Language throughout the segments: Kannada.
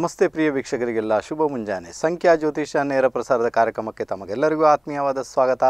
ನಮಸ್ತೆ ಪ್ರಿಯ ವೀಕ್ಷಕರಿಗೆಲ್ಲ ಶುಭ ಮುಂಜಾನೆ. ಸಂಖ್ಯಾ ಜ್ಯೋತಿಷ ನೇರ ಪ್ರಸಾರದ ಕಾರ್ಯಕ್ರಮಕ್ಕೆ ತಮಗೆಲ್ಲರಿಗೂ ಆತ್ಮೀಯವಾದ ಸ್ವಾಗತ.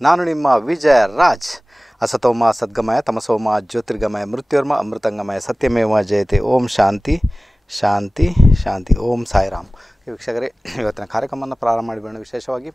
ನಾನು ನಿಮ್ಮ ವಿಜಯ ರಾಜ್. ಅಸತೋಮ ಸದ್ಗಮಯ, ತಮಸೋಮ ಜ್ಯೋತಿರ್ಗಮಯ, ಮೃತ್ಯುರ್ಮ ಅಮೃತಂಗಮಯ, ಸತ್ಯಮೇವ ಜಯತೆ. ಓಂ ಶಾಂತಿ ಶಾಂತಿ ಶಾಂತಿ. ಓಂ ಸಾಯಿರಾಮ್. ವೀಕ್ಷಕರೇ, ಇವತ್ತಿನ ಕಾರ್ಯಕ್ರಮವನ್ನು ಪ್ರಾರಂಭ ಮಾಡಿಬೇಡ ವಿಶೇಷವಾಗಿ.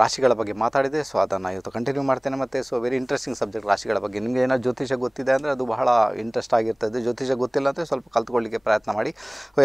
ರಾಶಿಗಳ ಬಗ್ಗೆ ಮಾತಾಡಿದೆ. ಸೊ ಅದನ್ನು ಇವತ್ತು ಕಂಟಿನ್ಯೂ ಮಾಡ್ತೇನೆ ಮತ್ತು. ಸೊ ವೆರಿ ಇಂಟ್ರೆಸ್ಟಿಂಗ್ ಸಬ್ಜೆಕ್ಟ್ ರಾಶಿಗಳ ಬಗ್ಗೆ. ನಿಮಗೆ ಏನೋ ಜ್ಯೋತಿಷ ಗೊತ್ತಿದೆ ಅಂದರೆ ಅದು ಬಹಳ ಇಂಟ್ರೆಸ್ಟ್ ಆಗಿರ್ತದೆ. ಜ್ಯೋತಿಷ ಗೊತ್ತಿಲ್ಲ ಅಂದರೆ ಸ್ವಲ್ಪ ಕಲ್ತ್ಕೊಳ್ಳಿಕ್ಕೆ ಪ್ರಯತ್ನ ಮಾಡಿ.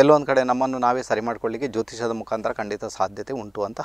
ಎಲ್ಲೋ ಒಂದು ಕಡೆ ನಮ್ಮನ್ನು ನಾವೇ ಸರಿ ಮಾಡ್ಕೊಳ್ಳಿಕ್ಕೆ ಜ್ಯೋತಿಷದ ಮುಖಾಂತರ ಖಂಡಿತ ಸಾಧ್ಯತೆ ಉಂಟು ಅಂತ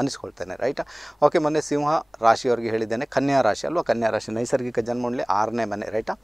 ಅನಿಸ್ಕೊಳ್ತೇನೆ ರೈಟ್ ಓಕೆ ಮೊನ್ನೆ ಸಿಂಹ ರಾಶಿಯವರಿಗೆ ಹೇಳಿದ್ದೇನೆ. ಕನ್ಯಾ ರಾಶಿ ಅಲ್ವಾ? ಕನ್ಯಾ ರಾಶಿ ನೈಸರ್ಗಿಕ ಜನ್ಮಂಡಲಿ ಆರನೇ ಮನೆ ರೈಟಾ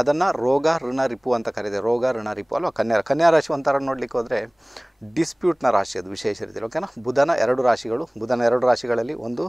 ಅದನ್ನು ರೋಗ, ಋಣ, ರಿಪು ಅಂತ ಕರೀದೆ ರೋಗ, ಋಣ, ರಿಪು ಅಲ್ವಾ? ಕನ್ಯಾ ಕನ್ಯಾ ರಾಶಿ ಒಂಥರ ನೋಡಲಿಕ್ಕೆ ಹೋದರೆ ಡಿಸ್ಪ್ಯೂಟ್ನ ರಾಶಿ ಅದು ವಿಶೇಷ ರೀತಿಯಲ್ಲಿ ಓಕೆನಾ ಬುಧನ ಎರಡು ರಾಶಿಗಳು. ಬುಧನ ಎರಡು ರಾಶಿಗಳಲ್ಲಿ ಒಂದು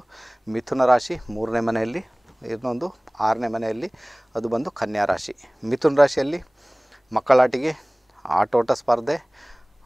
ಮಿಥುನ ರಾಶಿ, ಮೂರನೇ ಮನೆಯಲ್ಲಿ, ಇನ್ನೊಂದು ಆರನೇ ಮನೆಯಲ್ಲಿ ಅದು ಬಂದು ಕನ್ಯಾ ರಾಶಿ. ಮಿಥುನ ರಾಶಿಯಲ್ಲಿ ಮಕ್ಕಳಾಟಿಗೆ ಆಟೋಟ ಸ್ಪರ್ಧೆ,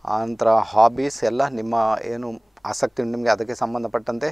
ಆನಂತರ ಹಾಬೀಸ್ ಎಲ್ಲ ನಿಮ್ಮ ಏನು ಆಸಕ್ತಿ ನಿಮಗೆ ಅದಕ್ಕೆ ಸಂಬಂಧಪಟ್ಟಂತೆ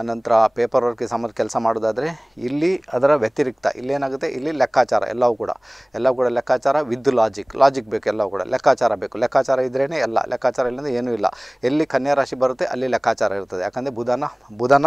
ಆನಂತರ ಪೇಪರ್ ವರ್ಕ್ಗೆ ಸಂಬಂಧ ಕೆಲಸ ಮಾಡೋದಾದರೆ ಇಲ್ಲಿ ಅದರ ವ್ಯತಿರಿಕ್ತ, ಇಲ್ಲೇನಾಗುತ್ತೆ, ಇಲ್ಲಿ ಲೆಕ್ಕಾಚಾರ ಎಲ್ಲವೂ ಕೂಡ ಎಲ್ಲವೂ ಕೂಡ ಲೆಕ್ಕಾಚಾರ ವಿದ್ ಲಾಜಿಕ್ ಲಾಜಿಕ್ ಬೇಕು, ಎಲ್ಲವೂ ಕೂಡ, ಲೆಕ್ಕಾಚಾರ ಬೇಕು, ಲೆಕ್ಕಾಚಾರ ಇದ್ರೇ ಎಲ್ಲ ಲೆಕ್ಕಾಚಾರ ಇಲ್ಲಂದ್ರೆ ಏನೂ ಇಲ್ಲ. ಎಲ್ಲಿ ಕನ್ಯಾ ರಾಶಿ ಬರುತ್ತೆ, ಅಲ್ಲಿ ಲೆಕ್ಕಾಚಾರ ಇರ್ತದೆ. ಯಾಕಂದರೆ ಬುಧನ ಬುಧನ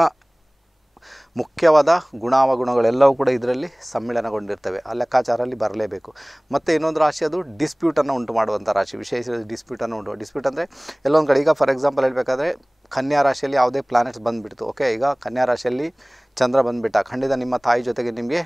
ಮುಖ್ಯವಾದ ಗುಣಾವಗುಣಗಳೆಲ್ಲವೂ ಕೂಡ ಇದರಲ್ಲಿ ಸಮ್ಮಿಳನಗೊಂಡಿರ್ತವೆ. ಆ ಲೆಕ್ಕಾಚಾರಲ್ಲಿ ಬರಲೇಬೇಕು. ಮತ್ತು ಇನ್ನೊಂದು ರಾಶಿ ಅದು ಡಿಸ್ಪ್ಯೂಟನ್ನು ಉಂಟು ಮಾಡುವಂಥ ರಾಶಿ. ವಿಶೇಷ ಡಿಸ್ಪ್ಯೂಟನ್ನು ಉಂಟು. ಡಿಸ್ಪ್ಯೂಟ್ ಅಂದರೆ ಎಲ್ಲೊಂದು ಕಡೆ ಈಗ ಫಾರ್ ಎಕ್ಸಾಂಪಲ್ ಹೇಳಬೇಕಾದ್ರೆ ಕನ್ಯಾ ರಾಶಿಯಲ್ಲಿ ಯಾವುದೇ ಪ್ಲಾನೆಟ್ಸ್ ಬಂದುಬಿಡ್ತು. ಓಕೆ ಈಗ ಕನ್ಯಾ ರಾಶಿಯಲ್ಲಿ ಚಂದ್ರ ಬಂದುಬಿಟ್ಟ. ಖಂಡಿತ ನಿಮ್ಮ ತಾಯಿ ಜೊತೆಗೆ ನಿಮಗೆ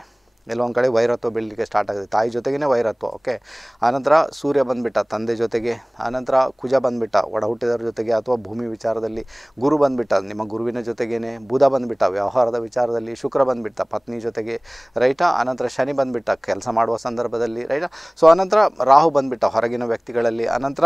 ಎಲ್ಲೊಂದು ಕಡೆ ವೈರತ್ವ ಬೆಳಲಿಕ್ಕೆ ಸ್ಟಾರ್ಟ್ ಆಗುತ್ತೆ ತಾಯಿ ಜೊತೆಗೇ ವೈರತ್ವ ಓಕೆ ಆನಂತರ ಸೂರ್ಯ ಬಂದುಬಿಟ್ಟ ತಂದೆ ಜೊತೆಗೆ ಆನಂತರ ಕುಜ ಬಂದುಬಿಟ್ಟ, ಒಡ ಹುಟ್ಟಿದವ್ರ ಜೊತೆಗೆ ಅಥವಾ ಭೂಮಿ ವಿಚಾರದಲ್ಲಿ ಗುರು ಬಂದುಬಿಟ್ಟ, ನಿಮ್ಮ ಗುರುವಿನ ಜೊತೆಗೇ ಬುಧ ಬಂದುಬಿಟ್ಟ, ವ್ಯವಹಾರದ ವಿಚಾರದಲ್ಲಿ ಶುಕ್ರ ಬಂದುಬಿಟ್ಟ, ಪತ್ನಿ ಜೊತೆಗೆ, ರೈಟಾ? ಆನಂತರ ಶನಿ ಬಂದುಬಿಟ್ಟ, ಕೆಲಸ ಮಾಡುವ ಸಂದರ್ಭದಲ್ಲಿ, ರೈಟಾ? ಸೊ ಆನಂತರ ರಾಹು ಬಂದುಬಿಟ್ಟ ಹೊರಗಿನ ವ್ಯಕ್ತಿಗಳಲ್ಲಿ ಆನಂತರ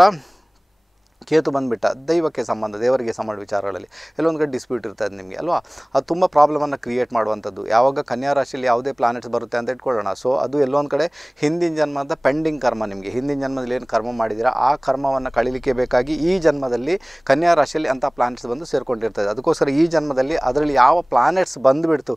ಕೇತು ಬಂದುಬಿಟ್ಟ, ದೈವಕ್ಕೆ ಸಂಬಂಧ, ದೇವರಿಗೆ ಸಂಬಂಧ ವಿಚಾರಗಳಲ್ಲಿ. ಎಲ್ಲೊಂದು ಕಡೆ ಡಿಸ್ಪ್ಯೂಟ್ ಇರ್ತದೆ ನಿಮಗೆ, ಅಲ್ವಾ? ಅದು ತುಂಬ ಪ್ರಾಬ್ಲಮನ್ನು ಕ್ರಿಯೇಟ್ ಮಾಡುವಂಥದ್ದು. ಯಾವಾಗ ಕನ್ಯಾ ರಾಶಿಯಲ್ಲಿ ಯಾವುದೇ ಪ್ಲಾನೆಟ್ಸ್ ಬರುತ್ತೆ ಅಂತ ಇಟ್ಕೊಳ್ಳೋಣ. ಸೊ ಅದು ಎಲ್ಲೊಂದು ಕಡೆ ಹಿಂದಿನ ಜನ್ಮದ ಪೆಂಡಿಂಗ್ ಕರ್ಮ ನಿಮಗೆ. ಹಿಂದಿನ ಜನ್ಮದಲ್ಲಿ ಏನು ಕರ್ಮ ಮಾಡಿದ್ದೀರಾ ಆ ಕರ್ಮವನ್ನು ಕಳೀಲಿಕ್ಕೆ ಬೇಕಾಗಿ ಈ ಜನ್ಮದಲ್ಲಿ ಕನ್ಯಾ ರಾಶಿಯಲ್ಲಿ ಅಂಥ ಪ್ಲಾನೆಟ್ಸ್ ಬಂದು ಸೇರಿಕೊಂಡಿರ್ತದೆ. ಅದಕ್ಕೋಸ್ಕರ ಈ ಜನ್ಮದಲ್ಲಿ ಅದರಲ್ಲಿ ಯಾವ ಪ್ಲಾನೆಟ್ಸ್ ಬಂದುಬಿಡ್ತು,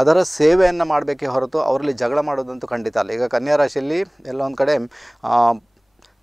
ಅದರ ಸೇವೆಯನ್ನು ಮಾಡಬೇಕೇ ಹೊರತು ಅವರಲ್ಲಿ ಜಗಳ ಮಾಡೋದಂತೂ ಖಂಡಿತ ಅಲ್ಲ. ಈಗ ಕನ್ಯಾ ರಾಶಿಯಲ್ಲಿ ಎಲ್ಲೊಂದು ಕಡೆ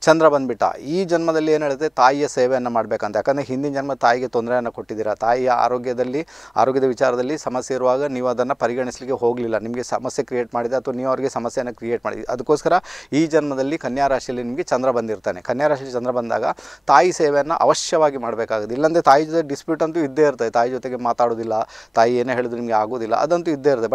ಚಂದ್ರ ಬಂದ್ಬಿಟ್ಟ. ಈ ಜನ್ಮದಲ್ಲಿ ಏನು ಹೇಳುತ್ತೆ ತಾಯಿಯ ಸೇವೆಯನ್ನು ಮಾಡಬೇಕಂತ. ಯಾಕಂದರೆ ಹಿಂದಿನ ಜನ್ಮ ತಾಯಿಗೆ ತೊಂದರೆಯನ್ನು ಕೊಟ್ಟಿದ್ದೀರಾ. ತಾಯಿಯ ಆರೋಗ್ಯದಲ್ಲಿ, ಆರೋಗ್ಯದ ವಿಚಾರದಲ್ಲಿ ಸಮಸ್ಯೆ ಇರುವಾಗ ನೀವು ಅದನ್ನು ಪರಿಗಣಿಸಲಿಕ್ಕೆ ಹೋಗಲಿಲ್ಲ. ನಿಮಗೆ ಸಮಸ್ಯೆ ಕ್ರಿಯೇಟ್ ಮಾಡಿದೆ ಅಥವಾ ನೀವು ಅವರಿಗೆ ಸಮಸ್ಯೆಯನ್ನು ಕ್ರಿಯೇಟ್ ಮಾಡಿದ್ರಿ. ಅದಕ್ಕೋಸ್ಕರ ಈ ಜನ್ಮದಲ್ಲಿ ಕನ್ಯಾ ರಾಶಿಯಲ್ಲಿ ನಿಮಗೆ ಚಂದ್ರ ಬಂದಿರ್ತಾನೆ. ಕನ್ಯಾ ರಾಶಿಯಲ್ಲಿ ಚಂದ್ರ ಬಂದಾಗ ತಾಯಿ ಸೇವೆಯನ್ನು ಅವಶ್ಯವಾಗಿ ಮಾಡಬೇಕಾಗುತ್ತೆ. ಇಲ್ಲಾಂದರೆ ತಾಯಿ ಜೊತೆ ಡಿಸ್ಪ್ಯೂಟ್ ಅಂತೂ ಇದ್ದೇ ಇರ್ತದೆ. ತಾಯಿ ಜೊತೆಗೆ ಮಾತಾಡೋದಿಲ್ಲ. ತಾಯಿ ಏನೇ ಹೇಳಿದ್ರು ನಿಮಗೆ ಆಗೋದಿಲ್ಲ. ಅದಂತೂ ಇದ್ದೇ ಇರ್ತದೆ.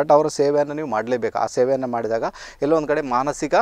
ಬಟ್ ಅವರ ಸೇವೆಯನ್ನು ನೀವು ಮಾಡಲೇಬೇಕು. ಆ ಸೇವೆಯನ್ನು ಮಾಡಿದಾಗ ಎಲ್ಲೋ ಒಂದು ಕಡೆ ಮಾನಸಿಕ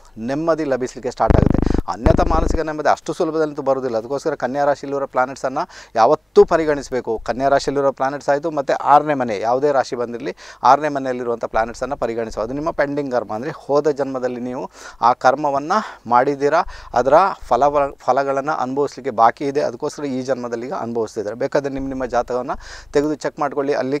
ನೆಮ್ಮದಿ ಲಭಿಸಲಿಕ್ಕೆ ಸ್ಟಾರ್ಟ್ ಆಗುತ್ತೆ. ಅನ್ಯಥ ಮಾನಸಿಕ ನೆಮ್ಮದಿ ಅಷ್ಟು ಸುಲಭದಲ್ಲಂತೂ ಬರೋದಿಲ್ಲ ಅದಕ್ಕೋಸ್ಕರ ಕನ್ಯಾ ರಾಶಿಯಲ್ಲಿರೋ ಪ್ಲಾನೆಟ್ಸನ್ನು ಯಾವತ್ತೂ ಪರಿಗಣಿಸಬೇಕು. ಕನ್ಯಾ ರಾಶಿಯಲ್ಲಿರೋ ಪ್ಲಾನೆಟ್ಸ್ ಆಯಿತು ಮತ್ತು ಆರನೇ ಮನೆ, ಯಾವುದೇ ರಾಶಿ ಬಂದಿರಲಿ ಆರನೇ ಮನೆಯಲ್ಲಿರುವಂಥ ಪ್ಲಾನೆಟ್ಸನ್ನು ಪರಿಗಣಿಸುವ. ಅದು ನಿಮ್ಮ ಪೆಂಡಿಂಗ್ ಕರ್ಮ. ಅಂದರೆ ಹೋದ ಜನ್ಮದಲ್ಲಿ ನೀವು ಆ ಕರ್ಮವನ್ನು ಮಾಡಿದ್ದೀರಾ, ಅದರ ಫಲ, ಫಲಗಳನ್ನು ಅನುಭವಿಸಲಿಕ್ಕೆ ಬಾಕಿ ಇದೆ, ಅದಕ್ಕೋಸ್ಕರ ಈ ಜನ್ಮದಲ್ಲಿ ಈಗ ಅನುಭವಿಸ್ತಿದ್ದಾರೆ. ಬೇಕಾದರೆ ನಿಮ್ಮ ನಿಮ್ಮ ಜಾತಕವನ್ನು ತೆಗೆದು ಚೆಕ್ ಮಾಡ್ಕೊಳ್ಳಿ, ಅಲ್ಲಿ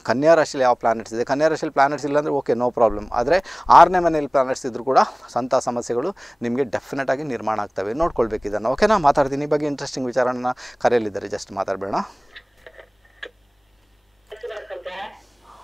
ಕನ್ಯಾ ರಾಶಿಯಲ್ಲಿ ಯಾವ ಪ್ಲಾನೆಟ್ಸ್ ಇದೆ. ಕನ್ಯಾ ರಾಶಿಯಲ್ಲಿ ಪ್ಲಾನೆಟ್ಸ್ ಇಲ್ಲಾಂದರೆ ಓಕೆ ನೋ ಪ್ರಾಬ್ಲಮ್ ಆದರೆ ಆರನೇ ಮನೆಯಲ್ಲಿ ಪ್ಲಾನೆಟ್ಸ್ ಇದ್ದರೂ ಕೂಡ ಸಂತ ಸಮಸ್ಯೆಗಳು ನಿಮಗೆ ಡೆಫಿನೆಟ್ ಆಗಿ ನಿರ್ಮಾಣ ಆಗ್ತವೆ. ನೋಡ್ಕೊಳ್ಬೇಕು ಇದನ್ನು. ಓಕೆನಾ ಮಾತಾಡ್ತೀನಿ. ಈ ಬಗ್ಗೆ ಇಂಟ್ರೆಸ್ಟಿಂಗ್ ವಿಚಾರನ ಕರೆಯಲಿದ್ದಾರೆ ಜಸ್ಟ್ ಮಾತಾಡಬೇಡ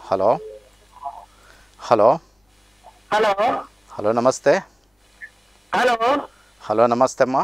ಹಲೋ ಹಲೋ ಹಲೋ ಹಲೋ ನಮಸ್ತೆ. ಹಲೋ ಹಲೋ ನಮಸ್ತೆ ಅಮ್ಮ.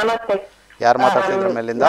ನಮಸ್ತೆ. ಯಾರು ಮಾತಾಡ್ತಿದ್ರ ಮೇಲಿಂದ?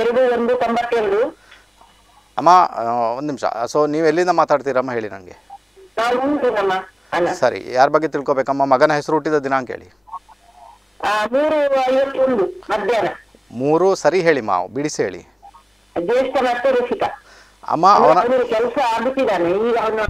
ಎರಡು ಒಂದು ತೊಂಬತ್ತೆರಡು. ಅಮ್ಮ ಒಂದು ನಿಮಿಷ. ಸೊ ನೀವು ಎಲ್ಲಿಂದ ಮಾತಾಡ್ತೀರಮ್ಮ? ಹೇಳಿ ನನಗೆ ಅಲ್ಲ ಸರಿ. ಯಾರ ಬಗ್ಗೆ ತಿಳ್ಕೊಬೇಕಮ್ಮ? ಮಗನ ಹೆಸರು ಹುಟ್ಟಿದ ದಿನಾಂಕ ಹೇಳಿ. ಮೂರು ಐವತ್ತೊಂದು ಮಧ್ಯಾಹ್ನ. ಮೂರು ಸರಿ ಹೇಳಿ ಮಾವು ಬಿಡಿಸಿ ಹೇಳಿ. ಜ್ಯೇಷ್ಠ ಮತ್ತು ಋಷಿಕ. ಅಮ್ಮ ಅವನ ಕೆಲಸ ಆಗುತ್ತಿದ್ದಾನೆ ಈಗ ಅವನು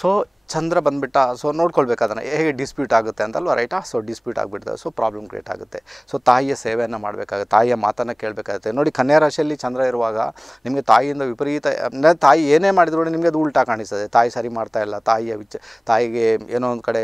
ಸೊ ಚಂದ್ರ ಬಂದ್ಬಿಟ್ಟ ಸೊ ನೋಡ್ಕೊಳ್ಬೇಕು ಅದನ್ನು. ಹೇಗೆ ಡಿಸ್ಪ್ಯೂಟ್ ಆಗುತ್ತೆ ಅಂತಲ್ವ ರೈಟಾ ಸೊ ಡಿಸ್ಪ್ಯೂಟ್ ಆಗಿಬಿಡ್ತದೆ ಸೊ ಪ್ರಾಬ್ಲಮ್ ಕ್ರಿಯೇಟ್ ಆಗುತ್ತೆ. ಸೊ ತಾಯಿಯ ಸೇವೆಯನ್ನು ಮಾಡಬೇಕಾಗುತ್ತೆ ತಾಯಿಯ ಮಾತನ್ನು ಕೇಳಬೇಕಾಗುತ್ತೆ. ನೋಡಿ ಕನ್ಯಾ ರಾಶಿಯಲ್ಲಿ ಚಂದ್ರ ಇರುವಾಗ ನಿಮಗೆ ತಾಯಿಯಿಂದ ವಿಪರೀತ ಅಂದರೆ ತಾಯಿ ಏನೇ ಮಾಡಿದ್ರು ನಿಮಗೆ ಅದು ಉಲ್ಟಾ ಕಾಣಿಸ್ತದೆ. ತಾಯಿ ಸರಿ ಮಾಡ್ತಾ ಇಲ್ಲ ತಾಯಿಯ ವಿಚ ತಾಯಿಗೆ ಏನೋ ಒಂದು ಕಡೆ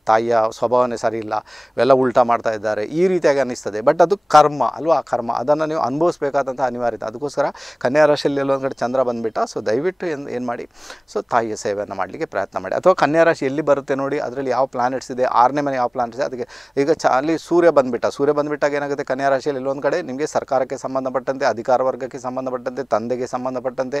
ತಾಯಿಯ ಸ್ವಭಾವನೇ ಸರಿ ಇಲ್ಲ, ಇವೆಲ್ಲ ಉಲ್ಟಾ ಮಾಡ್ತಾ ಇದ್ದಾರೆ, ಈ ರೀತಿಯಾಗಿ ಅನ್ನಿಸ್ತದೆ. ಬಟ್ ಅದು ಕರ್ಮ ಅಲ್ವಾ? ಕರ್ಮ, ಅದನ್ನು ನೀವು ಅನುಭವಿಸಬೇಕಾದಂಥ ಅನಿವಾರ್ಯತೆ. ಅದಕ್ಕೋಸ್ಕರ ಕನ್ಯಾ ರಾಶಿಯಲ್ಲಿ ಎಲ್ಲೊಂದು ಕಡೆ ಚಂದ್ರ ಬಂದುಬಿಟ್ಟ ಸೊ ದಯವಿಟ್ಟು ಏನು ಏನು ಮಾಡಿ ಸೊ ತಾಯಿಯ ಸೇವೆಯನ್ನು ಮಾಡಲಿಕ್ಕೆ ಪ್ರಯತ್ನ ಮಾಡಿ. ಅಥವಾ ಕನ್ಯಾ ರಾಶಿ ಎಲ್ಲಿ ಬರುತ್ತೆ ನೋಡಿ, ಅದರಲ್ಲಿ ಯಾವ ಪ್ಲಾನೆಟ್ಸ್ ಇದೆ, ಆರನೇ ಮನೆ ಯಾವ ಪ್ಲಾನೆಟ್ಸ್ ಇದೆ, ಅದಕ್ಕೆ ಈಗ ಚ, ಅಲ್ಲಿ ಸೂರ್ಯ ಬಂದುಬಿಟ್ಟ. ಸೂರ್ಯ ಬಂದುಬಿಟ್ಟಾಗ ಏನಾಗುತ್ತೆ? ಕನ್ಯಾ ರಾಶಿಯಲ್ಲಿ ಎಲ್ಲೊಂದು ಕಡೆ ನಿಮಗೆ ಸರ್ಕಾರಕ್ಕೆ ಸಂಬಂಧಪಟ್ಟಂತೆ, ಅಧಿಕಾರ ವರ್ಗಕ್ಕೆ ಸಂಬಂಧಪಟ್ಟಂತೆ, ತಂದೆಗೆ ಸಂಬಂಧಪಟ್ಟಂತೆ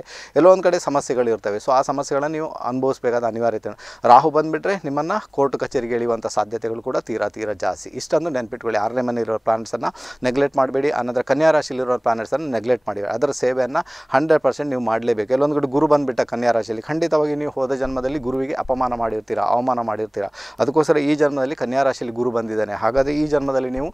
ಎಲ್ಲೋ ಒಂದು ಕಡೆ ಸಮಸ್ಯೆಗಳಿರ್ತವೆ. ಸೊ ಆ ಸಮಸ್ಯೆಗಳನ್ನು ನೀವು ಅನುಭವಿಸಬೇಕಾದ ಅನಿವಾರ್ಯತೆ ರಾಹು ಬಂದುಬಿಟ್ರೆ ನಿಮ್ಮನ್ನು ಕೋರ್ಟ್ ಕಚೇರಿಗೆ ಇಳಿಯುವಂಥ ಸಾಧ್ಯತೆಗಳು ಕೂಡ ತೀರಾ ತೀರಾ ಜಾಸ್ತಿ. ಇಷ್ಟೊಂದು ನೆನ್ಪಿಟ್ಕೊಳ್ಳಿ, ಆರನೇ ಮನೆ ಇರೋ ಪ್ಲಾನೆಟ್ಸನ್ನು ನೆಗ್ಲೆಕ್ಟ್ ಮಾಡಬೇಡಿ ಅನ್ನೋದ್ರ ಕನ್ಯಾ ರಾಶಿಲಿರೋ ಪ್ಲಾನೆಟ್ಸನ್ನು ನೆಗ್ಲೆಕ್ಟ್ ಮಾಡಿ ಅದರ ಸೇವೆಯನ್ನು ಹಂಡ್ರೆಡ್ ಪರ್ಸೆಂಟ್ ನೀವು ಮಾಡಲೇಬೇಕು. ಎಲ್ಲೊಂದು ಕಡೆ ಗುರು ಬಂದುಬಿಟ್ಟ ಕನ್ಯಾ ರಾಶಿಯಲ್ಲಿ, ಖಂಡಿತವಾಗಿ ನೀವು ಹೋದ ಜನ್ಮದಲ್ಲಿ ಗುರುವಿಗೆ ಅಪಮಾನ ಮಾಡಿರ್ತೀರಾ, ಅವಮಾನ ಮಾಡಿರ್ತೀರಾ. ಅದಕ್ಕೋಸ್ಕರ ಈ ಜನ್ಮದಲ್ಲಿ ಕನ್ಯಾ ರಾಶಿಯಲ್ಲಿ ಗುರು ಬಂದಿದ್ದಾನೆ. ಹಾಗಾದರೆ ಈ ಜನ್ಮದಲ್ಲಿ ನೀವು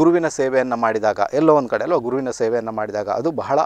ಗುರುವಿನ ಸೇವೆಯನ್ನು ಮಾಡಿದಾಗ, ಎಲ್ಲೋ ಒಂದು ಕಡೆ, ಅಲ್ವಾ, ಗುರುವಿನ ಸೇವೆಯನ್ನು ಮಾಡಿದಾಗ ಅದು ಬಹಳ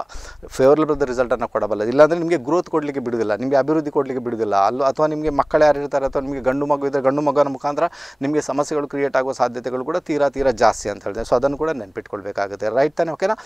ಫೇವರಬಲ್ ರಿಸಲ್ಟನ್ನು ಕೊಡಬಲ್ಲ ಇಲ್ಲಾಂದರೆ ನಿಮಗೆ ಗ್ರೋತ್ ಕೊಡಲಿಕ್ಕೆ ಬಿಡುವುದಿಲ್ಲ ನಿಮಗೆ ಅಭಿವೃದ್ಧಿ ಕೊಡಲಿಕ್ಕೆ ಬಿಡುವುದಿಲ್ಲ ಅಲ್ಲೂ, ಅಥವಾ ನಿಮಗೆ ಮಕ್ಕಳು ಯಾರು ಇರ್ತಾರೆ ಅಥವಾ ನಿಮಗೆ ಗಂಡು ಮಗು ಇದ್ದರೆ ಗಂಡು ಮಗನ ಮುಖಾಂತರ ನಿಮಗೆ ಸಮಸ್ಯೆಗಳು ಕ್ರಿಯೇಟ್ ಆಗುವ ಸಾಧ್ಯತೆಗಳು ಕೂಡ ತೀರಾ ತೀರಾ ಜಾಸ್ತಿ ಅಂತ ಹೇಳಿದೆ. ಸೊ ಅದನ್ನು ಕೂಡ ನೆನ್ಪಿಟ್ಕೊಳ್ಬೇಕಾಗುತ್ತೆ. ರೈಟ್ ತಾನೆ ಓಕೆನಾ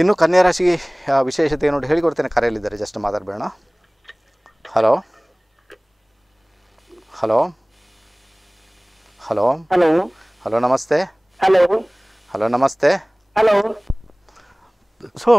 ಇನ್ನು ಕನ್ಯಾ ರಾಶಿ ವಿಶೇಷತೆ ನೋಡಿ ಹೇಳಿಕೊಡ್ತೇನೆ ಕರೆಯಲ್ಲಿದ್ದಾರೆ. ಜಸ್ಟ್ ಮಾತಾಡಬೇಡ hello hello hello hello hello ನಮಸ್ತೆ. ಹಲೋ ಹಲೋ ನಮಸ್ತೆ. ಹಲೋ ಸೊ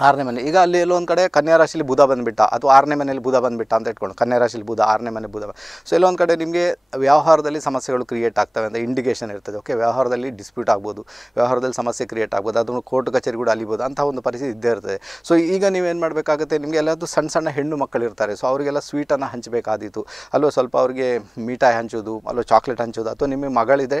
ಆರನೇ ಮನೆ. ಈಗ ಅಲ್ಲಿ ಎಲ್ಲೋ ಒಂದು ಕಡೆ ಕನ್ಯಾ ರಾಶಿಲಿ ಬುಧ ಬಂದುಬಿಟ್ಟ, ಅಥವಾ ಆರನೇ ಮನೇಲಿ ಬುಧ ಬಂದುಬಿಟ್ಟ ಅಂತ ಇಟ್ಕೊಂಡು, ಕನ್ಯಾ ರಾಶಿಲಿ ಬುಧ, ಆರನೇ ಮನೆ ಬುಧ. ಸೊ ಎಲ್ಲೋ ಒಂದು ಕಡೆ ನಿಮಗೆ ವ್ಯವಹಾರದಲ್ಲಿ ಸಮಸ್ಯೆಗಳು ಕ್ರಿಯೇಟ್ ಆಗ್ತವೆ ಅಂತ ಇಂಡಿಕೇಷನ್ ಇರ್ತದೆ. ಓಕೆ ವ್ಯವಹಾರದಲ್ಲಿ ಡಿಸ್ಪ್ಯೂಟ್ ಆಗ್ಬೋದು, ವ್ಯವಹಾರದಲ್ಲಿ ಸಮಸ್ಯೆ ಕ್ರಿಯೇಟ್ ಆಗ್ಬೋದು, ಅದನ್ನು ಕೋರ್ಟ್ ಕಚೇರಿ ಕೂಡ ಅಲಿಬೋದು ಅಂತ ಒಂದು ಪರಿಸ್ಥಿತಿ ಇದ್ದೇ ಇರ್ತದೆ. ಸೊ ಈಗ ನೀವೇನು ಮಾಡಬೇಕಾಗುತ್ತೆ, ನಿಮಗೆ ಎಲ್ಲಾದರೂ ಸಣ್ಣ ಸಣ್ಣ ಹೆಣ್ಣು ಮಕ್ಕಳು ಇರ್ತಾರೆ. ಸೊ ಅವರಿಗೆಲ್ಲ ಸ್ವೀಟನ್ನು ಹಂಚಬೇಕಾದೀತು. ಅಲ್ಲೋ ಸ್ವಲ್ಪ ಅವರಿಗೆ ಮಿಠಾಯಿ ಹಂಚೋದು, ಅಲ್ಲೋ ಚಾಕ್ಲೇಟ್ ಹಂಚೋದು, ಅಥವಾ ನಿಮಗೆ ಮಗಳಿದೆ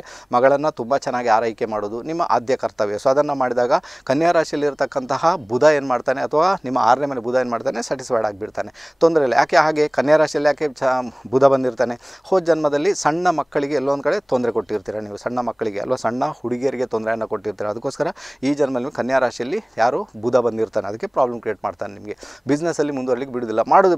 ಮಗಳನ್ನು ತುಂಬ ಚೆನ್ನಾಗಿ ಆರೈಕೆ ಮಾಡೋದು ನಿಮ್ಮ ಆದ್ಯ ಕರ್ತವ್ಯ. ಸೊ ಅದನ್ನು ಮಾಡಿದಾಗ ಕನ್ಯಾ ರಾಶಿಯಲ್ಲಿರ್ತಕ್ಕಂತಹ ಬುಧ ಏನು ಮಾಡ್ತಾನೆ ಅಥವಾ ನಿಮ್ಮ ಆರನೇ ಮನೆ ಬುಧ ಏನು ಮಾಡ್ತಾನೆ ಸ್ಯಾಟಿಸ್ಫೈಡ್ ಆಗಿಬಿಡ್ತಾನೆ. ತೊಂದರೆ ಇಲ್ಲ ಯಾಕೆ? ಹಾಗೆ ಕನ್ಯಾ ರಾಶಿಯಲ್ಲಿ ಯಾಕೆ ಚ, ಬುಧ ಬಂದಿರ್ತಾನೆ? ಹೋದ ಜನ್ಮದಲ್ಲಿ ಸಣ್ಣ ಮಕ್ಕಳಿಗೆ ಎಲ್ಲೊಂದು ಕಡೆ ತೊಂದರೆ ಕೊಟ್ಟಿರ್ತೀರ ನೀವು? ಸಣ್ಣ ಮಕ್ಕಳಿಗೆ ಅಲ್ವಾ? ಸಣ್ಣ ಹುಡುಗಿಯರಿಗೆ ತೊಂದರೆಯನ್ನು ಕೊಟ್ಟಿರ್ತೀರ? ಅದಕ್ಕೋಸ್ಕರ ಈ ಜನ್ಮದಲ್ಲಿ ಕನ್ಯಾ ರಾಶಿಯಲ್ಲಿ ಯಾರು ಬುಧ ಬಂದಿರ್ತಾನೆ, ಅದಕ್ಕೆ ಪ್ರಾಬ್ಲಮ್ ಕ್ರಿಯೇಟ್ ಮಾಡ್ತಾನೆ ನಿಮಗೆ. ಬಿಸ್ನೆಸ್ಸಲ್ಲಿ ಮುಂದುವರಲಿಕ್ಕೆ ಬಿಡೋದಿಲ್ಲ. ಮಾಡೋದು,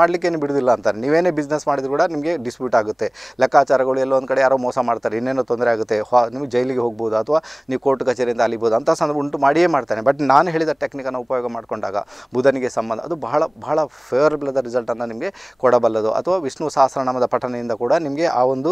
ಮಾಡಲಿಕ್ಕೇನು ಬಿಡೋದಿಲ್ಲ ಅಂತಾರೆ. ನೀವೇನೇ ಬಿಸ್ನೆಸ್ ಮಾಡಿದ್ರು ಕೂಡ ನಿಮಗೆ ಡಿಸ್ಪ್ಯೂಟ್ ಆಗುತ್ತೆ. ಲೆಕ್ಕಾಚಾರಗಳು ಎಲ್ಲೊಂದು ಕಡೆ ಯಾರೋ ಮೋಸ ಮಾಡ್ತಾರೆ, ಇನ್ನೇನೋ ತೊಂದರೆ ಆಗುತ್ತೆ. ನೀವು ಜೈಲಿಗೆ ಹೋಗ್ಬೋದು? ಅಥವಾ ನೀವು ಕೋರ್ಟ್ ಕಚೇರಿಯಿಂದ ಅಲಿಬೋದು? ಅಂತ ಸಂದರ್ಭ ಉಂಟು ಮಾಡಿಯೇ ಮಾಡ್ತಾನೆ. ಬಟ್ ನಾನು ಹೇಳಿದ ಟೆಕ್ನಿಕನ್ನು ಉಪಯೋಗ ಮಾಡಿಕೊಂಡಾಗ ಬುಧನಿಗೆ ಸಂಬಂಧ ಅದು ಬಹಳ ಬಹಳ ಫೇವರಬಲ್ ಆದ ರಿಸಲ್ಟನ್ನು ನಿಮಗೆ ಕೊಡಬಲ್ಲದು. ಅಥವಾ ವಿಷ್ಣು ಸಹಸ್ರನಾಮದ ಪಠನೆಯಿಂದ ಕೂಡ ನಿಮಗೆ ಆ ಒಂದು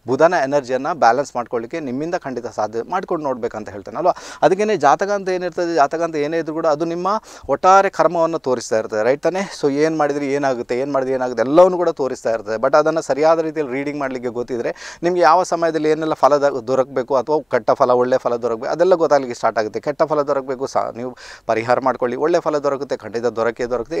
ಬುಧನ ಎನರ್ಜಿಯನ್ನು ಬ್ಯಾಲೆನ್ಸ್ ಮಾಡ್ಕೊಳ್ಳಿಕ್ಕೆ ನಿಮ್ಮಿಂದ ಖಂಡಿತ ಸಾಧ್ಯ ಮಾಡ್ಕೊಂಡು ನೋಡಬೇಕಂತ ಹೇಳ್ತೇನೆ, ಅಲ್ವಾ? ಅದಕ್ಕೇ ಜಾತಕ ಅಂತ ಏನಿರ್ತದೆ ಜಾತಕ ಅಂತ ಏನೇ ಇದ್ರೂ ಕೂಡ ಅದು ನಿಮ್ಮ ಒಟ್ಟಾರೆ ಕರ್ಮವನ್ನು ತೋರಿಸ್ತಾ ಇರ್ತದೆ ರೈಟ್ ತಾನೇ? ಸೊ ಏನು ಮಾಡಿದ್ರೆ, ಏನಾಗುತ್ತೆ, ಏನು ಮಾಡಿದ್ರೆ, ಏನಾಗುತ್ತೆ, ಎಲ್ಲವನ್ನು ಕೂಡ ತೋರಿಸ್ತಾ ಇರ್ತದೆ. ಬಟ್ ಅದನ್ನು ಸರಿಯಾದ ರೀತಿಯಲ್ಲಿ ರೀಡಿಂಗ್ ಮಾಡಲಿಕ್ಕೆ ಗೊತ್ತಿದ್ದರೆ ನಿಮಗೆ ಯಾವ ಸಮಯದಲ್ಲಿ ಏನೆಲ್ಲ ಫಲ ದೊರಕಬೇಕು ಅಥವಾ ಕೆಟ್ಟ ಫಲ, ಒಳ್ಳೆ ಫಲ ದೊರಕಬೇಕು, ಅದೆಲ್ಲ ಗೊತ್ತಾಗಲಿಕ್ಕೆ ಸ್ಟಾರ್ಟ್ ಆಗುತ್ತೆ. ಕೆಟ್ಟ ಫಲ ದೊರಕಬೇಕು ಸಹ ನೀವು ಪರಿಹಾರ ಮಾಡ್ಕೊಳ್ಳಿ. ಒಳ್ಳೆ ಫಲ ದೊರಕುತ್ತೆ, ಖಂಡಿತ ದೊರಕೇ ದೊರಕುತ್ತೆ,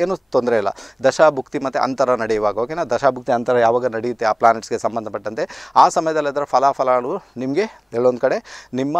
ಏನೂ ತೊಂದರೆ ಇಲ್ಲ. ದಶಾಭುಕ್ತಿ ಮತ್ತು ಅಂತರ ನಡೆಯುವಾಗ ಓಕೆನಾ ದಶಾಭುಕ್ತಿ ಅಂತರ ಯಾವಾಗ ನಡೆಯುತ್ತೆ ಆ ಪ್ಲಾನೆಟ್ಸ್ಗೆ ಸಂಬಂಧಪಟ್ಟಂತೆ? ಆ ಸಮಯದಲ್ಲಿ ಅದರ ಫಲಾಫಲಗಳು ನಿಮಗೆ ಎಲ್ಲೊಂದು ಕಡೆ, ನಿಮ್ಮ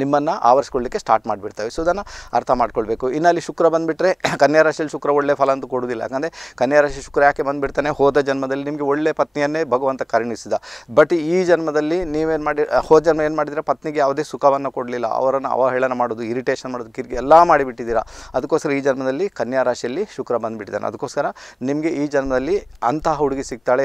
ನಿಮ್ಮನ್ನು ಆವರಿಸ್ಕೊಳ್ಳಿಕ್ಕೆ ಸ್ಟಾರ್ಟ್ ಮಾಡಿಬಿಡ್ತವೆ. ಸೊ ಅದನ್ನು ಅರ್ಥ ಮಾಡ್ಕೊಳ್ಬೇಕು. ಇನ್ನು ಅಲ್ಲಿ ಶುಕ್ರ ಬಂದುಬಿಟ್ರೆ, ಕನ್ಯಾ ರಾಶಿಯಲ್ಲಿ ಶುಕ್ರ ಒಳ್ಳೆ ಫಲ ಅಂತೂ ಕೊಡೋದಿಲ್ಲ ಯಾಕಂದರೆ ಕನ್ಯಾ ರಾಶಿ ಶುಕ್ರ ಯಾಕೆ ಬಂದುಬಿಡ್ತಾನೆ? ಹೋದ ಜನ್ಮದಲ್ಲಿ ನಿಮಗೆ ಒಳ್ಳೆ ಪತ್ನಿಯನ್ನೇ ಭಗವಂತ ಕರುಣಿಸಿದ. ಬಟ್ ಈ ಜನ್ಮದಲ್ಲಿ ನೀವೇನು ಮಾಡಿ ಹೋದ ಜನ್ಮ ಏನು ಮಾಡಿದರೆ ಪತ್ನಿಗೆ ಯಾವುದೇ ಸುಖವನ್ನು ಕೊಡಲಿಲ್ಲ. ಅವರನ್ನು ಅವಹೇಳನ ಮಾಡೋದು ಇರಿಟೇಷನ್ ಮಾಡೋದು ಕಿರಿಕಿ ಎಲ್ಲ ಮಾಡಿಬಿಟ್ಟಿದ್ದೀರಾ. ಅದಕ್ಕೋಸ್ಕರ ಈ ಜನ್ಮದಲ್ಲಿ ಕನ್ಯಾ ರಾಶಿಯಲ್ಲಿ ಶುಕ್ರ ಬಂದುಬಿಟ್ಟಿದ್ದಾನೆ ಅದಕ್ಕೋಸ್ಕರ ನಿಮಗೆ ಈ ಜನ್ಮದಲ್ಲಿ ಅಂತಹ ಹುಡುಗಿ ಸಿಗ್ತಾಳೆ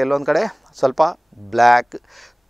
ಎಲ್ಲೊಂದು ಕಡೆ. ಸ್ವಲ್ಪ ಬ್ಲ್ಯಾಕ್,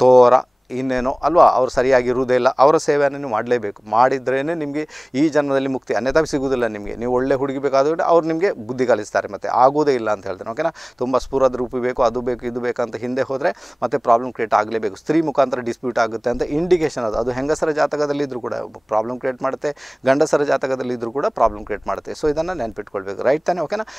ತೋರ ಇನ್ನೇನೋ ಅಲ್ವಾ? ಅವ್ರು ಸರಿಯಾಗಿ ಇರುವುದೇ ಇಲ್ಲ. ಅವರ ಸೇವೆಯನ್ನು ನೀವು ಮಾಡಲೇಬೇಕು. ಮಾಡಿದ್ರೇ ನಿಮಗೆ ಈ ಜನ್ಮದಲ್ಲಿ ಮುಕ್ತಿ. ಅನ್ಯತಾ ಸಿಗುವುದಿಲ್ಲ ನಿಮಗೆ. ನೀವು ಒಳ್ಳೆ ಹುಡುಗಿ ಬೇಕಾದ್ರೆ ಅವ್ರು ನಿಮಗೆ ಬುದ್ಧಿ ಕಲಿಸ್ತಾರೆ ಮತ್ತು. ಆಗೋದೇ ಇಲ್ಲ ಅಂತ ಹೇಳ್ತಾರೆ ಓಕೆನಾ ತುಂಬ ಸ್ಫೂರದ ರೂಪಿ ಬೇಕು, ಅದು ಬೇಕು, ಇದು ಬೇಕಂತ ಹಿಂದೆ ಹೋದರೆ ಮತ್ತೆ ಪ್ರಾಬ್ಲಮ್ ಕ್ರಿಯೇಟ್ ಆಗಲೇಬೇಕು. ಸ್ತ್ರೀ ಮುಖಾಂತರ ಡಿಸ್ಪ್ಯೂಟ್ ಆಗುತ್ತೆ ಅಂತ ಇಂಡಿಕೇಷನ್ ಅದು. ಅದು ಹೆಂಗಸರ ಜಾತಕದಲ್ಲಿ ಇದ್ರೂ ಕೂಡ ಪ್ರಾಬ್ಲಮ್ ಕ್ರಿಯೇಟ್ ಮಾಡುತ್ತೆ. ಗಂಡಸರ ಜಾತಕದಲ್ಲಿ ಇದ್ರೂ ಕೂಡ ಪ್ರಾಬ್ಲಮ್ ಕ್ರಿಯೇಟ್ ಮಾಡುತ್ತೆ. ಸೊ ಇದನ್ನು ನೆನ್ಪಿಟ್ಕೊಳ್ಬೇಕು. ರೈಟ್ ತಾನೇ ಓಕೆನಾ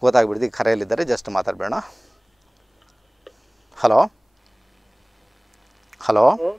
ಗೊತ್ತಾಗ್ಬಿಡ್ದು ಈಗ ಕರೆಯಲ್ಲಿದ್ದಾರೆ ಜಸ್ಟ್ ಮಾತಾಡಬೇಡ ಹಲೋ ಹಲೋ?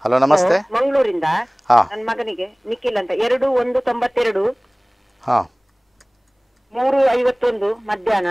ಹಲೋ? ನಮಸ್ತೆ. ಮಂಗಳೂರಿಂದ. ನನ್ನ ಮಗನಿಗೆ ನಿಖಿಲ್ ಅಂತ. ಎರಡು ಒಂದು ತೊಂಬತ್ತೆರಡು. ಹಾ. ಮೂರು ಐವತ್ತೊಂದು ಮಧ್ಯಾಹ್ನ.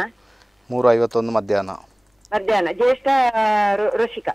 ಮೂರು ಐವತ್ತೊಂದು ಮಧ್ಯಾಹ್ನ. ಮಧ್ಯಾಹ್ನ. ಜ್ಯೇಷ್ಠ ಋಷಿಕ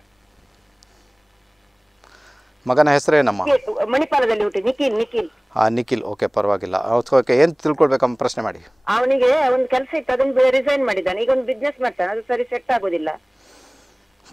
ಮಗನ ಹೆಸರೇನಮ್ಮ ಮಣಿಪಾಲದಲ್ಲಿ ಹುಟ್ಟಿ. ನಿಖಿಲ್ ನಿಖಿಲ್. ಹಾ ನಿಖಿಲ್. ಓಕೆ ಪರವಾಗಿಲ್ಲ. ಓಕೆ ಏನು ತಿಳ್ಕೊಳ್ಬೇಕಮ್ಮ ಪ್ರಶ್ನೆ ಮಾಡಿ? ಅವನಿಗೆ ಒಂದು ಕೆಲಸ ಇತ್ತು. ಅದನ್ನ ರಿಸೈನ್ ಮಾಡಿದ್ದಾನೆ. ಈಗ ಒಂದು ಬಿಸ್ನೆಸ್ ಮಾಡ್ತಾನೆ. ಅದು ಸರಿ ಸೆಟ್ ಆಗೋದಿಲ್ಲ.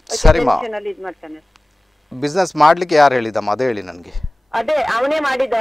ಸರಿ Tension ಅಲ್ಲಿ ಇದ್ ಮಾಡ್ತಾನೆ ಬಿಸ್ನೆಸ್ ಮಾಡ್ಲಿಕ್ಕೆ ಯಾರು ಹೇಳಿದಮ್ಮ ಅದೇ ಹೇಳಿ ನನಗೆ. ಅದೇ ಅವನೇ ಮಾಡಿದ.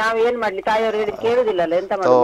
ನಾವು ಏನ್ ಮಾಡ್ಲಿ? ತಾಯಿಯವರು ಹೇಳಿದ್ ಕೇಳುದಿಲ್ಲಲ್ಲ ಎಂತ ಸೊ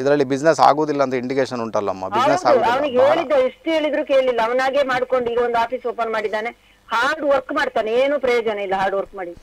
ಇದರಲ್ಲಿ ಬಿಸ್ನೆಸ್ ಆಗೋದಿಲ್ಲ ಅಂತ ಇಂಡಿಕೇಶನ್ ಉಂಟಲ್ಲಮ್ಮ? ಬಿಸ್ನೆಸ್ ಅವನಿಗೆ ಹೇಳಿದ ಹೇಳಿದ್ದ ಎಷ್ಟು ಹೇಳಿದ್ರು ಕೇಳಿಲ್ಲ. ಅವನಾಗೆ ಮಾಡ್ಕೊಂಡು ಈಗ ಒಂದು ಆಫೀಸ್ ಓಪನ್ ಮಾಡಿದ್ದಾನೆ. ಹಾರ್ಡ್ ವರ್ಕ್ ಮಾಡ್ತಾನೆ. ಏನು ಪ್ರಯೋಜನ ಇಲ್ಲ ಹಾರ್ಡ್ ವರ್ಕ್ ಮಾಡಿ.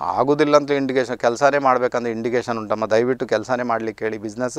ಆಗೋದಿಲ್ಲ ಅಂತ ಇಂಡಿಕೇಶನ್ ಕೆಲಸನೇ ಮಾಡಬೇಕಂದ್ರೆ ಇಂಡಿಕೇಶನ್ ಉಂಟಮ್ಮ. ದಯವಿಟ್ಟು ಕೆಲಸನೇ ಮಾಡಲಿಕ್ಕೆ ಹೇಳಿ. ಬಿಸ್ನೆಸ್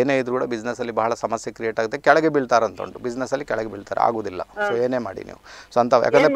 ಏನೇ ಇದ್ರೂ ಕೂಡ ಬಿಸ್ನೆಸ್ಸಲ್ಲಿ ಬಹಳ ಸಮಸ್ಯೆ ಕ್ರಿಯೇಟ್ ಆಗುತ್ತೆ. ಕೆಳಗೆ ಬೀಳ್ತಾರಂತ ಉಂಟು. ಬಿಸ್ನೆಸ್ಸಲ್ಲಿ ಕೆಳಗೆ ಬೀಳ್ತಾರೆ. ಆಗೋದಿಲ್ಲ. ಸೊ ಏನೇ ಮಾಡಿ ನೀವು. ಸೊ ಅಂತ ಯಾಕಂದರೆ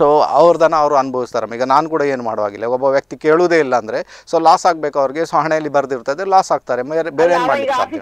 ಸೊ ಅವ್ರದನ್ನ ಅವರು ಅನುಭವಿಸ್ತಾರೆ ಈಗ ನಾನು ಕೂಡ ಏನು ಮಾಡುವಾಗಿಲ್ಲ. ಒಬ್ಬ ವ್ಯಕ್ತಿ ಕೇಳುವುದೇ ಇಲ್ಲ ಅಂದರೆ ಸೊ ಲಾಸ್ ಆಗಬೇಕು ಅವ್ರಿಗೆ. ಸೊ ಹಣೆಯಲ್ಲಿ ಬರೆದಿರ್ತದೆ. ಲಾಸ್ ಆಗ್ತಾರೆ. ಬೇರೆ ಏನು ಮಾಡಿ ಮಾಡ್ಲಿಕ್ಕೆ ಸಾಧ್ಯ?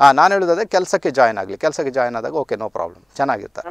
ಹಾಂ ನಾನು ಹೇಳೋದಾದ್ರೆ ಕೆಲಸಕ್ಕೆ ಜಾಯ್ನ್ ಆಗಲಿ. ಕೆಲಸಕ್ಕೆ ಜಾಯ್ನ್ ಆದಾಗ ಓಕೆ ನೋ ಪ್ರಾಬ್ಲಮ್ ಚೆನ್ನಾಗಿರ್ತಾರೆ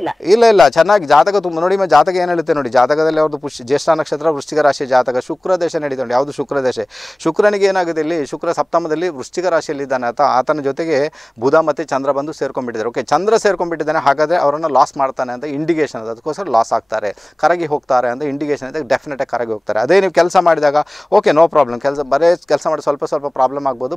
ಇಲ್ಲ? ಇಲ್ಲ ಇಲ್ಲ ಚೆನ್ನಾಗಿ ಜಾತಕ ತುಂಬ ನೋಡಿ ಮ ಜಾತಕ ಏನು ಹೇಳುತ್ತೆ ನೋಡಿ ಜಾತಕದಲ್ಲಿ ಅವ್ರದ್ದು ಪುಷ್ ಜ್ಯೇಷ್ಠ ನಕ್ಷತ್ರ ವೃಶ್ಚಿಕ ರಾಶಿ ಜಾತಕ ಶುಕ್ರ ದೇಶ ನಡೀತು ನೋಡಿ ಯಾವುದು ಶುಕ್ರ ದೇಶ? ಶುಕ್ರನಿಗೆ ಏನಾಗಿದೆ ಇಲ್ಲಿ? ಶುಕ್ರ ಸಪ್ತಮದಲ್ಲಿ ವೃಶ್ಚಿಕ ರಾಶಿಯಲ್ಲಿದ್ದಾನೆ ಅಥವಾ ಆತನ ಜೊತೆಗೆ ಬುಧ ಮತ್ತು ಚಂದ್ರ ಬಂದು ಸೇರ್ಕೊಂಡ್ಬಿಟ್ಟಿದ್ದಾರೆ. ಓಕೆ ಚಂದ್ರ ಸೇರ್ಕೊಂಡ್ಬಿಟ್ಟಿದ್ದಾನೆ ಹಾಗಾದ್ರೆ ಅವರನ್ನು ಲಾಸ್ ಮಾಡ್ತಾನೆ ಅಂತ ಇಂಡಿಕೇಶನ್ ಅದು. ಅದಕ್ಕೋಸ್ಕರ ಲಾಸ್ ಆಗ್ತಾರೆ. ಕರಗಿ ಹೋಗ್ತಾರೆ ಅಂತ ಇಂಡಿಕೇಶನ್ ಇದೆ. ಡೆಫಿನೆಟಾಗಿ ಕರಗಿ ಹೋಗ್ತಾರೆ. ಅದೇ ನೀವು ಕೆಲಸ ಮಾಡಿದಾಗ ಓಕೆ ನೋ ಪ್ರಾಬ್ಲಮ್ ಕೆಲಸ ಬರೇ ಕೆಲಸ ಮಾಡಿ ಸ್ವಲ್ಪ ಸ್ವಲ್ಪ ಪ್ರಾಬ್ಲಮ್ ಆಗ್ಬೋದು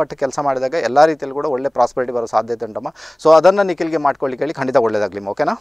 ಬಟ್ ಕೆಲಸ ಮಾಡಿದಾಗ ಎಲ್ಲ ರೀತಿಯಲ್ಲಿ ಕೂಡ ಒಳ್ಳೆ ಪ್ರಾಸ್ಪರಿಟಿ ಬರೋ ಸಾಧ್ಯತೆ ಉಂಟಮ್ಮ. ಸೊ ಅದನ್ನು ನಿಖಿಲ್ಗೆ ಮಾಡ್ಕೊಳ್ಳಿಕ್ಕೆ ಹೇಳಿ ಖಂಡಿತ ಒಳ್ಳೇದಾಗಲಿ ಓಕೆನಾ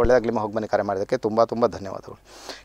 ಒಳ್ಳೆಯದಾಗಲಿ ಹೋಗಿ ಬನ್ನಿ ಕರೆ ಮಾಡೋದಕ್ಕೆ ತುಂಬ ತುಂಬ ಧನ್ಯವಾದಗಳು.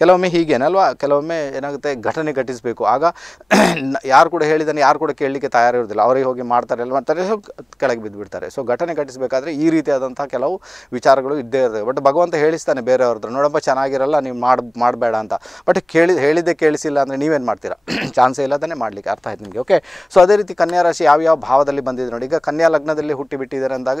ಕೆಲವೊಮ್ಮೆ ಹೀಗೇನಲ್ವಾ ಕೆಲವೊಮ್ಮೆ ಏನಾಗುತ್ತೆ, ಘಟನೆ ಘಟಿಸಬೇಕು. ಆಗ ಯಾರು ಕೂಡ ಹೇಳಿದಾನೆ ಯಾರು ಕೂಡ ಕೇಳಲಿಕ್ಕೆ ತಯಾರಿರೋದಿಲ್ಲ ಅವರಿಗೆ ಹೋಗಿ ಮಾಡ್ತಾರೆ ಎಲ್ಲ ಮಾಡ್ತಾರೆ, ಸೊ ಕೆಳಗೆ ಬಿದ್ದುಬಿಡ್ತಾರೆ ಸೊ ಘಟನೆ ಘಟಿಸಬೇಕಾದ್ರೆ ಈ ರೀತಿಯಾದಂಥ ಕೆಲವು ವಿಚಾರಗಳು ಇದ್ದೇ ಇರ್ತವೆ. ಬಟ್ ಭಗವಂತ ಹೇಳಿಸ್ತಾನೆ ಬೇರೆಯವ್ರದ್ದು ನೋಡಪ್ಪ, ಚೆನ್ನಾಗಿರಲ್ಲ, ನೀವು ಮಾಡಿ, ಮಾಡಬೇಡ ಅಂತ. ಬಟ್ ಕೇಳಿ, ಹೇಳಿದ್ದೆ ಕೇಳಿಸಿಲ್ಲ ಅಂದರೆ ನೀವೇನು ಮಾಡ್ತೀರಾ? ಚಾನ್ಸೇ ಇಲ್ಲದನ್ನೇ ಮಾಡಲಿಕ್ಕೆ. ಅರ್ಥ ಆಯ್ತು ನಿಮಗೆ, ಓಕೆ? ಸೊ ಅದೇ ರೀತಿ ಕನ್ಯಾ ರಾಶಿ ಯಾವ ಯಾವ ಭಾವದಲ್ಲಿ ಬಂದಿದೆ ನೋಡಿ. ಈಗ ಕನ್ಯಾ ಲಗ್ನದಲ್ಲಿ ಹುಟ್ಟಿ ಬಿಟ್ಟಿದ್ದಾರೆ ಅಂದಾಗ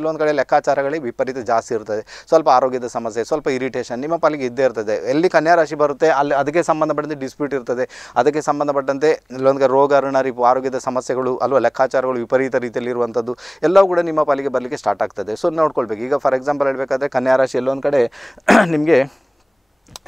ಎಲ್ಲೊಂದು ಕಡೆ ಲೆಕ್ಕಾಚಾರಗಳಿಗೆ ವಿಪರೀತ ಜಾಸ್ತಿ ಇರ್ತದೆ. ಸ್ವಲ್ಪ ಆರೋಗ್ಯದ ಸಮಸ್ಯೆ, ಸ್ವಲ್ಪ ಇರಿಟೇಷನ್ ನಿಮ್ಮ ಪಾಲಿಗೆ ಇದ್ದೇ ಇರ್ತದೆ. ಎಲ್ಲಿ ಕನ್ಯಾ ರಾಶಿ ಬರುತ್ತೆ, ಅಲ್ಲಿ ಅದಕ್ಕೆ ಸಂಬಂಧಪಟ್ಟಂತೆ ಡಿಸ್ಪ್ಯೂಟ್ ಇರ್ತದೆ. ಅದಕ್ಕೆ ಸಂಬಂಧಪಟ್ಟಂತೆ ಇಲ್ಲೊಂದು ರೋಗ ಋಣರಿಪು ಆರೋಗ್ಯದ ಸಮಸ್ಯೆಗಳು, ಅಲ್ವಾ ಲೆಕ್ಕಾಚಾರಗಳು ವಿಪರೀತ ರೀತಿಯಲ್ಲಿ ಇರುವಂಥದ್ದು, ಎಲ್ಲವೂ ಕೂಡ ನಿಮ್ಮ ಪಾಲಿಗೆ ಬರಲಿಕ್ಕೆ ಸ್ಟಾರ್ಟ್ ಆಗ್ತದೆ. ಸೊ ನೋಡ್ಕೊಳ್ಬೇಕು. ಈಗ ಫಾರ್ ಎಕ್ಸಾಂಪಲ್ ಹೇಳಬೇಕಾದ್ರೆ ಕನ್ಯಾ ರಾಶಿ ಎಲ್ಲೊಂದು ಕಡೆ ನಿಮಗೆ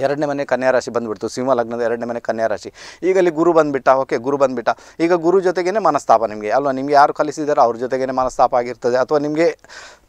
ಎರಡನೇ ಮನೆ ಕನ್ಯಾ ರಾಶಿ ಬಂದುಬಿಡ್ತು. ಸಿಂಹ ಲಗ್ನದ ಎರಡನೇ ಮನೆ ಕನ್ಯಾ ರಾಶಿ. ಈಗ ಅಲ್ಲಿ ಗುರು ಬಂದುಬಿಟ್ಟ, ಓಕೆ, ಗುರು ಬಂದುಬಿಟ್ಟ. ಈಗ ಗುರು ಜೊತೆಗೇ ಮನಸ್ತಾಪ ನಿಮಗೆ. ಅಲ್ವಾ, ನಿಮಗೆ ಯಾರು ಕಲಿಸಿದಾರೋ ಅವ್ರ ಜೊತೆಗೇ ಮನಸ್ತಾಪ ಆಗಿರ್ತದೆ. ಅಥವಾ ನಿಮಗೆ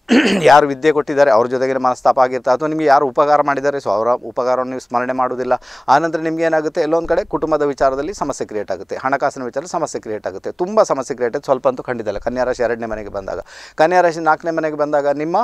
ಯಾರು ವಿದ್ಯೆ ಕೊಟ್ಟಿದ್ದಾರೆ, ಅವ್ರ ಜೊತೆಗೆ ಮನಸ್ತಾಪ ಆಗಿರ್ತಾ ಅಥವಾ ನಿಮಗೆ ಯಾರು ಉಪಕಾರ ಮಾಡಿದ್ದಾರೆ? ಸೊ ಅವರ ಉಪಕಾರವನ್ನು ನೀವು ಸ್ಮರಣೆ ಮಾಡೋದಿಲ್ಲ ಆನಂತರ ನಿಮಗೆ ಏನಾಗುತ್ತೆ? ಎಲ್ಲೊಂದು ಕಡೆ ಕುಟುಂಬದ ವಿಚಾರದಲ್ಲಿ ಸಮಸ್ಯೆ ಕ್ರಿಯೇಟ್ ಆಗುತ್ತೆ. ಹಣಕಾಸಿನ ವಿಚಾರದಲ್ಲಿ ಸಮಸ್ಯೆ ಕ್ರಿಯೇಟ್ ಆಗುತ್ತೆ. ತುಂಬ ಸಮಸ್ಯೆ ಕ್ರಿಯೇಟ್ ಸ್ವಲ್ಪ ಅಂತೂ ಖಂಡಿತ ಇಲ್ಲ. ಕನ್ಯಾ ರಾಶಿ ಎರಡನೇ ಮನೆಗೆ ಬಂದಾಗ. ಕನ್ಯಾ ರಾಶಿ ನಾಲ್ಕನೇ ಮನೆಗೆ ಬಂದಾಗ ನಿಮ್ಮ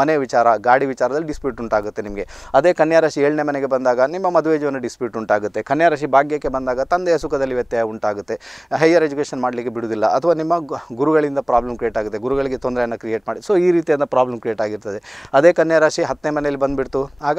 ಮನೆ ವಿಚಾರ, ಗಾಡಿ ವಿಚಾರದಲ್ಲಿ ಡಿಸ್ಪ್ಯೂಟ್ ಉಂಟಾಗುತ್ತೆ ನಿಮಗೆ. ಅದೇ ಕನ್ಯಾ ರಾಶಿ ಏಳನೇ ಮನೆಗೆ ಬಂದಾಗ ನಿಮ್ಮ ಮದುವೆ ಜೀವನ ಡಿಸ್ಪ್ಯೂಟ್ ಉಂಟಾಗುತ್ತೆ. ಕನ್ಯಾ ರಾಶಿ ಭಾಗ್ಯಕ್ಕೆ ಬಂದಾಗ ತಂದೆಯ ಸುಖದಲ್ಲಿ ವ್ಯತ್ಯಯ ಉಂಟಾಗುತ್ತೆ. ಹೈಯರ್ ಎಜುಕೇಷನ್ ಮಾಡಲಿಕ್ಕೆ ಬಿಡುವುದಿಲ್ಲ. ಅಥವಾ ನಿಮ್ಮ ಗುರುಗಳಿಂದ ಪ್ರಾಬ್ಲಮ್ ಕ್ರಿಯೇಟ್ ಆಗುತ್ತೆ. ಗುರುಗಳಿಗೆ ತೊಂದರೆಯನ್ನು ಕ್ರಿಯೇಟ್ ಮಾಡಿ. ಸೊ ಈ ರೀತಿಯಾದ ಪ್ರಾಬ್ಲಮ್ ಕ್ರಿಯೇಟ್ ಆಗಿರ್ತದೆ. ಅದೇ ಕನ್ಯಾ ರಾಶಿ ಹತ್ತನೇ ಮನೆಯಲ್ಲಿ ಬಂದುಬಿಡ್ತು. ಆಗ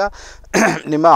ನಿಮ್ಮ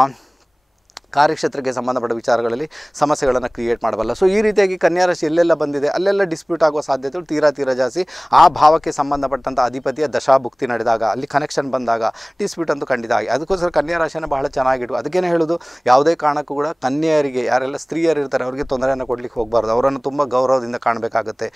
ಕಾರ್ಯಕ್ಷೇತ್ರಕ್ಕೆ ಸಂಬಂಧಪಟ್ಟ ವಿಚಾರಗಳಲ್ಲಿ ಸಮಸ್ಯೆಗಳನ್ನು ಕ್ರಿಯೇಟ್ ಮಾಡಬಲ್ಲ. ಸೊ ಈ ರೀತಿಯಾಗಿ ಕನ್ಯಾ ರಾಶಿ ಎಲ್ಲೆಲ್ಲ ಬಂದಿದೆ, ಅಲ್ಲೆಲ್ಲ ಡಿಸ್ಪ್ಯೂಟ್ ಆಗುವ ಸಾಧ್ಯತೆಗಳು ತೀರಾ ತೀರಾ ಜಾಸ್ತಿ. ಆ ಭಾವಕ್ಕೆ ಸಂಬಂಧಪಟ್ಟಂಥ ಅಧಿಪತಿಯ ದಶಾಭುಕ್ತಿ ನಡೆದಾಗ, ಅಲ್ಲಿ ಕನೆಕ್ಷನ್ ಬಂದಾಗ ಡಿಸ್ಪ್ಯೂಟ್ ಅಂತೂ ಖಂಡಿತ ಆಗಿ. ಅದಕ್ಕೋಸ್ಕರ ಕನ್ಯಾ ರಾಶಿಯನ್ನು ಬಹಳ ಚೆನ್ನಾಗಿಡು. ಅದಕ್ಕೇನೆ ಹೇಳೋದು, ಯಾವುದೇ ಕಾರಣಕ್ಕೂ ಕೂಡ ಕನ್ಯೆಯರಿಗೆ, ಯಾರೆಲ್ಲ ಸ್ತ್ರೀಯರು ಇರ್ತಾರೆ, ಅವರಿಗೆ ತೊಂದರೆಯನ್ನು ಕೊಡ್ಲಿಕ್ಕೆ ಹೋಗಬಾರ್ದು. ಅವರನ್ನು ತುಂಬ ಗೌರವದಿಂದ ಕಾಣಬೇಕಾಗುತ್ತೆ.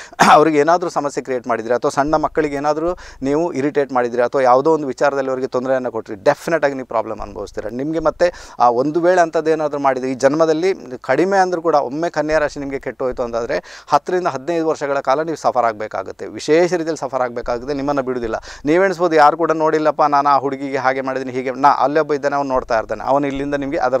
ಅವ್ರಿಗೆ ಏನಾದರೂ ಸಮಸ್ಯೆ ಕ್ರಿಯೇಟ್ ಮಾಡಿದರೆ, ಅಥವಾ ಸಣ್ಣ ಮಕ್ಕಳಿಗೆ ಏನಾದರೂ ನೀವು ಇರಿಟೇಟ್ ಮಾಡಿದರೆ, ಅಥವಾ ಯಾವುದೋ ಒಂದು ವಿಚಾರದಲ್ಲಿ ಅವರಿಗೆ ತೊಂದರೆಯನ್ನು ಕೊಟ್ಟರೆ ಡೆಫಿನೆಟ್ ಆಗಿ ನೀವು ಪ್ರಾಬ್ಲಮ್ ಅನುಭವಿಸ್ತೀರ. ನಿಮಗೆ ಮತ್ತೆ ಆ ಒಂದು ವೇಳೆ ಅಂಥದ್ದು ಏನಾದರೂ ಮಾಡಿದರೆ ಈ ಜನ್ಮದಲ್ಲಿ ಕಡಿಮೆ ಅಂದರೂ ಕೂಡ ಒಮ್ಮೆ ಕನ್ಯಾ ರಾಶಿ ನಿಮಗೆ ಕೆಟ್ಟು ಹೋಯಿತು ಅಂತಂದರೆ ಹತ್ತರಿಂದ ಹದಿನೈದು ವರ್ಷಗಳ ಕಾಲ ನೀವು ಸಫರ್ ಆಗಬೇಕಾಗುತ್ತೆ. ವಿಶೇಷ ರೀತಿಯಲ್ಲಿ ಸಫರ್ ಆಗಬೇಕಾಗುತ್ತೆ. ನಿಮ್ಮನ್ನು ಬಿಡುವುದಿಲ್ಲ. ನೀವೆಣಿಸ್ಬೋದು, ಯಾರು ಕೂಡ ನೋಡಿಲ್ಲಪ್ಪ, ನಾನು ಆ ಹುಡುಗಿಗೆ ಹಾಗೆ ಮಾಡಿದ್ದೀನಿ ಹೀಗೆ ನಾ ಅಲ್ಲೊಬ್ಬ ಇದ್ದಾನೆ, ಅವನು ನೋಡ್ತಾ ಇರ್ತಾನೆ. ಅವನು ಇಲ್ಲಿಂದ ನಿಮಗೆ ಅದರ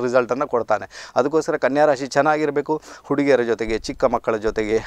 ರಿಸಲ್ಟನ್ನು ಕೊಡ್ತಾನೆ. ಅದಕ್ಕೋಸ್ಕರ ಕನ್ಯಾ ರಾಶಿ ಚೆನ್ನಾಗಿರಬೇಕು. ಹುಡುಗಿಯರ ಜೊತೆಗೆ, ಚಿಕ್ಕ ಮಕ್ಕಳ ಜೊತೆಗೆ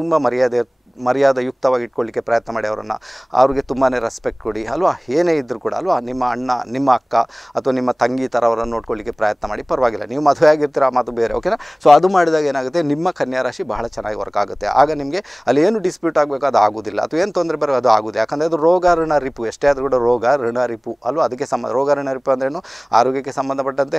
ತುಂಬ ಮರ್ಯಾದೆ ಮರ್ಯಾದೆ ಯುಕ್ತವಾಗಿ ಇಟ್ಕೊಳ್ಳಿಕ್ಕೆ ಪ್ರಯತ್ನ ಮಾಡಿ ಅವರನ್ನು. ಅವ್ರಿಗೆ ತುಂಬಾ ರೆಸ್ಪೆಕ್ಟ್ ಕೊಡಿ. ಅಲ್ವಾ? ಏನೇ ಇದ್ದರೂ ಕೂಡ, ಅಲ್ವಾ? ನಿಮ್ಮ ಅಣ್ಣ, ನಿಮ್ಮ ಅಕ್ಕ ಅಥವಾ ನಿಮ್ಮ ತಂಗಿ ಥರ ಅವರನ್ನು ನೋಡ್ಕೊಳ್ಳಿಕ್ಕೆ ಪ್ರಯತ್ನ ಮಾಡಿ. ಪರವಾಗಿಲ್ಲ ನೀವು ಮದುವೆ ಆಗಿರ್ತೀರ ಮಾತು ಬೇರೆ ಓಕೆನಾ ಸೊ ಅದು ಮಾಡಿದಾಗ ಏನಾಗುತ್ತೆ? ನಿಮ್ಮ ಕನ್ಯಾ ರಾಶಿ ಬಹಳ ಚೆನ್ನಾಗಿ ವರ್ಕ್ ಆಗುತ್ತೆ. ಆಗ ನಿಮಗೆ ಅಲ್ಲಿ ಏನು ಡಿಸ್ಪ್ಯೂಟ್ ಆಗಬೇಕು ಅದು ಆಗೋದಿಲ್ಲ. ಅಥವಾ ಏನು ತೊಂದರೆ ಬರೋ ಅದು ಆಗೋದು ಯಾಕಂದರೆ ಅದು ರೋಗ, ಋಣ ರಿಪು. ಎಷ್ಟೇ ಆದರೂ ಕೂಡ ರೋಗ, ಋಣ ರಿಪು ಅಲ್ವಾ? ಅದಕ್ಕೆ ಸಂಬಂಧ, ರೋಗ, ಋಣ ರಿಪು ಅಂದ್ರೇನು ಆರೋಗ್ಯಕ್ಕೆ ಸಂಬಂಧಪಟ್ಟಂತೆ,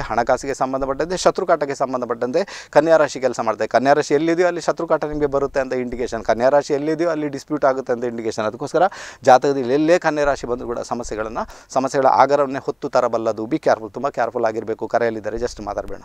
ಹಣಕಾಸಿಗೆ ಸಂಬಂಧಪಟ್ಟಂತೆ, ಶತ್ರುಕಾಟಕ್ಕೆ ಸಂಬಂಧಪಟ್ಟಂತೆ ಕನ್ಯಾ ರಾಶಿ ಕೆಲಸ ಮಾಡ್ತಾರೆ ಕನ್ಯಾ ರಾಶಿ ಎಲ್ಲಿದೆಯೋ ಅಲ್ಲಿ ಶತ್ರುಕಾಟ ನಿಮಗೆ ಬರುತ್ತೆ ಅಂತ ಇಂಡಿಕೇಶನ್ ಕನ್ಯಾ ರಾಶಿ ಎಲ್ಲಿದೆಯೋ ಅಲ್ಲಿ ಡಿಸ್ಪ್ಯೂಟ್ ಆಗುತ್ತೆ ಅಂತ ಇಂಡಿಕೇಶನ್ ಅದಕ್ಕೋಸ್ಕರ ಜಾತಕದಲ್ಲಿ ಎಲ್ಲೇ ಕನ್ಯಾ ರಾಶಿ ಬಂದರೂ ಕೂಡ ಸಮಸ್ಯೆಗಳನ್ನು, ಸಮಸ್ಯೆಗಳ ಆಗರವನ್ನೇ ಹೊತ್ತು ತರಬಲ್ಲದು. ಬಿ ಕೇರ್ಫುಲ್ ತುಂಬ ಕೇರ್ಫುಲ್ ಆಗಿರಬೇಕು. ಕರೆಯಲ್ಲಿದ್ದಾರೆ. ಜಸ್ಟ್ ಮಾತಾಡಬೇಡ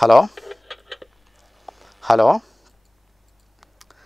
ಹಲೋ? ಹಲೋ?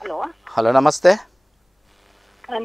ಹಲೋ? ಹಲೋ ನಮಸ್ತೆ.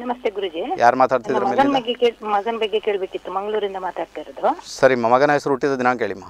ನಮಸ್ತೆ ಗುರುಜಿ. ಯಾರು ಮಾತಾಡ್ತಿದ್ರು ಮಗನ ಬಗ್ಗೆ ಕೇಳ್ ಮಗನ ಬಗ್ಗೆ ಕೇಳ್ಬೇಕಿತ್ತು ಮಂಗಳೂರಿಂದ ಮಾತಾಡ್ತಾ ಇರೋದು. ಸರಿ ಮಗನ ಹೆಸರು ಹುಟ್ಟಿದ ದಿನಾಂಕ ಹೇಳಿಮ್ಮ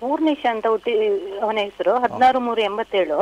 ಪೂರ್ಣೇಶ ಅಂತ ಹುಟ್ಟಿ ಅವನ ಹೆಸರು ಹದಿನಾರು ಮೂರು ಎಂಬತ್ತೇಳು.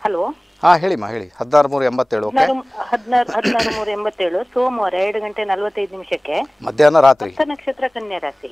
ಹಲೋ? ಹಾಂ ಹೇಳಿಮ್ಮ ಹೇಳಿ. ಹದಿನಾರು ಮೂರು ಎಂಬತ್ತೇಳು ಓಕೆ? ಹದಿನಾರು ಹದಿನಾರು ಮೂರು ಎಂಬತ್ತೇಳು ಸೋಮವಾರ ಎರಡು ಗಂಟೆ ನಲವತ್ತೈದು ನಿಮಿಷಕ್ಕೆ ಮಧ್ಯಾಹ್ನ ರಾತ್ರಿ? ನಕ್ಷತ್ರ ಕನ್ಯಾ ರಾಶಿ.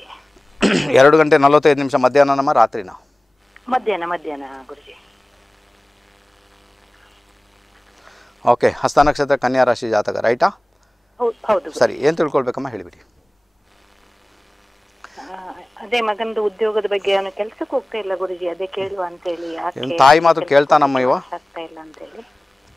ಎರಡು ಗಂಟೆ ನಲವತ್ತೈದು ನಿಮಿಷ ಮಧ್ಯಾಹ್ನ ನಮ್ಮ ನಾವು. ಮಧ್ಯಾಹ್ನ ಮಧ್ಯಾಹ್ನ ಗುರುಜಿ. ಓಕೆ ಹಸ್ತ ನಕ್ಷತ್ರ ಕನ್ಯಾ ರಾಶಿ ಜಾತಕ ರೈಟಾ? ಹೌದು ಹೌದು ಸರಿ ಏನು ತಿಳ್ಕೊಳ್ಬೇಕಮ್ಮ ಹೇಳಿಬಿಡಿ ಅದೇ ಮಗನದು ಉದ್ಯೋಗದ ಬಗ್ಗೆ ಅವನು ಕೆಲಸಕ್ಕೆ ಹೋಗ್ತಾ ಇಲ್ಲ ಗುರುಜಿ ಅದೇ ಕೇಳುವ ಅಂತ ಹೇಳಿ ತಾಯಿ ಮಾತು ಕೇಳ್ತಾನಮ್ಮ ಇವ? ಆಗ್ತಾ ಇಲ್ಲ ಅಂತ ಹೇಳಿ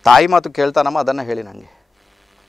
ತಾಯಿ ಮಾತು ಕೇಳ್ತಾನಮ್ಮ ಅದನ್ನ ಹೇಳಿ ನನಗೆ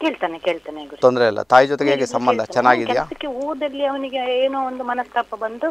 ಕೇಳ್ತಾನೆ ಕೇಳ್ತಾನೆ ಗುರುಜಿ. ತೊಂದರೆ ಇಲ್ಲ. ತಾಯಿ ಜೊತೆಗೆ ಹೇಗೆ ಸಂಬಂಧ. ಚೆನ್ನಾಗಿದೆಯಾ? ಕೆಲ್ಸಕ್ಕೆ ಹೋದಲ್ಲಿ ಅವನಿಗೆ ಏನೋ ಒಂದು ಮನಸ್ತಾಪ ಬಂದು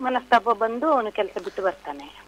ಮನಸ್ತಾಪ ಬಂದು ಅವನು ಕೆಲಸ ಬಿಟ್ಟು ಬರ್ತಾನೆ.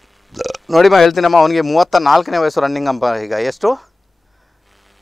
ನೋಡಿಮ್ಮ ಹೇಳ್ತೀನಮ್ಮ ಅವನಿಗೆ ಮೂವತ್ತ ನಾಲ್ಕನೇ ವಯಸ್ಸು ರನ್ನಿಂಗ್ ಅಂಪ ಈಗ. ಎಷ್ಟು?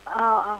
ಆ, ಆ,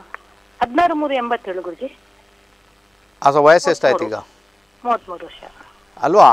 ಹದಿನಾರು ಮೂರು ಎಂಬತ್ತೇಳು ಗುರುಜಿ. ಅದು ವಯಸ್ಸು ಎಷ್ಟಾಯ್ತು ಈಗ? ಮೂವತ್ಮೂರು ವರ್ಷ. ಅಲ್ವಾ?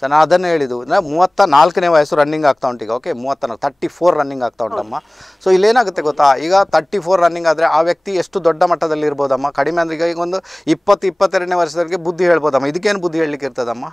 ಸರ್ ನಾನು ಅದನ್ನು ಹೇಳಿದ್ದು. ಮೂವತ್ತ ನಾಲ್ಕನೇ ವಯಸ್ಸು ರನ್ನಿಂಗ್ ಆಗ್ತಾ ಉಂಟು ಓಕೆ ಮೂವತ್ತ ತರ್ಟಿ ಫೋರ್ ರನ್ನಿಂಗ್ ಆಗ್ತಾ ಉಂಟಮ್ಮ ಸೊ ಇಲ್ಲೇನಾಗುತ್ತೆ ಗೊತ್ತಾ? ಈಗ ತರ್ಟಿ ಫೋರ್ ರನ್ನಿಂಗ್ ಆದರೆ ಆ ವ್ಯಕ್ತಿ ಎಷ್ಟು ದೊಡ್ಡ ಮಟ್ಟದಲ್ಲಿ ಇರ್ಬೋದಮ್ಮ ಕಡಿಮೆ ಅಂದರೆ ಈಗ ಈಗ ಒಂದು ಇಪ್ಪತ್ತು, ಇಪ್ಪತ್ತೆರಡನೇ ವರ್ಷದವರೆಗೆ ಬುದ್ಧಿ ಹೇಳ್ಬೋದಮ್ಮ. ಇದಕ್ಕೇನು ಬುದ್ಧಿ ಹೇಳಲಿಕ್ಕೆ ಇರ್ತದಮ್ಮ?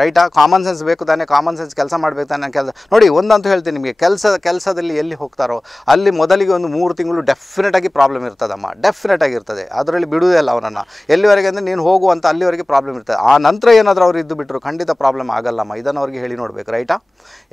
ರೈಟಾ ಕಾಮನ್ ಸೆನ್ಸ್ ಬೇಕು ತಾನೇ ಕಾಮನ್ ಸೆನ್ಸ್ ಕೆಲಸ ಮಾಡಬೇಕು ತಾನೆ ಕೆಲಸ. ನೋಡಿ, ಒಂದಂತೂ ಹೇಳ್ತೀನಿ ನಿಮಗೆ, ಕೆಲಸ, ಕೆಲಸದಲ್ಲಿ ಎಲ್ಲಿ ಹೋಗ್ತಾರೋ, ಅಲ್ಲಿ ಮೊದಲಿಗೆ ಒಂದು ಮೂರು ತಿಂಗಳು ಡೆಫಿನೆಟ್ ಆಗಿ ಪ್ರಾಬ್ಲಮ್ ಇರ್ತದಮ್ಮ ಡೆಫಿನೆಟ್ ಆಗಿ ಇರ್ತದೆ. ಅದರಲ್ಲಿ ಬಿಡುವುದೇ ಅಲ್ಲ ಅವನನ್ನು. ಎಲ್ಲಿವರೆಗೆ ಅಂದರೆ ನೀನು ಹೋಗುವಂತ ಅಲ್ಲಿವರೆಗೆ ಪ್ರಾಬ್ಲಮ್ ಇರ್ತದೆ. ಆ ನಂತರ ಏನಾದರೂ ಅವ್ರು ಇದ್ದು ಬಿಟ್ಟರು ಖಂಡಿತ ಪ್ರಾಬ್ಲಮ್ ಆಗಲ್ಲಮ್ಮ. ಇದನ್ನು ಅವ್ರಿಗೆ ಹೇಳಿ ನೋಡ್ಬೇಕು ರೈಟಾ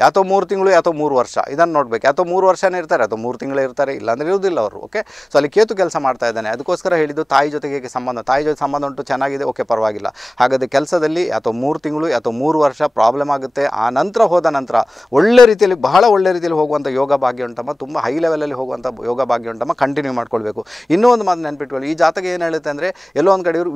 ಯಾತೋ ಮೂರು ತಿಂಗಳು, ಯಾತೋ ಮೂರು ವರ್ಷ, ಇದನ್ನು ನೋಡ್ಬೇಕು. ಯಾತೋ ಮೂರು ವರ್ಷನೇ ಇರ್ತಾರೆ ಅಥವಾ ಮೂರು ತಿಂಗಳು ಇರ್ತಾರೆ, ಇಲ್ಲಾಂದರೆ ಇರುವುದಿಲ್ಲ ಅವರು ಓಕೆ ಸೊ ಅಲ್ಲಿ ಕೇತು ಕೆಲಸ ಮಾಡ್ತಾ ಇದ್ದಾನೆ. ಅದಕ್ಕೋಸ್ಕರ ಹೇಳಿದ್ದು ತಾಯಿ ಜೊತೆಗೆ ಸಂಬಂಧ, ತಾಯಿ ಜೊತೆ ಸಂಬಂಧ ಉಂಟು, ಚೆನ್ನಾಗಿದೆ ಓಕೆ ಪರವಾಗಿಲ್ಲ. ಹಾಗಾದರೆ ಕೆಲಸದಲ್ಲಿ ಅಥವಾ ಮೂರು ತಿಂಗಳು ಅಥವಾ ಮೂರು ವರ್ಷ ಪ್ರಾಬ್ಲಮ್ ಆಗುತ್ತೆ. ಆ ನಂತರ ಹೋದ ನಂತರ ಒಳ್ಳೆ ರೀತಿಯಲ್ಲಿ, ಬಹಳ ಒಳ್ಳೆ ರೀತಿಯಲ್ಲಿ ಹೋಗುವಂಥ ಯೋಗ ಭಾಗ್ಯ ಉಂಟಮ್ಮ. ತುಂಬ ಹೈ ಲೆವೆಲಲ್ಲಿ ಹೋಗುವಂಥ ಯೋಗ ಭಾಗ್ಯ ಉಂಟಮ್ಮ. ಕಂಟಿನ್ಯೂ ಮಾಡ್ಕೊಳ್ಬೇಕು. ಇನ್ನೂ ಒಂದು ಮಾತು ನೆನ್ಪಿಟ್ಕೊಳ್ಳಿ ಈ ಜಾತಕ ಏನು ಹೇಳುತ್ತೆ ಅಂದರೆ, ಎಲ್ಲೋ ಒಂದು ಕಡೆ ಇವರು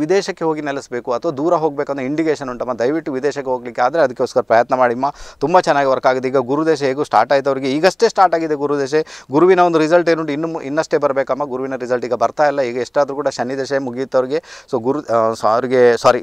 ವಿದೇಶಕ್ಕೆ ಹೋಗಿ ನೆಲೆಸಬೇಕು ಅಥವಾ ದೂರ ಹೋಗಬೇಕು ಅನ್ನೋ ಇಂಡಿಕೇಶನ್ ಉಂಟಮ್ಮ. ದಯವಿಟ್ಟು ವಿದೇಶಕ್ಕೆ ಹೋಗ್ಲಿಕ್ಕೆ ಆದರೆ ಅದಕ್ಕೋಸ್ಕರ ಪ್ರಯತ್ನ ಮಾಡಿಮ್ಮ. ತುಂಬ ಚೆನ್ನಾಗಿ ವರ್ಕ್ ಆಗಿದೆ. ಈಗ ಗುರುದೇಶ ಹೇಗೂ ಸ್ಟಾರ್ಟ್ ಆಯ್ತು ಅವರಿಗೆ ಈಗಷ್ಟೇ ಸ್ಟಾರ್ಟ್ ಆಗಿದೆ ಗುರುದೇಶ. ಗುರುವಿನ ಒಂದು ರಿಸಲ್ಟ್ ಏನುಂಟು ಇನ್ನು ಇನ್ನಷ್ಟೇ ಬರಬೇಕಮ್ಮ. ಗುರುವಿನ ರಿಸಲ್ಟ್ ಈಗ ಬರ್ತಾ ಇಲ್ಲ. ಈಗ ಎಷ್ಟಾದರೂ ಕೂಡ ಶನಿ ದೇಶ ಮುಗಿಯುತ್ತವ್ರಿಗೆ. ಸೊ ಗುರು ಅವರಿಗೆ ಸಾರಿ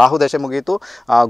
ರಾಹು ದಶೆ ಮುಗೀತು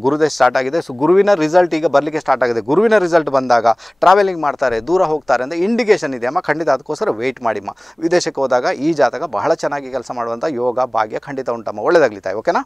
ಗುರುದೇ ಸ್ಟಾರ್ಟ್ ಆಗಿದೆ. ಸೊ ಗುರುವಿನ ರಿಸಲ್ಟ್ ಈಗ ಬರಲಿಕ್ಕೆ ಸ್ಟಾರ್ಟ್ ಆಗಿದೆ. ಗುರುವಿನ ರಿಸಲ್ಟ್ ಬಂದಾಗ ಟ್ರಾವೆಲಿಂಗ್ ಮಾಡ್ತಾರೆ ದೂರ ಹೋಗ್ತಾರೆ ಅಂದರೆ ಇಂಡಿಕೇಶನ್ ಇದೆಯಮ್ಮ ಖಂಡಿತ ಅದಕ್ಕೋಸ್ಕರ ವೆಯ್ಟ್ ಮಾಡಿಮ್ಮ. ವಿದೇಶಕ್ಕೆ ಹೋದಾಗ ಈ ಜಾತಕ ಬಹಳ ಚೆನ್ನಾಗಿ ಕೆಲಸ ಮಾಡುವಂಥ ಯೋಗ ಭಾಗ್ಯ ಖಂಡಿತ ಉಂಟಮ್ಮ. ಒಳ್ಳೆಯದಾಗಲಿ ತಾಯಿ ಓಕೆನಾ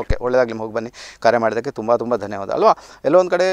ಓಕೆ ಒಳ್ಳೆಯದಾಗಲಿ ಹೋಗಿ ಬನ್ನಿ. ಕರೆ ಮಾಡಿದ್ದಕ್ಕೆ ತುಂಬ ತುಂಬ ಧನ್ಯವಾದ. ಅಲ್ವಾ? ಎಲ್ಲೋ ಒಂದು ಕಡೆ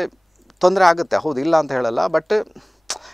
ತೊಂದರೆ ಆಗುತ್ತೆ. ಹೌದು ಇಲ್ಲ ಅಂತ ಹೇಳಲ್ಲ ಬಟ್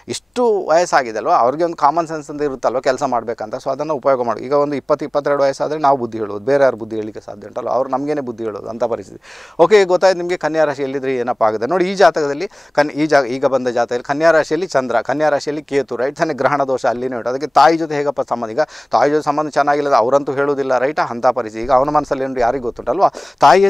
ಇಷ್ಟು ವಯಸ್ಸಾಗಿದೆಲ್ವೋ ಅವ್ರಿಗೆ ಒಂದು ಕಾಮನ್ ಸೆನ್ಸ್ ಅಂತ ಇರುತ್ತಲ್ವ ಕೆಲಸ ಮಾಡಬೇಕಂತ? ಸೊ ಅದನ್ನು ಉಪಯೋಗ ಮಾಡಿ. ಈಗ ಒಂದು ಇಪ್ಪತ್ತು, ಇಪ್ಪತ್ತೆರಡು ವಯಸ್ಸಾದರೆ ನಾವು ಬುದ್ಧಿ ಹೇಳೋದು. ಬೇರೆ ಯಾರು ಬುದ್ಧಿ ಹೇಳಿಕ್ಕೆ ಸಾಧ್ಯ ಉಂಟಲ್ಲ ಅವ್ರು ನಮಗೇನೆ ಬುದ್ಧಿ ಹೇಳೋದು ಅಂತ ಪರಿಸ್ಥಿತಿ. ಓಕೆ ಈಗ ಗೊತ್ತಾಯ್ತು ನಿಮಗೆ ಕನ್ಯಾ ರಾಶಿ ಎಲ್ಲಿದ್ರೆ ಏನಪ್ಪ ಆಗುತ್ತೆ? ನೋಡಿ, ಈ ಜಾತಕದಲ್ಲಿ ಕನ್, ಈ ಜಾ, ಈಗ ಬಂದ ಜಾತಕದಲ್ಲಿ ಕನ್ಯಾ ರಾಶಿಯಲ್ಲಿ ಚಂದ್ರ, ಕನ್ಯಾ ರಾಶಿಯಲ್ಲಿ ಕೇತು ರೈಟ್ ತಾನೇ ಗ್ರಹಣ ದೋಷ ಅಲ್ಲಿನೇ ಉಂಟು. ಅದಕ್ಕೆ ತಾಯಿ ಜೊತೆ ಹೇಗಪ್ಪ ಸಂಬಂಧ? ಈಗ ತಾಯಿ ಜೊತೆ ಸಂಬಂಧ ಚೆನ್ನಾಗಿಲ್ಲ ಅವರಂತೂ ಹೇಳೋದಿಲ್ಲ ರೈಟ್ ಅಂಥ ಪರಿಸ್ಥಿತಿ. ಈಗ ಅವನ ಮನಸ್ಸಲ್ಲಿ ಏನು ಯಾರಿಗೆ ಗೊತ್ತುಂಟಲ್ವ? ತಾಯಿಯ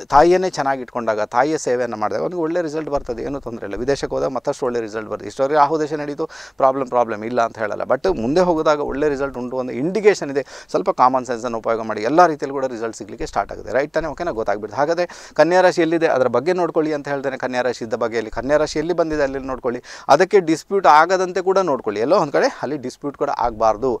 ತಾಯಿಯನ್ನೇ ಚೆನ್ನಾಗಿ ಇಟ್ಕೊಂಡಾಗ, ತಾಯಿಯ ಸೇವೆಯನ್ನು ಮಾಡಿದಾಗ ಅವನಿಗೆ ಒಳ್ಳೆ ರಿಸಲ್ಟ್ ಬರ್ತದೆ. ಏನೂ ತೊಂದರೆ ಇಲ್ಲ. ವಿದೇಶಕ್ಕೆ ಹೋದಾಗ ಮತ್ತಷ್ಟು ಒಳ್ಳೆ ರಿಸಲ್ಟ್ ಬರ್ತದೆ. ಇಷ್ಟವರೆಗೆ ಆಹು ದೇಶ ನಡೀತು ಪ್ರಾಬ್ಲಮ್ ಪ್ರಾಬ್ಲಮ್ ಇಲ್ಲ ಅಂತ ಹೇಳಲ್ಲ. ಬಟ್ ಮುಂದೆ ಹೋಗೋದಾಗ ಒಳ್ಳೆ ರಿಸಲ್ಟ್ ಉಂಟು ಒಂದು ಇಂಡಿಕೇಷನ್ ಇದೆ. ಸ್ವಲ್ಪ ಕಾಮನ್ ಸೆನ್ಸನ್ನು ಉಪಯೋಗ ಮಾಡಿ. ಎಲ್ಲ ರೀತಿಯಲ್ಲಿ ಕೂಡ ರಿಸಲ್ಟ್ ಸಿಗಲಿಕ್ಕೆ ಸ್ಟಾರ್ಟ್ ಆಗುತ್ತೆ. ರೈಟ್ ತಾನೇ? ಓಕೆನಾ ಗೊತ್ತಾಗ್ಬಿಡುತ್ತೆ ಹಾಗಾದರೆ ಕನ್ಯಾ ರಾಶಿ ಎಲ್ಲಿದೆ? ಅದರ ಬಗ್ಗೆ ನೋಡ್ಕೊಳ್ಳಿ ಅಂತ ಹೇಳ್ತೇನೆ. ಕನ್ಯಾ ರಾಶಿ ಇದ್ದ ಬಗ್ಗೆಯಲ್ಲಿ ಕನ್ಯಾ ರಾಶಿ ಎಲ್ಲಿ ಬಂದಿದೆ ಅಲ್ಲಿ ನೋಡ್ಕೊಳ್ಳಿ. ಅದಕ್ಕೆ ಡಿಸ್ಪ್ಯೂಟ್ ಆಗದಂತೆ ಕೂಡ ನೋಡ್ಕೊಳ್ಳಿ. ಎಲ್ಲೋ ಒಂದು ಕಡೆ ಅಲ್ಲಿ ಡಿಸ್ಪ್ಯೂಟ್ ಕೂಡ ಆಗಬಾರ್ದು.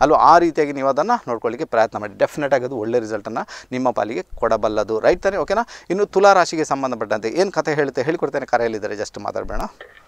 ಅಲ್ಲೂ ಆ ರೀತಿಯಾಗಿ ನೀವು ಅದನ್ನು ನೋಡ್ಕೊಳ್ಳಿಕ್ಕೆ ಪ್ರಯತ್ನ ಮಾಡಿ. ಡೆಫಿನೆಟ್ ಆಗಿ ಅದು ಒಳ್ಳೆ ರಿಸಲ್ಟನ್ನು ನಿಮ್ಮ ಪಾಲಿಗೆ ಕೊಡಬಲ್ಲದು. ರೈಟ್ ತಾನೇ? ಓಕೆನಾ ಇನ್ನು ತುಲಾ ರಾಶಿಗೆ ಸಂಬಂಧಪಟ್ಟಂತೆ ಏನು ಕಥೆ ಹೇಳುತ್ತೆ? ಹೇಳಿಕೊಡ್ತೇನೆ. ಕರೆಯಲ್ಲಿದ್ದಾರೆ. ಜಸ್ಟ್ ಮಾತಾಡಬೇಡ.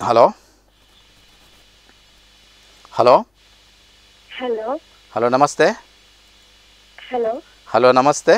ಹಲೋ ಹಲೋ ಹಲೋ ಹಲೋ ನಮಸ್ತೆ ಹಲೋ ಹಲೋ ನಮಸ್ತೆ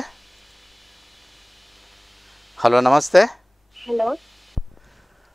ಹಲೋ ನಮಸ್ತೆ ಹಲೋ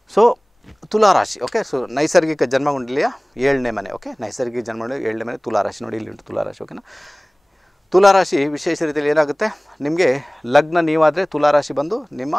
ಸೊ ತುಲಾರಾಶಿ ಓಕೆ ಸೊ ನೈಸರ್ಗಿಕ ಜನ್ಮಗುಂಡಲಿಯ ಏಳನೇ ಮನೆ ಓಕೆ ನೈಸರ್ಗಿಕ ಜನ್ಮಗುಂಡ ಏಳನೇ ಮನೆ ತುಲಾರಾಶಿ ನೋಡಿ ಇಲ್ಲಿ ಉಂಟು ತುಲಾರಾಶಿ ಓಕೆನಾ ತುಲಾರಾಶಿ ವಿಶೇಷ ರೀತಿಯಲ್ಲಿ ಏನಾಗುತ್ತೆ? ನಿಮಗೆ ಲಗ್ನ ನೀವಾದರೆ ತುಲಾರಾಶಿ ಬಂದು ನಿಮ್ಮ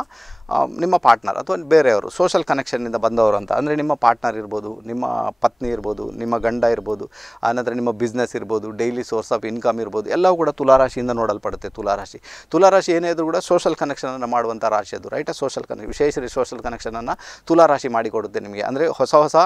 ನಿಮ್ಮ ಪಾರ್ಟ್ನರ್ ಅಥವಾ ಬೇರೆಯವರು ಸೋಷಲ್ ಕನೆಕ್ಷನ್ನಿಂದ ಬಂದವರು ಅಂತ. ಅಂದರೆ ನಿಮ್ಮ ಪಾರ್ಟ್ನರ್ ಇರ್ಬೋದು, ನಿಮ್ಮ ಪತ್ನಿ ಇರ್ಬೋದು, ನಿಮ್ಮ ಗಂಡ ಇರ್ಬೋದು ಆನಂತರ ನಿಮ್ಮ ಬಿಸ್ನೆಸ್ ಇರ್ಬೋದು ಡೈಲಿ ಸೋರ್ಸ್ ಆಫ್ ಇನ್ಕಮ್ ಇರ್ಬೋದು, ಎಲ್ಲವೂ ಕೂಡ ತುಲಾರಾಶಿಯಿಂದ ನೋಡಲ್ಪಡುತ್ತೆ ತುಲಾರಾಶಿ. ತುಲಾರಾಶಿ ಏನೇ ಇದ್ರೂ ಕೂಡ ಸೋಷಲ್ ಕನೆಕ್ಷನನ್ನು ಮಾಡುವಂಥ ರಾಶಿ ಅದು ರೈಟ್ ಸೋಷಲ್ ಕನೆಕ್ಷನ್ ವಿಶೇಷ ಸೋಷಲ್ ಕನೆಕ್ಷನನ್ನು ತುಲಾರಾಶಿ ಮಾಡಿಕೊಡುತ್ತೆ ನಿಮಗೆ. ಅಂದರೆ ಹೊಸ ಹೊಸ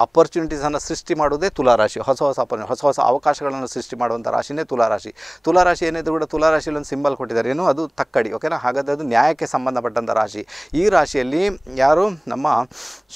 ಅಪರ್ಚುನಿಟೀಸನ್ನು ಸೃಷ್ಟಿ ಮಾಡೋದೇ ತುಲಾರಾಶಿ ಹೊಸ ಹೊಸ ಅಪರ್ ಹೊಸ ಹೊಸ ಅವಕಾಶಗಳನ್ನು ಸೃಷ್ಟಿ ಮಾಡುವಂಥ ರಾಶಿನೇ ತುಲಾರಾಶಿ ತುಲಾರಾಶಿ ಏನಿದ್ರು ಕೂಡ ತುಲಾರಾಶಿಯಲ್ಲಿ ಒಂದು ಸಿಂಬಲ್ ಕೊಟ್ಟಿದ್ದಾರೆ. ಏನು? ಅದು ತಕ್ಕಡಿ ಓಕೆನಾ ಹಾಗಾದರೆ ಅದು ನ್ಯಾಯಕ್ಕೆ ಸಂಬಂಧಪಟ್ಟಂಥ ರಾಶಿ. ಈ ರಾಶಿಯಲ್ಲಿ ಯಾರು? ನಮ್ಮ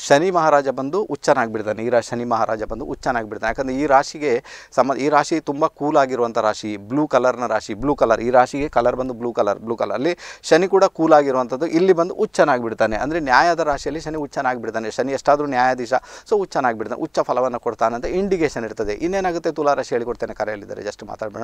ಶನಿ ಮಹಾರಾಜ ಬಂದು ಉಚ್ಚನಾಗಿಬಿಡ್ತಾನೆ ಈ ರಾಶಿ ಶನಿ ಮಹಾರಾಜ ಬಂದು ಉಚ್ಚನಾಗಿಬಿಡ್ತಾನೆ ಯಾಕಂದರೆ ಈ ರಾಶಿಗೆ ಸಂಬಂಧ ಈ ರಾಶಿ ತುಂಬ ಕೂಲ್ ಆಗಿರುವಂಥ ರಾಶಿ. ಬ್ಲೂ ಕಲರ್ನ ರಾಶಿ. ಬ್ಲೂ ಕಲರ್ ಈ ರಾಶಿಗೆ ಕಲರ್ ಬಂದು ಬ್ಲೂ ಕಲರ್ ಬ್ಲೂ ಕಲರ್ ಅಲ್ಲಿ ಶನಿ ಕೂಡ ಕೂಲ್ ಆಗಿರುವಂಥದ್ದು ಇಲ್ಲಿ ಬಂದು ಉಚ್ಚನಾಗಿಬಿಡ್ತಾನೆ ಅಂದರೆ ನ್ಯಾಯದ ರಾಶಿಯಲ್ಲಿ ಶನಿ ಉಚ್ಚನಾಗಿಬಿಡ್ತಾನೆ ಶನಿ ಎಷ್ಟಾದರೂ ನ್ಯಾಯಾಧೀಶ ಸೊ ಉಚ್ಚನಾಗಿಬಿಡ್ತಾನೆ ಉಚ್ಚ ಫಲವನ್ನು ಕೊಡ್ತಾನೆ ಅಂತ ಇಂಡಿಕೇಶನ್ ಇರ್ತದೆ. ಇನ್ನೇನಾಗುತ್ತೆ? ತುಲಾರಾಶಿ ಹೇಳಿಕೊಡ್ತೇನೆ ಕರೆಯಲ್ಲಿದ್ದಾರೆ. ಜಸ್ಟ್ ಮಾತಾಡಬೇಡ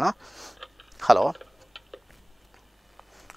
ಹಲೋ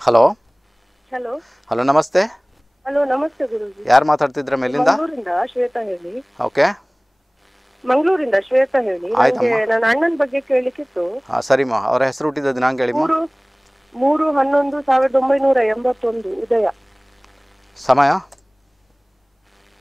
ಹಲೋ ಹಲೋ ಹಲೋ ನಮಸ್ತೆ. ಹಲೋ ನಮಸ್ತೆ ಗುರುಜಿ. ಯಾರು ಮಾತಾಡ್ತಿದ್ರ ಮೇಲಿಂದ? ಶ್ವೇತಾ ಹೇಳಿ. ಓಕೆ ಮಂಗಳೂರಿಂದ ಶ್ವೇತಾ ಹೇಳಿ. ನನ್ನ ಅಣ್ಣನ ಬಗ್ಗೆ ಕೇಳಲಿಕ್ಕಿತ್ತು ಸರಿ ಮಾ ಅವರ ಹೆಸರು ಹುಟ್ಟಿದ ದಿನಾಂಕ ಹೇಳಿ ಮೂರು ಮೂರು ಹನ್ನೊಂದು ಸಾವಿರದ ಒಂಬೈನೂರ ಎಂಬತ್ತೊಂದು ಉದಯ. ಸಮಯ?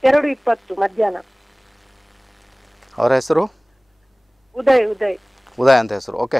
ಎರಡು ಇಪ್ಪತ್ತು ಮಧ್ಯಾಹ್ನ. ಅವರ ಹೆಸರು? ಉದಯ್ ಉದಯ್. ಉದಯ ಅಂತ ಹೆಸರು. ಓಕೆ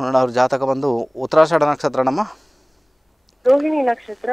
ನೋಡೋಣ ಅವ್ರ ಜಾತಕ ಬಂದು ಉತ್ತರಾಷಾಢ ನಕ್ಷತ್ರ ನಮ್ಮ ರೋಹಿಣಿ ನಕ್ಷತ್ರ.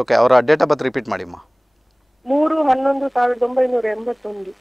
ಓಕೆ ಅವರ ಡೇಟ್ ಆಫ್ ಬರ್ತ್ ರಿಪೀಟ್ ಮಾಡಿಮ್ಮ. ಮೂರು ಹನ್ನೊಂದು ಸಾವಿರದ ಒಂಬೈನೂರ ಎಂಬತ್ತೊಂದು.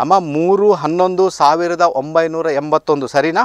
ಅಮ್ಮ ಮೂರು ಹನ್ನೊಂದು ಸಾವಿರದ ಒಂಬೈನೂರ ಎಂಬತ್ತೊಂದು. ಸರಿನಾ?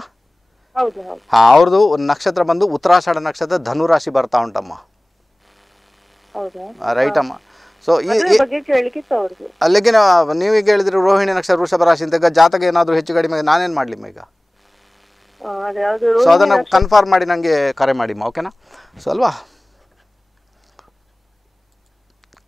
ಹೌದು ಹೌದು. ಹಾಂ ಅವ್ರದ್ದು ನಕ್ಷತ್ರ ಬಂದು ಉತ್ತರಾಷಾಢ ನಕ್ಷತ್ರ ಧನುರಾಶಿ ಬರ್ತಾ ಉಂಟಮ್ಮ. ಹೌದಾ? ರೈಟ್ ಅಮ್ಮ. ಸೊ ಈ ಅಲ್ಲಿಗೆ ನೀವು ಈಗ ಹೇಳಿದ್ರೆ ರೋಹಿಣಿ ನಕ್ಷತ್ರ ವೃಷಭ ರಾಶಿ ಅಂತ ಈಗ ಜಾತಕ ಏನಾದರೂ ಹೆಚ್ಚು ಕಡಿಮೆ ನಾನೇನ್ ಮಾಡಲಿ ಈಗ ಸೊ ಅದನ್ನ ಕನ್ಫರ್ಮ್ ಮಾಡಿ ನನಗೆ ಕರೆ ಮಾಡಿಮ್ಮ ಓಕೆನಾ ಸೊ ಅಲ್ವಾ?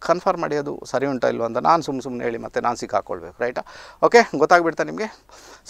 ಕನ್ಫರ್ಮ್ ಮಾಡಿ ಅದು ಸರಿ ಉಂಟಾ ಇಲ್ವ ಅಂತ ನಾನು ಸುಮ್ಮನೆ ಸುಮ್ಮನೆ ಹೇಳಿ ಮತ್ತೆ ನಾನು ಸಿಕ್ಕಾಕೊಳ್ಬೇಕು ರೈಟಾ ಓಕೆ ಗೊತ್ತಾಗ್ಬಿಡ್ತಾ ನಿಮಗೆ?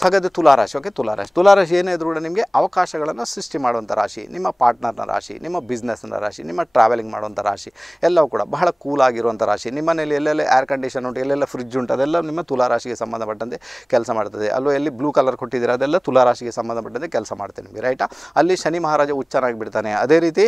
ಹಾಗಾದ್ರೆ ತುಲಾರಾಶಿ ಓಕೆ ತುಲಾರಾಶಿ. ತುಲಾರಾಶಿ ಏನೇ ಇದ್ರೂ ಕೂಡ ನಿಮಗೆ ಅವಕಾಶಗಳನ್ನು ಸೃಷ್ಟಿ ಮಾಡುವಂಥ ರಾಶಿ, ನಿಮ್ಮ ಪಾರ್ಟ್ನರ್ನ ರಾಶಿ, ನಿಮ್ಮ ಬಿಸ್ನೆಸ್ನ ರಾಶಿ, ನಿಮ್ಮ ಟ್ರಾವೆಲಿಂಗ್ ಮಾಡುವಂಥ ರಾಶಿ, ಎಲ್ಲವೂ ಕೂಡ ಬಹಳ ಕೂಲ್ ಆಗಿರುವಂಥ ರಾಶಿ. ನಿಮ್ಮ ಮನೇಲಿ ಎಲ್ಲೆಲ್ಲ ಏರ್ ಕಂಡೀಷನ್ ಉಂಟು, ಎಲ್ಲೆಲ್ಲ ಫ್ರಿಜ್ ಉಂಟು, ಅದೆಲ್ಲ ನಿಮ್ಮ ತುಲಾರಾಶಿಗೆ ಸಂಬಂಧಪಟ್ಟಂತೆ ಕೆಲಸ ಮಾಡ್ತದೆ. ಅಲ್ಲೋ ಎಲ್ಲಿ ಬ್ಲೂ ಕಲರ್ ಕೊಟ್ಟಿದ್ದೀರ, ಅದೆಲ್ಲ ತುಲಾರಾಶಿಗೆ ಸಂಬಂಧಪಟ್ಟಂತೆ ಕೆಲಸ ಮಾಡ್ತೇನೆ ನಿಮಗೆ ರೈಟಾ ಅಲ್ಲಿ ಶನಿ ಮಹಾರಾಜ ಹುಚ್ಚನಾಗಿ ಬಿಡ್ತಾನೆ ಅದೇ ರೀತಿ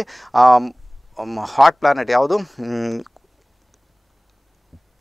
ಹಾಟ್ ಪ್ಲಾನೆಟ್ ಯಾವುದು?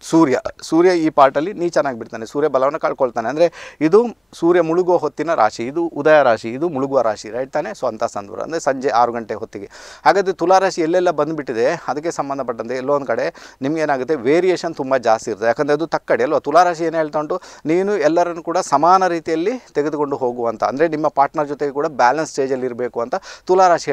ಸೂರ್ಯ ಸೂರ್ಯ ಈ ಪಾರ್ಟಲ್ಲಿ ನೀಚನಾಗಿ ಬಿಡ್ತಾನೆ ಸೂರ್ಯ ಬಲವನ್ನು ಕಳ್ಕೊಳ್ತಾನೆ ಅಂದರೆ ಇದು ಸೂರ್ಯ ಮುಳುಗುವ ಹೊತ್ತಿನ ರಾಶಿ, ಇದು ಉದಯ ರಾಶಿ, ಇದು ಮುಳುಗುವ ರಾಶಿ ರೈಟ್ ತಾನೆ? ಸೊ ಅಂತ ಸಂದರ್ಭ ಅಂದರೆ ಸಂಜೆ ಆರು ಗಂಟೆ ಹೊತ್ತಿಗೆ. ಹಾಗಾದರೆ ತುಲಾರಾಶಿ ಎಲ್ಲೆಲ್ಲ ಬಂದುಬಿಟ್ಟಿದೆ, ಅದಕ್ಕೆ ಸಂಬಂಧಪಟ್ಟಂತೆ ಎಲ್ಲೋ ಒಂದು ಕಡೆ ನಿಮ್ಗೆ ಏನಾಗುತ್ತೆ ವೇರಿಯೇಷನ್ ತುಂಬ ಜಾಸ್ತಿ ಇರುತ್ತೆ ಯಾಕಂದರೆ ಅದು ತಕ್ಕಡಿ ಅಲ್ವಾ? ತುಲಾರಾಶಿ ಏನು ಹೇಳ್ತಾ ಉಂಟು, ನೀನು ಎಲ್ಲರನ್ನು ಕೂಡ ಸಮಾನ ರೀತಿಯಲ್ಲಿ ತೆಗೆದುಕೊಂಡು ಹೋಗುವಂಥ ಅಂದರೆ ನಿಮ್ಮ ಪಾರ್ಟ್ನರ್ ಜೊತೆಗೆ ಕೂಡ ಬ್ಯಾಲೆನ್ಸ್ ಸ್ಟೇಜಲ್ಲಿ ಇರಬೇಕು ಅಂತ ತುಲಾರಾಶಿ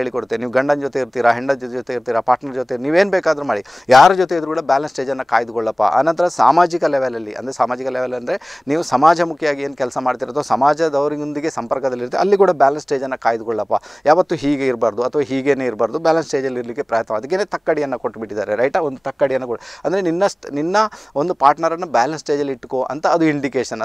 ಹೇಳಿಕೊಡುತ್ತೆ. ನೀವು ಗಂಡನ ಜೊತೆ ಇರ್ತೀರಾ ಜೊತೆ ಜೊತೆ ಇರ್ತೀರಾ ಪಾರ್ಟ್ನರ್ ಜೊತೆ, ನೀವೇನು ಬೇಕಾದರೂ ಮಾಡಿ. ಯಾರ ಜೊತೆ ಇದ್ರೂ ಕೂಡ ಬ್ಯಾಲೆನ್ಸ್ ಸ್ಟೇಜನ್ನು ಕಾಯ್ದುಕೊಳ್ಳಪ್ಪ. ಆನಂತರ ಸಾಮಾಜಿಕ ಲೆವೆಲಲ್ಲಿ ಅಂದರೆ ಸಾಮಾಜಿಕ ಲೆವೆಲ್ ಅಂದರೆ ನೀವು ಸಮಾಜಮುಖಿಯಾಗಿ ಏನು ಕೆಲಸ ಮಾಡ್ತಿರೋದು, ಸಮಾಜದವರಿಗೊಂದಿಗೆ ಸಂಪರ್ಕದಲ್ಲಿರುತ್ತೆ, ಅಲ್ಲಿ ಕೂಡ ಬ್ಯಾಲೆನ್ಸ್ ಸ್ಟೇಜನ್ನು ಕಾಯ್ದುಕೊಳ್ಳಪ್ಪ. ಯಾವತ್ತೂ ಹೀಗೆ ಇರಬಾರ್ದು, ಅಥವಾ ಹೀಗೇನೇ ಇರಬಾರ್ದು ಬ್ಯಾಲೆನ್ಸ್ ಸ್ಟೇಜಲ್ಲಿ ಇರಲಿಕ್ಕೆ ಪ್ರಯತ್ನ ಅದಕ್ಕೇ ತಕ್ಕಡಿಯನ್ನು ಕೊಟ್ಟುಬಿಟ್ಟಿದ್ದಾರೆ ರೈಟಾ ಒಂದು ತಕ್ಕಡಿಯನ್ನು ಕೊಟ್ಟು ಅಂದರೆ ನಿನ್ನ ನಿನ್ನ ಒಂದು ಪಾರ್ಟ್ನರನ್ನು ಬ್ಯಾಲೆನ್ಸ್ ಸ್ಟೇಜಲ್ಲಿ ಇಟ್ಕೋ ಅಂತ ಅದು ಇಂಡಿಕೇಶನ್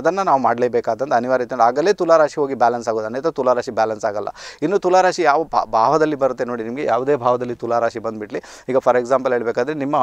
ಅದನ್ನು ನಾವು ಮಾಡಲೇಬೇಕಾದಂಥ ಅನಿವಾರ್ಯತೆ ಆಗಲೇ ತುಲಾರಾಶಿ ಹೋಗಿ ಬ್ಯಾಲೆನ್ಸ್ ಆಗೋದು ಅನ್ನೇ ತುಲಾರಾಶಿ ಬ್ಯಾಲೆನ್ಸ್ ಆಗಲ್ಲ. ಇನ್ನು ತುಲಾರಾಶಿ ಯಾವ ಭಾವದಲ್ಲಿ ಬರುತ್ತೆ ನೋಡಿ, ನಿಮಗೆ ಯಾವುದೇ ಭಾವದಲ್ಲಿ ತುಲಾರಾಶಿ ಬಂದ್ಬಿಟ್ಲಿ ಈಗ ಫಾರ್ ಎಕ್ಸಾಂಪಲ್ ಹೇಳಬೇಕಾದ್ರೆ ನಿಮ್ಮ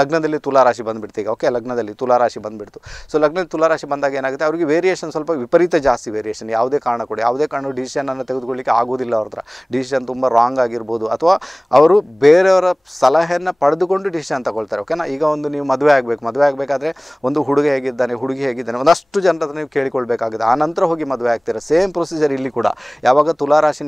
ಲಗ್ನದಲ್ಲಿ ತುಲಾರಾಶಿ ಬಂದುಬಿಡ್ತೀಗ ಓಕೆ ಲಗ್ನದಲ್ಲಿ ತುಲಾರಾಶಿ ಬಂದುಬಿಡ್ತು. ಸೊ ಲಗ್ನದಲ್ಲಿ ತುಲಾರಾಶಿ ಬಂದಾಗ ಏನಾಗುತ್ತೆ? ಅವರಿಗೆ ವೇರಿಯೇಷನ್ ಸ್ವಲ್ಪ ವಿಪರೀತ ಜಾಸ್ತಿ ವೇರಿಯೇಷನ್ ಯಾವುದೇ ಕಾರಣ ಕೊಡಿ, ಯಾವುದೇ ಕಾರಣ ಡಿಸಿಷನನ್ನು ತೆಗೆದುಕೊಳ್ಳಿಕ್ಕೆ ಆಗೋದಿಲ್ಲ ಅವ್ರ ಹತ್ರ. ಡಿಸಿಷನ್ ತುಂಬ ರಾಂಗ್ ಆಗಿರ್ಬೋದು. ಅಥವಾ ಅವರು ಬೇರೆಯವರ ಸಲಹೆಯನ್ನು ಪಡೆದುಕೊಂಡು ಡಿಸಿಷನ್ ತಗೊಳ್ತಾರೆ. ಓಕೆನಾ ಈಗ ಒಂದು ನೀವು ಮದುವೆ ಆಗಬೇಕು. ಮದುವೆ ಆಗಬೇಕಾದ್ರೆ ಒಂದು ಹುಡುಗ ಹೇಗಿದ್ದಾನೆ, ಹುಡುಗಿ ಹೇಗಿದ್ದಾನೆ, ಒಂದಷ್ಟು ಜನರ ನೀವು ಕೇಳಿಕೊಳ್ಬೇಕಾಗಿದೆ ಆ ನಂತರ ಹೋಗಿ ಮದುವೆ ಆಗ್ತೀರ? ಸೇಮ್ ಪ್ರೊಸೀಜರ್ ಇಲ್ಲಿ ಕೂಡ. ಯಾವಾಗ ತುಲಾರಾಶಿ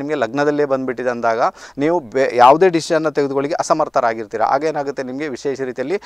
ನಿಮಗೆ ಲಗ್ನದಲ್ಲೇ ಬಂದುಬಿಟ್ಟಿದೆ ಅಂದಾಗ ನೀವು ಬೇ, ಯಾವುದೇ ಡಿಸಿಷನ್ನ ತೆಗೆದುಕೊಳ್ಳಿಕ್ಕೆ ಅಸಮರ್ಥರಾಗಿರ್ತೀರ? ಆಗೇನಾಗುತ್ತೆ ನಿಮಗೆ ವಿಶೇಷ ರೀತಿಯಲ್ಲಿ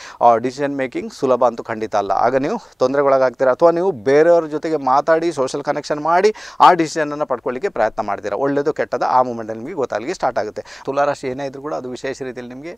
ಡಿಸಿಷನ್ ಮೇಕಿಂಗ್ ಸುಲಭ ಅಂತೂ ಖಂಡಿತ ಅಲ್ಲ. ಆಗ ನೀವು ತೊಂದರೆಗೊಳಗಾಗ್ತೀರಾ? ಅಥವಾ ನೀವು ಬೇರೆಯವ್ರ ಜೊತೆಗೆ ಮಾತಾಡಿ ಸೋಷಲ್ ಕನೆಕ್ಷನ್ ಮಾಡಿ, ಆ ಡಿಸಿಷನನ್ನು ಪಡ್ಕೊಳ್ಳಿಕ್ಕೆ ಪ್ರಯತ್ನ ಮಾಡ್ತೀರಾ? ಒಳ್ಳೆಯದು ಕೆಟ್ಟದ ಆ ಮೂಮೆಂಟಲ್ಲಿ ನಿಮಗೆ ಗೊತ್ತಾಗಲಿಕ್ಕೆ ಸ್ಟಾರ್ಟ್ ಆಗುತ್ತೆ. ತುಲಾರಾಶಿ ಏನೇ ಇದ್ರೂ ಕೂಡ ಅದು ವಿಶೇಷ ರೀತಿಯಲ್ಲಿ ನಿಮಗೆ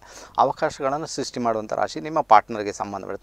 ಅವಕಾಶಗಳನ್ನು ಸೃಷ್ಟಿ ಮಾಡುವಂಥ ರಾಶಿ ನಿಮ್ಮ ಪಾರ್ಟ್ನರ್ಗೆ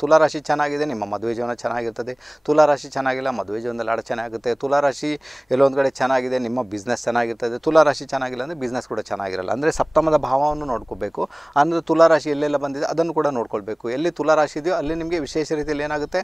ತುಲಾ ತುಲಾರಾಶಿ ಚೆನ್ನಾಗಿದೆ, ನಿಮ್ಮ ಮದುವೆ ಜೀವನ ಚೆನ್ನಾಗಿರ್ತದೆ. ತುಲಾರಾಶಿ ಚೆನ್ನಾಗಿಲ್ಲ, ಮದುವೆ ಜೀವನದಲ್ಲಿ ಅಡಚಣೆ ಆಗುತ್ತೆ ತುಲಾರಾಶಿ ಎಲ್ಲೊಂದು ಕಡೆ ಚೆನ್ನಾಗಿದೆ, ನಿಮ್ಮ ಬಿಸ್ನೆಸ್ ಚೆನ್ನಾಗಿರ್ತದೆ. ತುಲಾರಾಶಿ ಚೆನ್ನಾಗಿಲ್ಲ ಅಂದರೆ ಬಿಸ್ನೆಸ್ ಕೂಡ ಚೆನ್ನಾಗಿರಲ್ಲ. ಅಂದರೆ ಸಪ್ತಮದ ಭಾವವನ್ನು ನೋಡ್ಕೋಬೇಕು. ಅಂದರೆ ತುಲಾರಾಶಿ ಎಲ್ಲೆಲ್ಲ ಬಂದಿದೆ ಅದನ್ನು ಕೂಡ ನೋಡ್ಕೊಳ್ಬೇಕು. ಎಲ್ಲಿ ತುಲಾರಾಶಿ ಇದೆಯೋ ಅಲ್ಲಿ ನಿಮಗೆ ವಿಶೇಷ ರೀತಿಯಲ್ಲಿ ಏನಾಗುತ್ತೆ?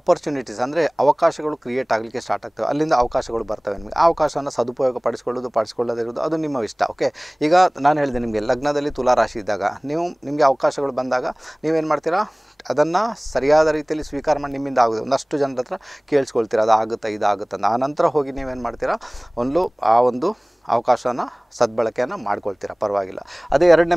ಅಪರ್ಚುನಿಟೀಸ್ ಅಂದರೆ ಅವಕಾಶಗಳು ಕ್ರಿಯೇಟ್ ಆಗಲಿಕ್ಕೆ ಸ್ಟಾರ್ಟ್ ಆಗ್ತವೆ. ಅಲ್ಲಿಂದ ಅವಕಾಶಗಳು ಬರ್ತವೆ ನಿಮಗೆ. ಆ ಅವಕಾಶವನ್ನು ಸದುಪಯೋಗ ಪಡಿಸ್ಕೊಳ್ಳೋದು ಪಡಿಸ್ಕೊಳ್ಳೋದಿರೋದು ಅದು ನಿಮ್ಮ ಇಷ್ಟ. ಓಕೆ ಈಗ ನಾನು ಹೇಳಿದೆ ನಿಮಗೆ, ಲಗ್ನದಲ್ಲಿ ತುಲಾರಾಶಿ ಇದ್ದಾಗ, ನೀವು, ನಿಮಗೆ ಅವಕಾಶಗಳು ಬಂದಾಗ ನೀವೇನು ಮಾಡ್ತೀರಾ? ಅದನ್ನು ಸರಿಯಾದ ರೀತಿಯಲ್ಲಿ ಸ್ವೀಕಾರ ಮಾಡಿ ನಿಮ್ಮಿಂದ ಆಗೋದು. ಒಂದಷ್ಟು ಜನರ ಹತ್ರ ಕೇಳಿಸ್ಕೊಳ್ತೀರಾ ಅದು ಆಗುತ್ತಾ ಇದಾಗುತ್ತಾ. ಆ ನಂತರ ಹೋಗಿ ನೀವೇನು ಮಾಡ್ತೀರಾ? ಒಂದು, ಆ ಒಂದು ಅವಕಾಶನ ಸದ್ಬಳಕೆಯನ್ನು ಮಾಡ್ಕೊಳ್ತೀರ? ಪರವಾಗಿಲ್ಲ. ಅದೇ ಎರಡನೇ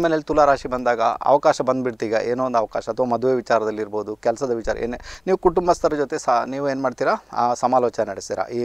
ಮನೇಲಿ ತುಲಾರಾಶಿ ಬಂದಾಗ ಅವಕಾಶ ಬಂದುಬಿಡ್ತೀಗ ಏನೋ ಒಂದು ಅವಕಾಶ ಅಥವಾ ಮದುವೆ ವಿಚಾರದಲ್ಲಿರ್ಬೋದು, ಕೆಲಸದ ವಿಚಾರ. ಏನೇ, ನೀವು ಕುಟುಂಬಸ್ಥರ ಜೊತೆ ಸಹ ನೀವು ಏನು ಮಾಡ್ತೀರಾ? ಸಮಾಲೋಚನೆ ನಡೆಸ್ತೀರಾ? ಈ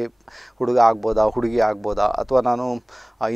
ಹುಡುಗ ಆಗ್ಬೋದಾ? ಹುಡುಗಿ ಆಗ್ಬೋದಾ? ಅಥವಾ ನಾನು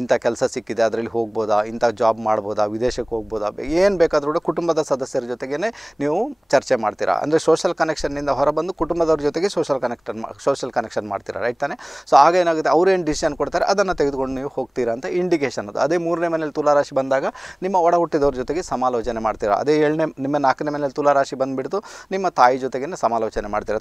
ಇಂಥ ಕೆಲಸ ಸಿಕ್ಕಿದೆ, ಅದರಲ್ಲಿ ಹೋಗ್ಬೋದಾ? ಇಂಥ ಜಾಬ್ ಮಾಡ್ಬೋದಾ? ವಿದೇಶಕ್ಕೆ ಹೋಗ್ಬೋದಾ? ಏನು ಬೇಕಾದರೂ ಕೂಡ ಕುಟುಂಬದ ಸದಸ್ಯರ ಜೊತೆಗೇ ನೀವು ಚರ್ಚೆ ಮಾಡ್ತೀರಾ. ಅಂದರೆ ಸೋಷಲ್ ಕನೆಕ್ಷನ್ನಿಂದ ಹೊರಬಂದು ಕುಟುಂಬದವ್ರ ಜೊತೆಗೆ ಸೋಷಲ್ ಕನೆಕ್ಷನ್ ಸೋಷಲ್ ಕನೆಕ್ಷನ್ ಮಾಡ್ತೀರಾ ರೈಟ್ ತಾನೆ? ಸೊ ಆಗ ಏನಾಗುತ್ತೆ? ಅವ್ರೇನು ಡಿಸಿಷನ್ ಕೊಡ್ತಾರೆ? ಅದನ್ನು ತೆಗೆದುಕೊಂಡು ನೀವು ಹೋಗ್ತೀರಾ ಅಂತ ಇಂಡಿಕೇಶನ್ ಅದು. ಅದೇ ಮೂರನೇ ಮನೇಲಿ ತುಲಾರಾಶಿ ಬಂದಾಗ ನಿಮ್ಮ ಒಡ ಹುಟ್ಟಿದವ್ರ ಜೊತೆಗೆ ಸಮಾಲೋಚನೆ ಮಾಡ್ತೀರಾ. ಅದೇ ಏಳನೇ, ನಿಮ್ಮ ನಾಲ್ಕನೇ ಮನೇಲಿ ತುಲಾರಾಶಿ ಬಂದುಬಿಡ್ತು, ನಿಮ್ಮ ತಾಯಿ ಜೊತೆಗೇ ಸಮಾಲೋಚನೆ ಮಾಡ್ತೀರಾ.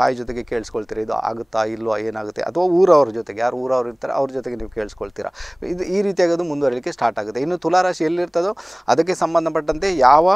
ತಾಯಿ ಜೊತೆಗೆ ಕೇಳಿಸ್ಕೊಳ್ತೀರಾ, ಇದು ಆಗುತ್ತಾ ಇಲ್ಲವೋ ಏನಾಗುತ್ತೆ? ಅಥವಾ ಊರವ್ರ ಜೊತೆಗೆ, ಯಾರು ಊರವ್ರು ಇರ್ತಾರೆ, ಅವ್ರ ಜೊತೆಗೆ ನೀವು ಕೇಳಿಸ್ಕೊಳ್ತೀರಾ. ಇದು ಈ ರೀತಿಯಾಗಿ ಅದು ಮುಂದುವರಿಲಿಕ್ಕೆ ಸ್ಟಾರ್ಟ್ ಆಗುತ್ತೆ. ಇನ್ನು ತುಲಾರಾಶಿ ಎಲ್ಲಿರ್ತದೋ, ಅದಕ್ಕೆ ಸಂಬಂಧಪಟ್ಟಂತೆ ಯಾವ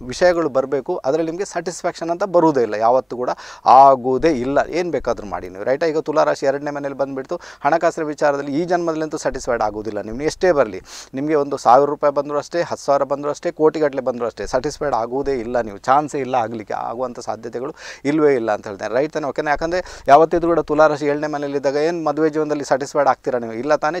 ವಿಷಯಗಳು ಬರಬೇಕು, ಅದರಲ್ಲಿ ನಿಮಗೆ ಸ್ಯಾಟಿಸ್ಫ್ಯಾಕ್ಷನ್ ಅಂತ ಬರುವುದೇ ಇಲ್ಲ. ಯಾವತ್ತೂ ಕೂಡ ಆಗೋದೇ ಇಲ್ಲ. ಏನು ಬೇಕಾದರೂ ಮಾಡಿ ನೀವು ರೈಟ್ ಈಗ ತುಲಾರಾಶಿ ಎರಡನೇ ಮನೇಲಿ ಬಂದುಬಿಡ್ತು. ಹಣಕಾಸಿನ ವಿಚಾರದಲ್ಲಿ ಈ ಜನ್ಮದಲ್ಲಂತೂ ಸ್ಯಾಟಿಸ್ಫೈಡ್ ಆಗೋದಿಲ್ಲ ನೀವು ಎಷ್ಟೇ ಬರಲಿ, ನಿಮಗೆ ಒಂದು ಸಾವಿರ ರೂಪಾಯಿ ಬಂದರೂ ಅಷ್ಟೇ, ಹತ್ತು ಸಾವಿರ ಬಂದರೂ ಅಷ್ಟೇ, ಕೋಟಿಗಟ್ಟಲೆ ಬಂದರೂ ಅಷ್ಟೇ ಸ್ಯಾಟಿಸ್ಫೈಡ್ ಆಗುವುದೇ ಇಲ್ಲ ನೀವು ಚಾನ್ಸೇ ಇಲ್ಲ ಆಗಲಿಕ್ಕೆ, ಆಗುವಂಥ ಸಾಧ್ಯತೆಗಳು ಇಲ್ಲವೇ ಇಲ್ಲ ಅಂತ ಹೇಳ್ತಾರೆ. ರೈಟ್ ತಾನೆ? ಓಕೆನಾ ಯಾಕಂದರೆ ಯಾವತ್ತಿದ್ರು ಕೂಡ ತುಲಾರಾಶಿ ಏಳನೇ ಮನೆಯಲ್ಲಿದ್ದಾಗ ಏನು ಮದುವೆ ಜೀವನದಲ್ಲಿ ಸ್ಯಾಟಿಸ್ಫೈಡ್ ಆಗ್ತೀರಾ ನೀವು? ಇಲ್ಲ ತಾನೇ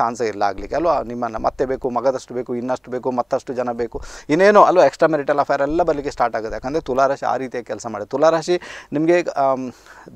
ಚಾನ್ಸೇ ಇಲ್ಲ ಆಗಲಿಕ್ಕೆ. ಅಲ್ವಾ? ನಿಮ್ಮನ್ನು ಮತ್ತೆ ಬೇಕು, ಮಗದಷ್ಟು ಬೇಕು, ಇನ್ನಷ್ಟು ಬೇಕು, ಮತ್ತಷ್ಟು ಜನ ಬೇಕು, ಇನ್ನೇನೋ, ಅಲ್ವಾ ಎಕ್ಸ್ಟ್ರಾ ಮೆರಿಟಲ್ ಅಫೇರ್ ಎಲ್ಲ ಬರಲಿಕ್ಕೆ ಸ್ಟಾರ್ಟ್ ಆಗುತ್ತೆ. ಯಾಕಂದರೆ ತುಲಾರಾಶಿ ಆ ರೀತಿಯ ಕೆಲಸ ಮಾಡಿ ತುಲಾರಾಶಿ ನಿಮಗೆ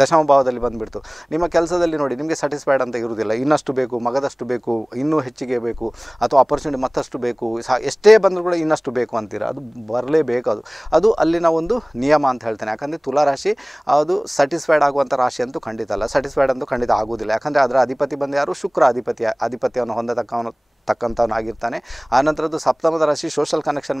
ದಶಮ ಭಾವದಲ್ಲಿ ಬಂದುಬಿಡ್ತು. ನಿಮ್ಮ ಕೆಲಸದಲ್ಲಿ ನೋಡಿ, ನಿಮಗೆ ಸ್ಯಾಟಿಸ್ಫೈಡ್ ಅಂತ ಇರುವುದಿಲ್ಲ. ಇನ್ನಷ್ಟು ಬೇಕು, ಮಗದಷ್ಟು ಬೇಕು, ಇನ್ನೂ ಹೆಚ್ಚಿಗೆ ಬೇಕು ಅಥವಾ ಅಪರ್ಚುನಿಟಿ ಮತ್ತಷ್ಟು ಬೇಕು ಎಷ್ಟೇ ಬಂದರೂ ಕೂಡ ಇನ್ನಷ್ಟು ಬೇಕು ಅಂತೀರ? ಅದು ಬರಲೇಬೇಕು ಅದು. ಅದು ಅಲ್ಲಿನ ಒಂದು ನಿಯಮ ಅಂತ ಹೇಳ್ತೇನೆ. ಯಾಕಂದರೆ ತುಲಾರಾಶಿ ಅದು ಸ್ಯಾಟಿಸ್ಫೈಡ್ ಆಗುವಂಥ ರಾಶಿ ಅಂತೂ ಖಂಡಿತ ಅಲ್ಲ. ಸ್ಯಾಟಿಸ್ಫೈಡ್ ಅಂತೂ ಖಂಡಿತ ಆಗೋದಿಲ್ಲ ಯಾಕಂದರೆ ಅದರ ಅಧಿಪತಿ ಬಂದು ಯಾರು? ಶುಕ್ರ ಅಧಿಪತಿ, ಅಧಿಪತಿಯನ್ನು ಹೊಂದತಕ್ಕವನು ತಕ್ಕಂಥವನಾಗಿರ್ತಾನೆ. ಆನಂತರದ್ದು ಸಪ್ತಮದ ರಾಶಿ ಸೋಷಲ್ ಕನೆಕ್ಷನ್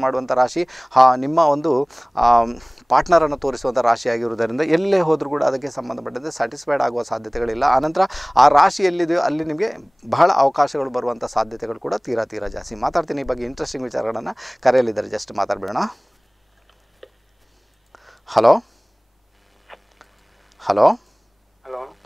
ಮಾಡುವಂಥ ರಾಶಿ. ಆ, ನಿಮ್ಮ ಒಂದು ಪಾರ್ಟ್ನರನ್ನು ತೋರಿಸುವಂಥ ರಾಶಿಯಾಗಿರುವುದರಿಂದ ಎಲ್ಲೇ ಹೋದರೂ ಕೂಡ ಅದಕ್ಕೆ ಸಂಬಂಧಪಟ್ಟಂತೆ ಸ್ಯಾಟಿಸ್ಫೈಡ್ ಆಗುವ ಸಾಧ್ಯತೆಗಳಿಲ್ಲ. ಆನಂತರ ಆ ರಾಶಿ ಎಲ್ಲಿದೆಯೋ ಅಲ್ಲಿ ನಿಮಗೆ ಬಹಳ ಅವಕಾಶಗಳು ಬರುವಂಥ ಸಾಧ್ಯತೆಗಳು ಕೂಡ ತೀರಾ ತೀರಾ ಜಾಸ್ತಿ. ಮಾತಾಡ್ತೀನಿ ಈ ಬಗ್ಗೆ ಇಂಟ್ರೆಸ್ಟಿಂಗ್ ವಿಚಾರಗಳನ್ನು. ಕರೆಯಲಿದ್ದಾರೆ ಜಸ್ಟ್ ಮಾತಾಡಬೇಡ ಹಲೋ? ಹಲೋ? ಹಲೋ?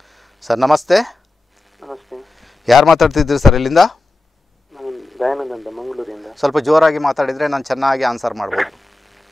ಸರ್ ನಮಸ್ತೆ. ನಮಸ್ತೆ. ಯಾರು ಮಾತಾಡ್ತಿದ್ದೀರಿ ಸರ್ ಇಲ್ಲಿಂದ? ದಯಾನಂದ್ ಅಂತ ಮಂಗಳೂರಿಂದ. ಸ್ವಲ್ಪ ಜೋರಾಗಿ ಮಾತಾಡಿದರೆ ನಾನು ಚೆನ್ನಾಗಿ ಆನ್ಸರ್ ಮಾಡ್ಬೋದು.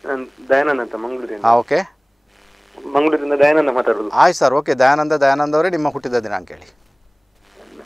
ನಾನು ದಯಾನಂದ್ ಅಂತ ಮಂಗಳೂರಿಂದ. ಹಾಂ ಓಕೆ ಮಂಗಳೂರಿಂದ ದಯಾನಂದ ಮಾತಾಡೋದು. ಆಯ್ತು ಸರ್ ಓಕೆ ದಯಾನಂದ ದಯಾನಂದ ಅವರೇ ನಿಮ್ಮ ಹುಟ್ಟಿದ ದಿನಾಂಕ ಹೇಳಿ.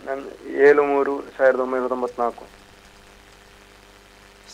ನಾನು ಏಳು ಮೂರು ಸಾವಿರದ ಒಂಬೈನೂರ ತೊಂಬತ್ನಾಲ್ಕು.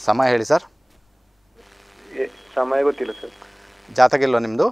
ಸಮಯ ಹೇಳಿ ಸರ್ ಸಮಯ ಗೊತ್ತಿಲ್ಲ ಸರ್ ಜಾತಕ ಇಲ್ವಾ ನಿಮ್ಮದು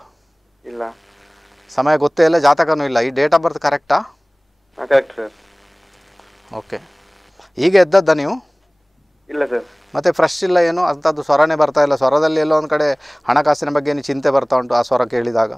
ಇಲ್ಲ. ಸಮಯ ಗೊತ್ತೇ ಇಲ್ಲ ಜಾತಕನೂ ಇಲ್ಲ. ಈ ಡೇಟ್ ಆಫ್ ಬರ್ತ್ ಕರೆಕ್ಟಾ ಕರೆಕ್ಟ್ ಸರ್ ಓಕೆ ಈಗ ಎದ್ದದ್ದ ನೀವು? ಇಲ್ಲ ಸರ್. ಮತ್ತೆ ಫ್ರೆಶ್ ಇಲ್ಲ ಏನು? ಅಂಥದ್ದು ಸ್ವರನೇ ಬರ್ತಾ ಇಲ್ಲ. ಸ್ವರದಲ್ಲಿ ಎಲ್ಲೋ ಒಂದು ಕಡೆ ಹಣಕಾಸಿನ ಬಗ್ಗೆ ಏನು ಚಿಂತೆ ಬರ್ತಾ ಉಂಟು ಆ ಸ್ವರ ಕೇಳಿದಾಗ.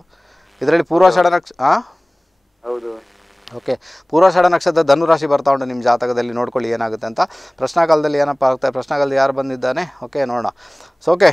ಇದರಲ್ಲಿ ಪೂರ್ವಾಷಾಢ ನಕ್ಷ ಹಾಂ ಹೌದು. ಓಕೆ. ಪೂರ್ವಾಷಾಢ ನಕ್ಷತ್ರ ಧನುರಾಶಿ ಬರ್ತಾ ಉಂಟು. ನಿಮ್ಮ ಜಾತಕದಲ್ಲಿ ನೋಡ್ಕೊಳ್ಳಿ ಏನಾಗುತ್ತೆ ಅಂತ. ಪ್ರಶ್ನಾಕಾಲದಲ್ಲಿ ಏನಪ್ಪ ಆಗ್ತದೆ ಪ್ರಶ್ನಾಕಾಲದಲ್ಲಿ ಯಾರು ಬಂದಿದ್ದಾನೆ? ಓಕೆ ನೋಡೋಣ. ಸೊ ಓಕೆ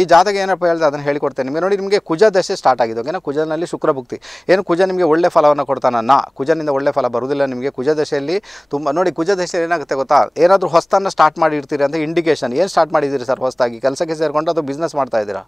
ಈ ಜಾತಕ ಏನಪ್ಪ ಹೇಳಿದೆ ಅದನ್ನು ಹೇಳಿಕೊಡ್ತೇನೆ. ನಿಮಗೆ ನೋಡಿ ನಿಮಗೆ ಕುಜ ದಶೆ ಸ್ಟಾರ್ಟ್ ಆಗಿದೆ ಓಕೆನಾ? ಕುಜನಲ್ಲಿ ಶುಕ್ರ ಭುಕ್ತಿ. ಏನು ಕುಜ ನಿಮಗೆ ಒಳ್ಳೆ ಫಲವನ್ನು ಕೊಡ್ತಾನನ್ನ ಕುಜನಿಂದ ಒಳ್ಳೆ ಫಲ ಬರುವುದಿಲ್ಲ ನಿಮಗೆ. ಕುಜ ದಶೆಯಲ್ಲಿ ತುಂಬ ನೋಡಿ ಕುಜ ದಶೆಯಲ್ಲಿ ಏನಾಗುತ್ತೆ ಗೊತ್ತಾ? ಏನಾದರೂ ಹೊಸ್ತನ್ನು ಸ್ಟಾರ್ಟ್ ಮಾಡಿರ್ತೀರಿ ಅಂತ ಇಂಡಿಕೇಶನ್ ಏನು ಸ್ಟಾರ್ಟ್ ಮಾಡಿದ್ದೀರಿ ಸರ್ ಹೊಸ್ತಾಗಿ ಕೆಲಸಕ್ಕೆ ಸೇರಿಕೊಂಡು ಅದು ಬಿಸ್ನೆಸ್ ಮಾಡ್ತಾ ಇದ್ದೀರಾ?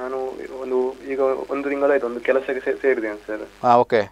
ನಾನು ಒಂದು ಈಗ ಒಂದು ತಿಂಗಳಾಯ್ತು ಒಂದು ಕೆಲಸಕ್ಕೆ ಸೇರಿದ್ದೇನೆ ಸರ್. ಹಾಂ ಓಕೆ.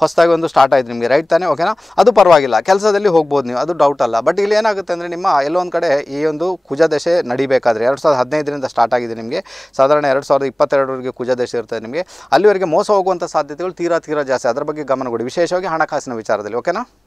ಹೊಸದಾಗಿ ಒಂದು ಸ್ಟಾರ್ಟ್ ಆಯ್ತು ನಿಮಗೆ ರೈಟ್ ತಾನೇ? ಓಕೆನಾ ಅದು ಪರವಾಗಿಲ್ಲ. ಕೆಲಸದಲ್ಲಿ ಹೋಗ್ಬೋದು ನೀವು, ಅದು ಡೌಟ್ ಅಲ್ಲ. ಬಟ್ ಇಲ್ಲಿ ಏನಾಗುತ್ತೆ ಅಂದರೆ ನಿಮ್ಮ ಎಲ್ಲೊಂದು ಕಡೆ ಈ ಒಂದು ಕುಜ ದಶೆ ನಡಿಬೇಕಾದ್ರೆ, ಎರಡು ಸಾವಿರದ ಹದಿನೈದರಿಂದ ಸ್ಟಾರ್ಟ್ ಆಗಿದೆ ನಿಮಗೆ. ಸಾಧಾರಣ ಎರಡು ಸಾವಿರದ ಇಪ್ಪತ್ತೆರಡರವರೆಗೆ ಕುಜ ದಶೆ ಇರ್ತದೆ ನಿಮಗೆ. ಅಲ್ಲಿವರೆಗೆ ಮೋಸ ಹೋಗುವಂಥ ಸಾಧ್ಯತೆಗಳು ತೀರಾ ತೀರಾ ಜಾಸ್ತಿ. ಅದರ ಬಗ್ಗೆ ಗಮನ ಕೊಡಿ. ವಿಶೇಷವಾಗಿ ಹಣಕಾಸಿನ ವಿಚಾರದಲ್ಲಿ ಓಕೆನಾ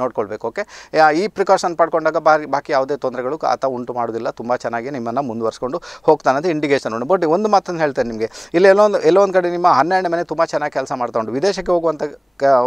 ನೋಡ್ಕೊಳ್ಬೇಕು ಓಕೆ ಈ ಪ್ರಿಕಾಷನ್ ಪಡ್ಕೊಂಡಾಗ ಬಾರಿ, ಬಾಕಿ ಯಾವುದೇ ತೊಂದರೆಗಳು ಆತ ಉಂಟು ಮಾಡೋದಿಲ್ಲ ತುಂಬ ಚೆನ್ನಾಗಿ ನಿಮ್ಮನ್ನು ಮುಂದುವರ್ಸ್ಕೊಂಡು ಅಂತ ಇಂಡಿಕೇಶನ್ ಉಂಟು. ಬಟ್ ಒಂದು ಮಾತನ್ನು ಹೇಳ್ತೇನೆ ನಿಮಗೆ. ಇಲ್ಲಿ ಎಲ್ಲೊಂದು ಎಲ್ಲೊಂದು ಕಡೆ ನಿಮ್ಮ ಹನ್ನೆರಡು ಮನೆ ತುಂಬ ಚೆನ್ನಾಗಿ ಕೆಲಸ ಮಾಡ್ತಾ ಉಂಟು. ವಿದೇಶಕ್ಕೆ ಹೋಗುವಂಥ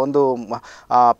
ಒಂದು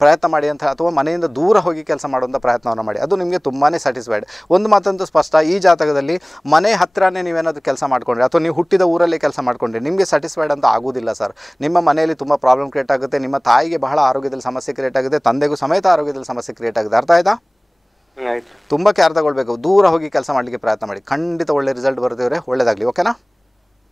ಪ್ರಯತ್ನ ಮಾಡಿ ಅಂತ, ಅಥವಾ ಮನೆಯಿಂದ ದೂರ ಹೋಗಿ ಕೆಲಸ ಮಾಡುವಂಥ ಪ್ರಯತ್ನವನ್ನು ಮಾಡಿ. ಅದು ನಿಮಗೆ ತುಂಬಾ ಸ್ಯಾಟಿಸ್ಫೈಡ್ ಒಂದು ಮಾತಂತೂ ಸ್ಪಷ್ಟ. ಈ ಜಾತಕದಲ್ಲಿ ಮನೆ ಹತ್ತಿರನೇ ನೀವೇನಾದರೂ ಕೆಲಸ ಮಾಡ್ಕೊಂಡ್ರೆ, ಅಥವಾ ನೀವು ಹುಟ್ಟಿದ ಊರಲ್ಲೇ ಕೆಲಸ ಮಾಡ್ಕೊಂಡ್ರೆ, ನಿಮಗೆ ಸ್ಯಾಟಿಸ್ಫೈಡ್ ಅಂತ ಆಗೋದಿಲ್ಲ ಸರ್ ನಿಮ್ಮ ಮನೆಯಲ್ಲಿ ತುಂಬ ಪ್ರಾಬ್ಲಮ್ ಕ್ರಿಯೇಟ್ ಆಗುತ್ತೆ. ನಿಮ್ಮ ತಾಯಿಗೆ ಬಹಳ ಆರೋಗ್ಯದಲ್ಲಿ ಸಮಸ್ಯೆ ಕ್ರಿಯೇಟ್ ಆಗುತ್ತೆ. ತಂದೆಗೂ ಸಮೇತ ಆರೋಗ್ಯದಲ್ಲಿ ಸಮಸ್ಯೆ ಕ್ರಿಯೇಟ್ ಆಗಿದೆ. ಅರ್ಥ ಆಯ್ತಾ? ತುಂಬ ಕೇರ್ ತಗೊಳ್ಬೇಕು ದೂರ ಹೋಗಿ ಕೆಲಸ ಮಾಡಲಿಕ್ಕೆ ಪ್ರಯತ್ನ ಮಾಡಿ. ಖಂಡಿತ ಒಳ್ಳೆ ರಿಸಲ್ಟ್ ಬರ್ತೀವ್ರೆ ಒಳ್ಳೇದಾಗಲಿ. ಓಕೆನಾ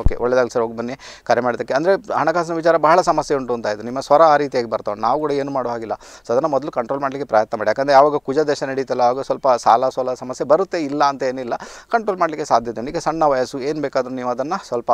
ಓಕೆ ಒಳ್ಳೆದಾಗಲಿ ಸರ್, ಹೋಗಿ ಬನ್ನಿ, ಕರೆ ಮಾಡೋದಕ್ಕೆ ಅಂದರೆ ಹಣಕಾಸಿನ ವಿಚಾರ ಬಹಳ ಸಮಸ್ಯೆ ಉಂಟು ಅಂತ ಇದೆ. ನಿಮ್ಮ ಸ್ವರ ಆ ರೀತಿಯಾಗಿ ಬರ್ತಾವೆ ನಾವು ಕೂಡ ಏನು ಮಾಡೋ ಹಾಗಿಲ್ಲ. ಸೊ ಅದನ್ನು ಮೊದಲು ಕಂಟ್ರೋಲ್ ಮಾಡಲಿಕ್ಕೆ ಪ್ರಯತ್ನ ಮಾಡಿ. ಯಾಕಂದರೆ ಯಾವಾಗ ಕುಜ ದಶ ನಡೀತಲ್ಲ, ಆವಾಗ ಸ್ವಲ್ಪ ಸಾಲ ಸೋಲ ಸಮಸ್ಯೆ ಬರುತ್ತೆ, ಇಲ್ಲ ಅಂತ ಏನಿಲ್ಲ. ಕಂಟ್ರೋಲ್ ಮಾಡಲಿಕ್ಕೆ ಸಾಧ್ಯತೆ ಈಗ ಸಣ್ಣ ವಯಸ್ಸು, ಏನು ಬೇಕಾದರೂ ನೀವು ಅದನ್ನು ಸ್ವಲ್ಪ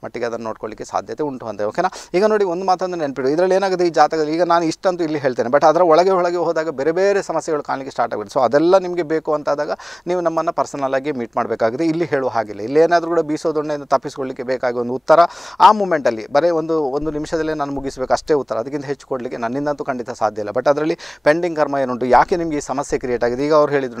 ಮಟ್ಟಿಗೆ ಅದನ್ನು ನೋಡ್ಕೊಳ್ಳಿಕ್ಕೆ ಸಾಧ್ಯತೆ ಉಂಟು ಅಂತ. ಓಕೆನಾ ಈಗ ನೋಡಿ, ಒಂದು ಮಾತನ್ನು ನೆನಪಿಡು. ಇದರಲ್ಲಿ ಏನಾಗುತ್ತೆ ಈ ಜಾತಕದಲ್ಲಿ? ಈಗ ನಾನು ಇಷ್ಟಂತೂ ಇಲ್ಲಿ ಹೇಳ್ತೇನೆ. ಬಟ್ ಅದರ ಒಳಗೆ ಒಳಗೆ ಹೋದಾಗ ಬೇರೆ ಬೇರೆ ಸಮಸ್ಯೆಗಳು ಕಾಣಲಿಕ್ಕೆ ಸ್ಟಾರ್ಟ್ ಆಗುತ್ತೆ. ಸೊ ಅದೆಲ್ಲ ನಿಮಗೆ ಬೇಕು ಅಂತಾದಾಗ ನೀವು ನಮ್ಮನ್ನು ಪರ್ಸನಲ್ ಆಗಿ ಮೀಟ್ ಮಾಡಬೇಕಾಗಿದೆ. ಇಲ್ಲಿ ಹೇಳುವ ಹಾಗಿಲ್ಲ. ಇಲ್ಲಿ ಏನಾದರೂ ಕೂಡ ಬೀಸೋದೊಂಡೆಯಿಂದ ತಪ್ಪಿಸ್ಕೊಳ್ಳಿಕ್ಕೆ ಬೇಕಾಗಿ ಒಂದು ಉತ್ತರ. ಆ ಮೂಮೆಂಟಲ್ಲಿ ಬರೀ ಒಂದು ಒಂದು ನಿಮಿಷದಲ್ಲೇ ನಾನು ಮುಗಿಸಬೇಕು, ಅಷ್ಟೇ ಉತ್ತರ. ಅದಕ್ಕಿಂತ ಹೆಚ್ಚು ಕೊಡಲಿಕ್ಕೆ ನನ್ನಿಂದಂತೂ ಖಂಡಿತ ಸಾಧ್ಯ ಇಲ್ಲ. ಬಟ್ ಅದರಲ್ಲಿ ಪೆಂಡಿಂಗ್ ಕರ್ಮ ಏನುಂಟು? ಯಾಕೆ ನಿಮಗೆ ಈ ಸಮಸ್ಯೆ ಕ್ರಿಯೇಟ್ ಆಗಿದೆ? ಈಗ ಅವ್ರು ಹೇಳಿದರು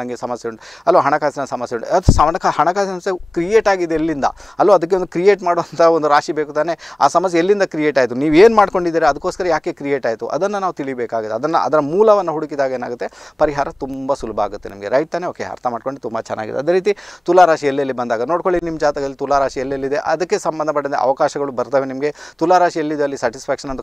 ನನಗೆ ಸಮಸ್ಯೆ ಉಂಟು. ಅಲ್ಲೋ, ಹಣಕಾಸಿನ ಸಮಸ್ಯೆ ಉಂಟು. ಅದು ಹಣಕ ಹಣಕಾಸಿನ ಸಮಸ್ಯೆ ಕ್ರಿಯೇಟ್ ಆಗಿದೆ ಎಲ್ಲಿಂದ? ಅಲ್ಲೋ, ಅದಕ್ಕೆ ಒಂದು ಕ್ರಿಯೇಟ್ ಮಾಡುವಂಥ ಒಂದು ರಾಶಿ ಬೇಕು ತಾನೇ? ಆ ಸಮಸ್ಯೆ ಎಲ್ಲಿಂದ ಕ್ರಿಯೇಟ್ ಆಯಿತು? ನೀವು ಏನು ಮಾಡ್ಕೊಂಡಿದ್ದೀರಾ? ಅದಕ್ಕೋಸ್ಕರ ಯಾಕೆ ಕ್ರಿಯೇಟ್ ಆಯಿತು? ಅದನ್ನು ನಾವು ತಿಳಿಬೇಕಾಗಿದೆ. ಅದನ್ನು ಅದರ ಮೂಲವನ್ನು ಹುಡುಕಿದಾಗ ಏನಾಗುತ್ತೆ? ಪರಿಹಾರ ತುಂಬ ಸುಲಭ ಆಗುತ್ತೆ ನಿಮಗೆ. ರೈಟ್ ತಾನೇ? ಓಕೆ ಅರ್ಥ ಮಾಡ್ಕೊಂಡು ತುಂಬ ಚೆನ್ನಾಗಿದೆ. ಅದೇ ರೀತಿ ತುಲಾರಾಶಿ ಎಲ್ಲೆಲ್ಲಿ ಬಂದಾಗ ನೋಡ್ಕೊಳ್ಳಿ ನಿಮ್ಮ ಜಾತಕದಲ್ಲಿ ತುಲಾರಾಶಿ ಎಲ್ಲೆಲ್ಲಿದೆ ಅದಕ್ಕೆ ಸಂಬಂಧಪಟ್ಟಂತೆ ಅವಕಾಶಗಳು ಬರ್ತವೆ ನಿಮಗೆ. ತುಲಾರಾಶಿ ಎಲ್ಲಿದೆ? ಅಲ್ಲಿ ಸ್ಯಾಟಿಸ್ಫ್ಯಾಕ್ಷನ್ ಅಂತ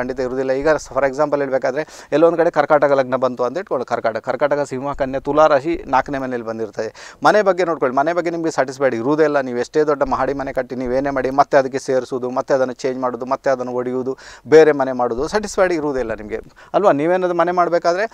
ಖಂಡಿತ ಇರುವುದಿಲ್ಲ. ಈಗ ಫಾರ್ ಎಕ್ಸಾಂಪಲ್ ಹೇಳಬೇಕಾದ್ರೆ, ಎಲ್ಲೊಂದು ಕಡೆ ಕರ್ಕಾಟಕ ಲಗ್ನ ಬಂತು ಅಂತ ಇಟ್ಕೊಳ್ಳಿ ಕರ್ಕಾಟಕ. ಕರ್ಕಾಟಕ ಸಿಂಹ ಕನ್ಯೆ ತುಲಾರಾಶಿ ನಾಲ್ಕನೇ ಮನೆಯಲ್ಲಿ ಬಂದಿರ್ತದೆ. ಮನೆ ಬಗ್ಗೆ ನೋಡ್ಕೊಳ್ಳಿ. ಮನೆ ಬಗ್ಗೆ ನಿಮಗೆ ಸ್ಯಾಟಿಸ್ಫೈಡ್ ಇರುವುದೇ ಇಲ್ಲ. ನೀವು ಎಷ್ಟೇ ದೊಡ್ಡ ಮಹಡಿ ಮನೆ ಕಟ್ಟಿ ನೀವೇನೇ ಮಾಡಿ, ಮತ್ತೆ ಅದಕ್ಕೆ ಸೇರಿಸೋದು ಮತ್ತೆ ಅದನ್ನು ಚೇಂಜ್ ಮಾಡೋದು ಮತ್ತೆ ಅದನ್ನು ಒಡೆಯುವುದು, ಬೇರೆ ಮನೆ ಮಾಡೋದು ಸ್ಯಾಟಿಸ್ಫೈಡ್ ಇರುವುದೇ ಇಲ್ಲ ನಿಮಗೆ. ಅಲ್ವಾ? ನೀವೇನಾದ್ರು ಮನೆ ಮಾಡಬೇಕಾದ್ರೆ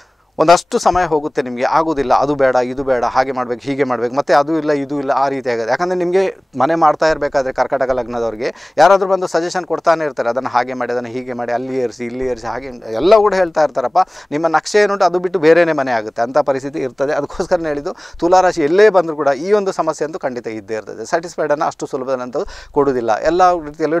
ಒಂದಷ್ಟು ಸಮಯ ಹೋಗುತ್ತೆ ನಿಮಗೆ. ಆಗೋದಿಲ್ಲ, ಅದು ಬೇಡ, ಇದು ಬೇಡ, ಹಾಗೆ ಮಾಡಬೇಕು, ಹೀಗೆ ಮಾಡಬೇಕು, ಮತ್ತೆ ಅದು ಇಲ್ಲ, ಇದು ಇಲ್ಲ, ಆ ರೀತಿ ಆಗುತ್ತೆ. ಯಾಕಂದರೆ ನಿಮಗೆ ಮನೆ ಮಾಡ್ತಾ ಇರಬೇಕಾದ್ರೆ ಕರ್ಕಾಟಕ ಲಗ್ನದವ್ರಿಗೆ, ಯಾರಾದರೂ ಬಂದು ಸಜೆಷನ್ ಕೊಡ್ತಾನೆ ಇರ್ತಾರೆ, ಅದನ್ನು ಹಾಗೆ ಮಾಡಿ, ಅದನ್ನು ಹೀಗೆ ಮಾಡಿ, ಅಲ್ಲಿ ಏರಿಸಿ, ಇಲ್ಲಿ ಏರಿಸಿ, ಹಾಗೆ ಎಲ್ಲ ಕೂಡ ಹೇಳ್ತಾ ಇರ್ತಾರಪ್ಪ. ನಿಮ್ಮ ನಕ್ಷೆ ಏನುಂಟು ಅದು ಬಿಟ್ಟು ಬೇರೆಯೇ ಮನೆ ಆಗುತ್ತೆ. ಅಂಥ ಪರಿಸ್ಥಿತಿ ಇರ್ತದೆ. ಅದಕ್ಕೋಸ್ಕರ ಹೇಳಿದ್ದು, ತುಲಾರಾಶಿ ಎಲ್ಲೇ ಬಂದರೂ ಕೂಡ ಈ ಒಂದು ಸಮಸ್ಯೆ ಅಂತೂ ಖಂಡಿತ ಇದ್ದೇ ಇರ್ತದೆ. ಸ್ಯಾಟಿಸ್ಫೈಡನ್ನು ಅಷ್ಟು ಸುಲಭದಂತೂ ಕೊಡೋದಿಲ್ಲ ಎಲ್ಲ ರೀತಿಯಲ್ಲೂ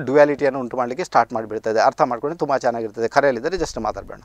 ಡ್ಯುಯಾಲಿಟಿಯನ್ನು ಉಂಟು ಮಾಡಲಿಕ್ಕೆ ಸ್ಟಾರ್ಟ್ ಮಾಡಿಬಿಡ್ತದೆ. ಅರ್ಥ ಮಾಡ್ಕೊಂಡು ತುಂಬ ಚೆನ್ನಾಗಿರ್ತದೆ. ಕರೆಯಲ್ಲಿದ್ದರೆ ಜಸ್ಟ್ ಮಾತಾಡಬೇಡ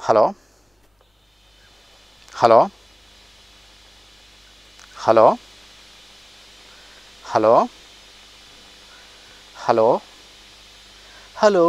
hello hello hello hello hello hello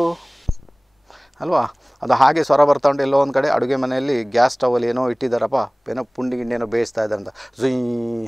ಅಲ್ವಾ? ಅದು ಹಾಗೆ ಸ್ವರ ಬರ್ತಾ ಉಂಟು ಎಲ್ಲೋ ಒಂದು ಕಡೆ. ಅಡುಗೆ ಮನೆಯಲ್ಲಿ ಗ್ಯಾಸ್ ಸ್ಟವಲ್ಲಿ ಏನೋ ಇಟ್ಟಿದ್ದಾರಪ್ಪ. ಏನೋ ಪುಂಡಿ ಗಿಂಡಿ ಏನೋ ಬೇಯಿಸ್ತಾ ಇದ್ದಾರೆ ಅಂತ. ಝುಯ್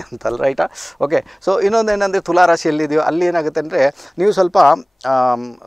ಅಂತಲ್ಲ ರೈಟಾ ಓಕೆ ಸೊ ಇನ್ನೊಂದು ಏನಂದರೆ ತುಲಾರಾಶಿ ಎಲ್ಲಿದೆಯೋ ಅಲ್ಲಿ ಏನಾಗುತ್ತೆ ಅಂದರೆ ನೀವು ಸ್ವಲ್ಪ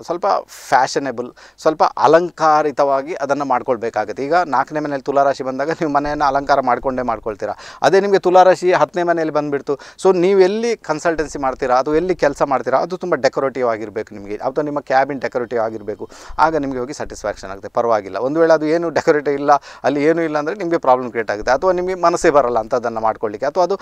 ಸ್ವಲ್ಪ ಫ್ಯಾಷನೇಬಲ್ ಸ್ವಲ್ಪ ಅಲಂಕಾರಿತವಾಗಿ ಅದನ್ನು ಮಾಡ್ಕೊಳ್ಬೇಕಾಗುತ್ತೆ. ಈಗ ನಾಲ್ಕನೇ ಮನೇಲಿ ತುಲಾರಾಶಿ ಬಂದಾಗ ನೀವು ಮನೆಯನ್ನು ಅಲಂಕಾರ ಮಾಡಿಕೊಂಡೇ ಮಾಡ್ಕೊಳ್ತೀರಾ. ಅದೇ ನಿಮಗೆ ತುಲಾರಾಶಿ ಹತ್ತನೇ ಮನೆಯಲ್ಲಿ ಬಂದುಬಿಡ್ತು. ಸೊ ನೀವು ಎಲ್ಲಿ ಕನ್ಸಲ್ಟೆನ್ಸಿ ಮಾಡ್ತೀರಾ? ಅದು ಎಲ್ಲಿ ಕೆಲಸ ಮಾಡ್ತೀರಾ? ಅದು ತುಂಬ ಡೆಕೋರೇಟಿವ್ ಆಗಿರಬೇಕು ನಿಮಗೆ. ಅಥವಾ ನಿಮ್ಮ ಕ್ಯಾಬಿನ್ ಡೆಕೋರೇಟಿವ್ ಆಗಿರಬೇಕು. ಆಗ ನಿಮಗೆ ಹೋಗಿ ಸ್ಯಾಟಿಸ್ಫ್ಯಾಕ್ಷನ್ ಆಗುತ್ತೆ. ಪರವಾಗಿಲ್ಲ. ಒಂದು ವೇಳೆ ಅದು ಏನು ಡೆಕೋರೇಟಿವ್ ಇಲ್ಲ, ಅಲ್ಲಿ ಏನೂ ಇಲ್ಲ ಅಂದರೆ ನಿಮಗೆ ಪ್ರಾಬ್ಲಮ್ ಕ್ರಿಯೇಟ್ ಆಗುತ್ತೆ. ಅಥವಾ ಮನಸ್ಸೇ ಬರಲ್ಲ ಅಂಥದ್ದನ್ನು ಮಾಡ್ಕೊಳ್ಳಿಕ್ಕೆ. ಅಥವಾ ಅದು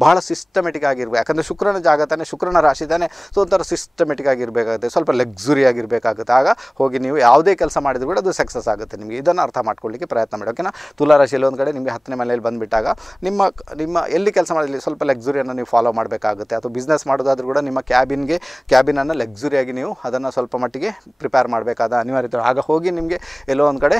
ಬಹಳ ಸಿಸ್ಟಮೆಟಿಕ್ ಆಗಿರಬೇಕು. ಯಾಕಂದರೆ ಶುಕ್ರನ ಜಾಗ ತಾನೇ, ಶುಕ್ರನ ರಾಶಿ ತಾನೇ ಸೊ ಒಂಥರ ಸಿಸ್ಟಮೆಟಿಕ್ ಆಗಿರಬೇಕಾಗುತ್ತೆ. ಸ್ವಲ್ಪ ಲಕ್ಸುರಿ ಆಗಿರಬೇಕಾಗುತ್ತೆ. ಆಗ ಹೋಗಿ ನೀವು ಯಾವುದೇ ಕೆಲಸ ಮಾಡಿದ್ರು ಕೂಡ ಅದು ಸಕ್ಸಸ್ ಆಗುತ್ತೆ ನಿಮಗೆ. ಇದನ್ನು ಅರ್ಥ ಮಾಡ್ಕೊಳ್ಳಿಕ್ಕೆ ಪ್ರಯತ್ನ ಮಾಡಿ. ಓಕೆನಾ? ತುಲಾರಾಶಿಯಲ್ಲಿ ಒಂದು ಕಡೆ ನಿಮಗೆ ಹತ್ತನೇ ಮನೆಯಲ್ಲಿ ಬಂದುಬಿಟ್ಟಾಗ ನಿಮ್ಮ ನಿಮ್ಮ ಎಲ್ಲಿ ಕೆಲಸ ಮಾಡಲಿ ಸ್ವಲ್ಪ ಲಕ್ಸುರಿಯನ್ನು ನೀವು ಫಾಲೋ ಮಾಡಬೇಕಾಗುತ್ತೆ. ಅಥವಾ ಬಿಸ್ನೆಸ್ ಮಾಡೋದಾದ್ರೂ ಕೂಡ ನಿಮ್ಮ ಕ್ಯಾಬಿನ್ಗೆ ಕ್ಯಾಬಿನನ್ನು ಲಕ್ಸುರಿಯಾಗಿ ನೀವು ಅದನ್ನು ಸ್ವಲ್ಪ ಮಟ್ಟಿಗೆ ಪ್ರಿಪೇರ್ ಮಾಡಬೇಕಾದ ಅನಿವಾರ್ಯತೆ. ಆಗ ಹೋಗಿ ನಿಮಗೆ ಎಲ್ಲೋ ಒಂದು ಕಡೆ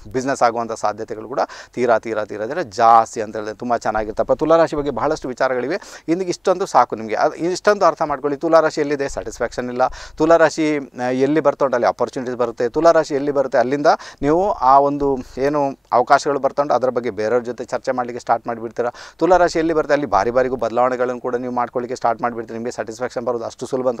ಬಿಸ್ನೆಸ್ ಆಗುವಂಥ ಸಾಧ್ಯತೆಗಳು ಕೂಡ ತೀರಾ ತೀರಾ ತೀರಾ ತೀರಾ ಜಾಸ್ತಿ ಅಂತ ಹೇಳಿದ್ರೆ ತುಂಬ ಚೆನ್ನಾಗಿರ್ತಪ್ಪ ತುಲಾರಾಶಿ ಬಗ್ಗೆ ಬಹಳಷ್ಟು ವಿಚಾರಗಳಿವೆ. ಇಂದಿಗೆ ಇಷ್ಟೊಂದು ಸಾಕು ನಿಮಗೆ. ಅದು ಇಷ್ಟೊಂದು ಅರ್ಥ ಮಾಡ್ಕೊಳ್ಳಿ. ತುಲಾರಾಶಿ ಎಲ್ಲಿದೆ ಸ್ಯಾಟಿಸ್ಫ್ಯಾಕ್ಷನ್ ಇಲ್ಲ. ತುಲಾರಾಶಿ ಎಲ್ಲಿ ಬರ್ತಾ ಉಂಟು ಅಲ್ಲಿ ಅಪರ್ಚುನಿಟೀಸ್ ಬರುತ್ತೆ. ತುಲಾರಾಶಿ ಎಲ್ಲಿ ಬರುತ್ತೆ ಅಲ್ಲಿಂದ ನೀವು ಆ ಒಂದು ಏನು ಅವಕಾಶಗಳು ಬರ್ತಾ ಉಂಟು ಅದರ ಬಗ್ಗೆ ಬೇರೆಯವ್ರ ಜೊತೆ ಚರ್ಚೆ ಮಾಡಲಿಕ್ಕೆ ಸ್ಟಾರ್ಟ್ ಮಾಡಿಬಿಡ್ತೀರಾ? ತುಲಾರಾಶಿ ಎಲ್ಲಿ ಬರುತ್ತೆ ಅಲ್ಲಿ ಬಾರಿ ಬಾರಿಗೂ ಬದಲಾವಣೆಗಳನ್ನು ಕೂಡ ನೀವು ಮಾಡ್ಕೊಳ್ಳಿಕ್ಕೆ ಸ್ಟಾರ್ಟ್ ಮಾಡಿಬಿಡ್ತೀರಿ? ನಿಮಗೆ ಸ್ಯಾಟಿಸ್ಫ್ಯಾಕ್ಷನ್ ಬರೋದು ಅಷ್ಟು ಸುಲಭ ಅಂತ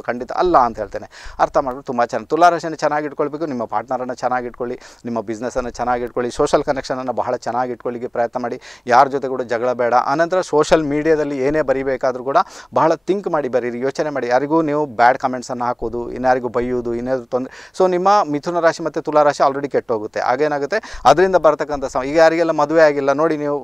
ಖಂಡಿತ ಅಲ್ಲ ಅಂತ ಹೇಳ್ತೇನೆ. ಅರ್ಥ ಮಾಡಿಬಿಟ್ಟು ತುಂಬ ಚೆನ್ನಾಗಿ ತುಲಾರಾಶಿಯನ್ನು ಚೆನ್ನಾಗಿ ಇಟ್ಕೊಳ್ಬೇಕು. ನಿಮ್ಮ ಪಾರ್ಟ್ನರನ್ನು ಚೆನ್ನಾಗಿ ಇಟ್ಕೊಳ್ಳಿ. ನಿಮ್ಮ ಬಿಸ್ನೆಸ್ಸನ್ನು ಚೆನ್ನಾಗಿ ಇಟ್ಕೊಳ್ಳಿ. ಸೋಷಲ್ ಕನೆಕ್ಷನನ್ನು ಬಹಳ ಚೆನ್ನಾಗಿ ಇಟ್ಕೊಳ್ಳಿಕ್ಕೆ ಪ್ರಯತ್ನ ಮಾಡಿ. ಯಾರ ಜೊತೆ ಕೂಡ ಜಗಳ ಬೇಡ. ಆನಂತರ ಸೋಷಲ್ ಮೀಡಿಯಾದಲ್ಲಿ ಏನೇ ಬರಿಬೇಕಾದ್ರೂ ಕೂಡ ಬಹಳ ಥಿಂಕ್ ಮಾಡಿ ಬರೀರಿ, ಯೋಚನೆ ಮಾಡಿ. ಯಾರಿಗೂ ನೀವು ಬ್ಯಾಡ್ ಕಮೆಂಟ್ಸನ್ನು ಹಾಕೋದು, ಇನ್ಯಾರಿಗೂ ಬೈಯೋದು ಇನ್ಯಾರು ತೊಂದರೆ ಸೊ ನಿಮ್ಮ ಮಿಥುನ ರಾಶಿ ಮತ್ತು ತುಲಾ ರಾಶಿ ಆಲ್ರೆಡಿ ಕೆಟ್ಟೋಗುತ್ತೆ. ಹಾಗೇನಾಗುತ್ತೆ? ಅದರಿಂದ ಬರ್ತಕ್ಕಂಥ ಸಮ, ಈಗ ಯಾರಿಗೆಲ್ಲ ಮದುವೆ ಆಗಿಲ್ಲ, ನೋಡಿ ನೀವು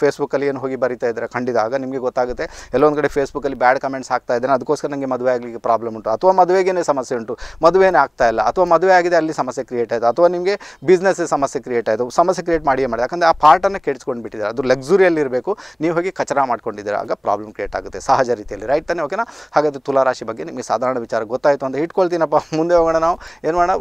ಫೇಸ್ಬುಕ್ಕಲ್ಲಿ ಏನು ಹೋಗಿ ಬರಿತಾ ಇದ್ದೀರಾ ಖಂಡಿತ, ಆಗ ನಿಮಗೆ ಗೊತ್ತಾಗುತ್ತೆ. ಎಲ್ಲೊಂದು ಕಡೆ ಫೇಸ್ಬುಕ್ಕಲ್ಲಿ ಬ್ಯಾಡ್ ಕಮೆಂಟ್ಸ್ ಆಗ್ತಾ ಇದ್ದಾನೆ ಅದಕ್ಕೋಸ್ಕರ ನನಗೆ ಮದುವೆ ಆಗಲಿಕ್ಕೆ ಪ್ರಾಬ್ಲಮ್ ಉಂಟು. ಅಥವಾ ಮದುವೆಗೇನೆ ಸಮಸ್ಯೆ ಉಂಟು. ಮದುವೆನೇ ಆಗ್ತಾ ಇಲ್ಲ. ಅಥವಾ ಮದುವೆ ಆಗಿದೆ, ಅಲ್ಲಿ ಸಮಸ್ಯೆ ಕ್ರಿಯೇಟ್ ಆಯಿತು. ಅಥವಾ ನಿಮಗೆ ಬಿಸ್ನೆಸ್ ಸಮಸ್ಯೆ ಕ್ರಿಯೇಟ್ ಆಯಿತು. ಸಮಸ್ಯೆ ಕ್ರಿಯೇಟ್ ಮಾಡಿಯೇ ಮಾಡಿದೆ. ಯಾಕಂದರೆ ಆ ಪಾರ್ಟನ್ನು ಕೆಡಿಸ್ಕೊಂಡು ಬಿಟ್ಟಿದ್ದಾರೆ ಅದು ಲಕ್ಸುರಿಯಲ್ಲಿ ಇರಬೇಕು ನೀವು ಹೋಗಿ ಕಚರ ಮಾಡ್ಕೊಂಡಿದ್ದೀರ? ಆಗ ಪ್ರಾಬ್ಲಮ್ ಕ್ರಿಯೇಟ್ ಆಗುತ್ತೆ ಸಹಜ ರೀತಿಯಲ್ಲಿ ರೈಟ್ ತಾನೇ? ಓಕೆನಾ ಹಾಗಾದ್ರೆ ತುಲಾರಾಶಿ ಬಗ್ಗೆ ನಿಮಗೆ ಸಾಧಾರಣ ವಿಚಾರ ಗೊತ್ತಾಯಿತು ಅಂತ ಇಟ್ಕೊಳ್ತೀನಪ್ಪ. ಮುಂದೆ ಹೋಗೋಣ ನಾವು. ಏನು ಮಾಡೋಣ?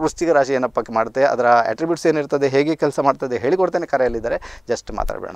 ವೃಶ್ಚಿಕ ರಾಶಿ ಏನಪ್ಪ ಮಾಡುತ್ತೆ? ಅದರ ಅಟ್ರಿಬ್ಯೂಟ್ಸ್ ಏನಿರ್ತದೆ ಹೇಗೆ ಕೆಲಸ ಮಾಡ್ತದೆ? ಹೇಳಿಕೊಡ್ತೇನೆ ಕರೆಯಲ್ಲಿದ್ದಾರೆ. ಜಸ್ಟ್ ಮಾತಾಡಬೇಡ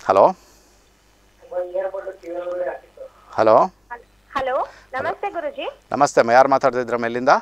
ಹಲೋ ಹಲೋ ಹಲೋ ನಮಸ್ತೆ ಗುರುಜಿ. ನಮಸ್ತೆ ಯಾರು ಮಾತಾಡ್ತಿದ್ರಮ್ಮ ಎಲ್ಲಿಂದ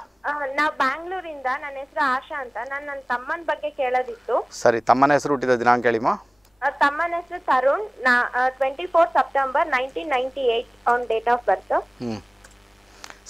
ನಾವ್ ಬ್ಯಾಂಗ್ಳೂರಿಂದ. ನನ್ನ ಹೆಸರು ಆಶಾ ಅಂತ. ನಾನು ನನ್ನ ತಮ್ಮನ ಬಗ್ಗೆ ಕೇಳೋದಿತ್ತು. ಸರಿ ತಮ್ಮನ ಹೆಸರು ಹುಟ್ಟಿದ ದಿನಾಂಕ ಹೇಳಿಮ್ಮ. ಆ, ತಮ್ಮನ ಹೆಸರು ತರುಣ್. ನಾ twenty four September nineteen ninety eight on date of birth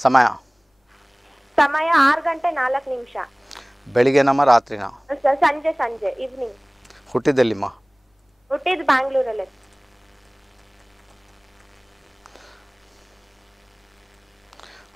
ಸಮಯ? ಸಮಯ ಆರು ಗಂಟೆ ನಾಲ್ಕು ನಿಮಿಷ. ಬೆಳಿಗ್ಗೆನಮ್ಮ ರಾತ್ರಿನ ಸಂಜೆ ಸಂಜೆ ಈವ್ನಿಂಗ್ ಹುಟ್ಟಿದ್ದೆಲ್ಲಿಮ್ಮ? ಹುಟ್ಟಿದ್ದು ಬ್ಯಾಂಗ್ಳೂರಲ್ಲಿ.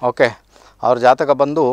ಓಕೆ. ಅವ್ರ ಜಾತಕ ಬಂದು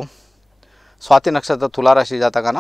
ಸ್ವಾತಿ ನಕ್ಷತ್ರ ತುಲಾರಾಶಿ ಜಾತಕನ?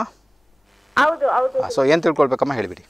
ಹೌದು ಹೌದು. ಸೊ ಏನು ತಿಳ್ಕೊಳ್ಬೇಕಮ್ಮ ಹೇಳಿಬಿಡಿ.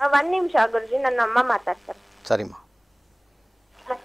ಒಂದ್ ನಿಮಿಷ ಗುರುಜಿ ನನ್ನ ಅಮ್ಮ ಮಾತಾಡ್ತಾರೆ. ಸರಿಮ್ಮ.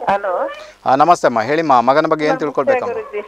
ಹಲೋ. ನಮಸ್ತೆ ಅಮ್ಮ ಹೇಳಿಮ್ಮ ಮಗನ ಬಗ್ಗೆ ಏನ್ ತಿಳ್ಕೊಳ್ಬೇಕಮ್ಮ? ಗುರುಜಿ.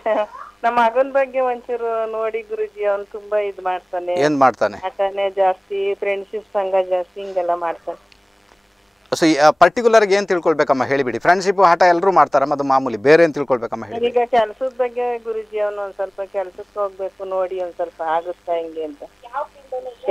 ನಮ್ಮ ಮಗನ ಬಗ್ಗೆ ಒಂಚೂರು ನೋಡಿ ಗುರುಜಿ ಅವ್ನು ತುಂಬಾ ಇದ್ ಮಾಡ್ತಾನೆ. ಏನ್ ಮಾಡ್ತಾನೆ? ಆಟನೇ ಜಾಸ್ತಿ ಫ್ರೆಂಡ್ಶಿಪ್ ಸಂಘ ಜಾಸ್ತಿ ಹಿಂಗೆಲ್ಲ ಮಾಡ್ತಾನೆ. ಸೊ ಪರ್ಟಿಕ್ಯುಲರ್ ಏನ್ ತಿಳ್ಕೊಳ್ಬೇಕಮ್ಮ ಹೇಳಿಬಿಡಿ. ಫ್ರೆಂಡ್ಶಿಪ್ ಆಟ ಎಲ್ಲರೂ ಮಾಡ್ತಾರಮ್ಮ ಅದು ಮಾಮೂಲಿ. ಬೇರೆ ಏನ್ ತಿಳ್ಕೊಳ್ಬೇಕಮ್ಮ ಹೇಳಿ ಈಗ ಕೆಲಸದ ಬಗ್ಗೆ ಗುರುಜಿ ಅವನು ಒಂದ್ ಸ್ವಲ್ಪ ಕೆಲಸಕ್ಕೆ ಹೋಗ್ಬೇಕು ನೋಡಿ ಒಂದ್ ಸ್ವಲ್ಪ ಆಗುತ್ತಾ ಹಿಂಗೆ ಅಂತ.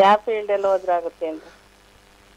ಯಾವ ಫೀಲ್ಡ್ ಅಲ್ಲಿ ಹೋದ್ರೆ ಆಗುತ್ತೆ ಅಂತ.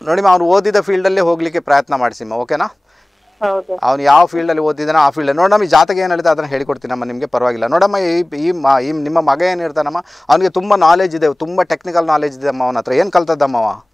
ನೋಡಿಮ್ಮ ಅವ್ನು ಓದಿದ ಫೀಲ್ಡಲ್ಲೇ ಹೋಗಲಿಕ್ಕೆ ಪ್ರಯತ್ನ ಮಾಡಿಸಿಮ್ಮ ಓಕೆನಾ ಅವ್ನು ಯಾವ ಫೀಲ್ಡಲ್ಲಿ ಓದಿದ್ದಾನೋ ಆ ಫೀಲ್ಡ್ ನೋಡಮ್ಮ ಈ ಜಾತಕ ಏನು ಹೇಳಿದೆ ಅದನ್ನು ಹೇಳಿಕೊಡ್ತೀನಮ್ಮ ನಿಮಗೆ ಪರವಾಗಿಲ್ಲ. ನೋಡಮ್ಮ ಈ ಈ ನಿಮ್ಮ ಮಗ ಏನಿರ್ತಾನಮ್ಮ ಅವನಿಗೆ ತುಂಬ ನಾಲೆಜ್ ಇದೆ ತುಂಬ ಟೆಕ್ನಿಕಲ್ ನಾಲೆಜ್ ಇದೆ ಅಮ್ಮ ಅವನ ಹತ್ರ. ಏನು ಕಲ್ತದ್ದಮ್ಮ ಅವ ಬಿ ಕಾಮ್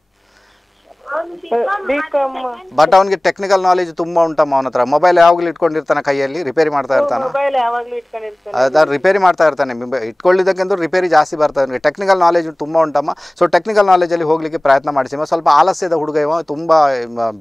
ಬಟ್ ಅವನಿಗೆ ಟೆಕ್ನಿಕಲ್ ನಾಲೆಜ್ ತುಂಬಾ ಉಂಟಮ್ಮ ಅವನ ಹತ್ರ. ಮೊಬೈಲ್ ಯಾವಾಗಲೂ ಇಟ್ಕೊಂಡಿರ್ತಾನೆ ಕೈಯಲ್ಲಿ ರಿಪೇರಿ ಮಾಡ್ತಾ ಇರ್ತಾನೆ. ಮೊಬೈಲ್ ಯಾವಾಗಲೂ ಇಟ್ಕೊಂಡಿರ್ತಾನೆ. ಅದ ರಿಪೇರಿ ಮಾಡ್ತಾ ಇರ್ತಾನೆ. ಇಟ್ಕೊಂಡಿದ್ದಕ್ಕಿಂತ ರಿಪೇರಿ ಜಾಸ್ತಿ ಬರ್ತಾ ಅವನಿಗೆ ಟೆಕ್ನಿಕಲ್ ನಾಲೆಜ್ ತುಂಬಾ ಉಂಟಮ್ಮ. ಸೊ ಟೆಕ್ನಿಕಲ್ ನಾಲೆಜಲ್ಲಿ ಹೋಗಲಿಕ್ಕೆ ಪ್ರಯತ್ನ ಮಾಡಿಸಿಮ್ಮ ಸ್ವಲ್ಪ ಆಲಸ್ಯದ ಹುಡುಗ ಇವ. ತುಂಬಾ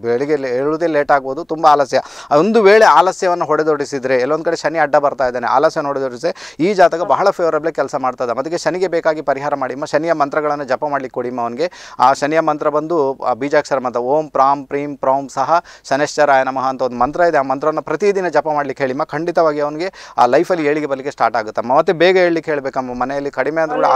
ಬೆಳಿಗ್ಗೆ ಹೇಳುವುದೇ ಲೇಟ್ ಆಗ್ಬೋದು. ತುಂಬಾ ಆಲಸ್ಯ. ಒಂದು ವೇಳೆ ಆಲಸ್ಯವನ್ನು ಹೊಡೆದೊಡಿಸಿದ್ರೆ ಎಲ್ಲೊಂದ್ ಕಡೆ ಶನಿ ಅಡ್ಡ ಬರ್ತಾ ಇದ್ದಾನೆ. ಆಲಸ್ಯ ಹೊಡೆದೊಡಿಸಿ ಈ ಜಾತಕ ಬಹಳ ಫೇವರಬಲ್ ಕೆಲಸ ಮಾಡ್ತದೆ ಅದಕ್ಕೆ ಶನಿಗೆ ಬೇಕಾಗಿ ಪರಿಹಾರ ಮಾಡಿಮ್ಮ ಶನಿಯ ಮಂತ್ರಗಳನ್ನು ಜಪ ಮಾಡ್ಲಿಕ್ಕೆ ಕೊಡಿಮ್ಮ ಅವನಿಗೆ. ಆ ಶನಿಯ ಮಂತ್ರ ಬಂದು ಬೀಜಾಕ್ಷರ ಮಂತ್ರ ಓಂ ಪ್ರಾಂ ಪ್ರೀಂ ಪ್ರಾಂ ಸಹ ಶನೇಶ್ವರಾಯ ನಮಃ ಅಂತ ಒಂದು ಮಂತ್ರ ಇದೆ. ಆ ಮಂತ್ರವನ್ನು ಪ್ರತಿದಿನ ಜಪ ಮಾಡಲಿಕ್ಕೆ ಹೇಳಿಮ್ಮ ಖಂಡಿತವಾಗಿ ಅವನಿಗೆ ಆ ಲೈಫಲ್ಲಿ ಏಳಿಗೆ ಬರಲಿಕ್ಕೆ ಸ್ಟಾರ್ಟ್ ಆಗುತ್ತಮ್ಮ. ಮತ್ತೆ ಬೇಗ ಹೇಳಲಿಕ್ಕೆ ಹೇಳಬೇಕಮ್ಮ. ಮನೆಯಲ್ಲಿ ಕಡಿಮೆ ಅಂದ್ರೆ ಕೂಡ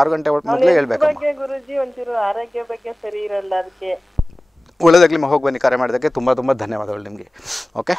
ಆರು ಗಂಟೆ ಮೊದಲೇ ಹೇಳಬೇಕಮ್ಮ. ಗುರುಜಿ ಒಂಚೂರು ಆರೋಗ್ಯ ಬಗ್ಗೆ ಸರಿ ಇರಲ್ಲ ಅದಕ್ಕೆ. ಒಳ್ಳೆದಾಗಲಿ ಹೋಗಿ ಬನ್ನಿ. ಕರೆ ಮಾಡಿದ್ದಕ್ಕೆ ತುಂಬ ತುಂಬ ಧನ್ಯವಾದಗಳು ನಿಮಗೆ. ಓಕೆ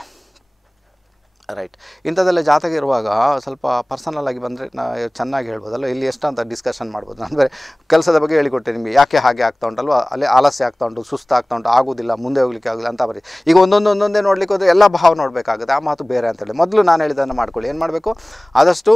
ರೈಟ್ ಇಂಥದ್ದೆಲ್ಲ ಜಾತಕ ಇರುವಾಗ ಸ್ವಲ್ಪ ಪರ್ಸನಲ್ ಆಗಿ ಬಂದರೆ ನಾ ಚೆನ್ನಾಗಿ ಹೇಳ್ಬೋದಲ್ಲ ಇಲ್ಲಿ ಎಷ್ಟು ಅಂತ ಡಿಸ್ಕಷನ್ ಮಾಡ್ಬೋದು. ನಾನು ಬೇರೆ ಕೆಲಸದ ಬಗ್ಗೆ ಹೇಳಿಕೊಟ್ಟೆ ನಿಮಗೆ. ಯಾಕೆ ಹಾಗೆ ಆಗ್ತಾ ಉಂಟಲ್ವ? ಅಲ್ಲಿ ಆಲಸ್ಯ ಆಗ್ತಾ ಉಂಟು ಸುಸ್ತು ಆಗ್ತಾ ಉಂಟು, ಆಗೋದಿಲ್ಲ, ಮುಂದೆ ಹೋಗ್ಲಿಕ್ಕೆ ಆಗಲಿಲ್ಲ ಅಂತ ಬರೀ. ಈಗ ಒಂದೊಂದು ಒಂದೊಂದೇ ನೋಡ್ಲಿಕ್ಕೆ ಹೋದರೆ ಎಲ್ಲ ಭಾವ ನೋಡಬೇಕಾಗುತ್ತೆ. ಆ ಮಾತು ಬೇರೆ ಅಂತೇಳಿ ಮೊದಲು ನಾನು ಹೇಳಿದ್ದನ್ನು ಮಾಡ್ಕೊಳ್ಳಿ. ಏನು ಮಾಡಬೇಕು? ಆದಷ್ಟು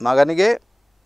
ಮಗನಿಗೆ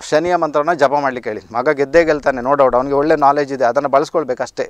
ಶನಿಯ ಮಂತ್ರನ ಜಪ ಮಾಡಲಿಕ್ಕೆ ಹೇಳಿ. ಮಗ ಗೆದ್ದೇ ಗೆಲ್ತಾನೆ, ನೋ ಡೌಟ್ ಅವನಿಗೆ ಒಳ್ಳೆ ನಾಲೆಜ್ ಇದೆ, ಅದನ್ನು ಬಳಸ್ಕೊಳ್ಬೇಕು ಅಷ್ಟೇ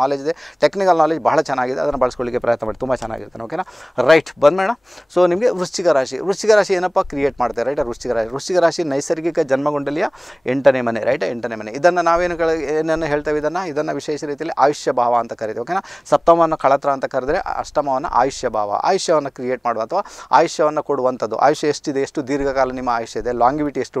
ನಾಲೆಜ್ ಇದೆ. ಟೆಕ್ನಿಕಲ್ ನಾಲೆಜ್ ಬಹಳ ಚೆನ್ನಾಗಿದೆ, ಅದನ್ನು ಬಳಸ್ಕೊಳ್ಳಿಕ್ಕೆ ಪ್ರಯತ್ನ ಮಾಡಿ. ತುಂಬ ಚೆನ್ನಾಗಿರ್ತಾನೆ ಓಕೆನಾ ರೈಟ್ ಬಂದ್ಮೇಣ ಸೊ ನಿಮಗೆ ವೃಶ್ಚಿಕ ರಾಶಿ. ವೃಶ್ಚಿಕ ರಾಶಿ ಏನಪ್ಪ? ಕ್ರಿಯೇಟ್ ಮಾಡ್ತಾರೆ ರೈಟ್ ವೃಶ್ಚಿಕ ರಾಶಿ. ವೃಶ್ಚಿಕ ರಾಶಿ ನೈಸರ್ಗಿಕ ಜನ್ಮಗುಂಡಲಿಯ ಎಂಟನೇ ಮನೆ ರೈಟ್ ಎಂಟನೇ ಮನೆ. ಇದನ್ನು ನಾವೇನು ಕಳ ಏನನ್ನು ಹೇಳ್ತೇವೆ ಇದನ್ನು? ಇದನ್ನು ವಿಶೇಷ ರೀತಿಯಲ್ಲಿ ಆಯುಷ್ಯ ಭಾವ ಅಂತ ಕರಿತೀವಿ ಓಕೆನಾ ಸಪ್ತಮವನ್ನು ಕಳತ್ರ ಅಂತ ಕರೆದ್ರೆ ಅಷ್ಟಮವನ್ನು ಆಯುಷ್ಯ ಭಾವ. ಆಯುಷ್ಯವನ್ನು ಕ್ರಿಯೇಟ್ ಮಾಡುವ ಅಥವಾ ಆಯುಷ್ಯವನ್ನು ಕೊಡುವಂಥದ್ದು. ಆಯುಷ್ಯ ಎಷ್ಟಿದೆ? ಎಷ್ಟು ದೀರ್ಘಕಾಲ ನಿಮ್ಮ ಆಯುಷ್ಯ ಇದೆ? ಲಾಂಗಿವಿಟಿ ಎಷ್ಟು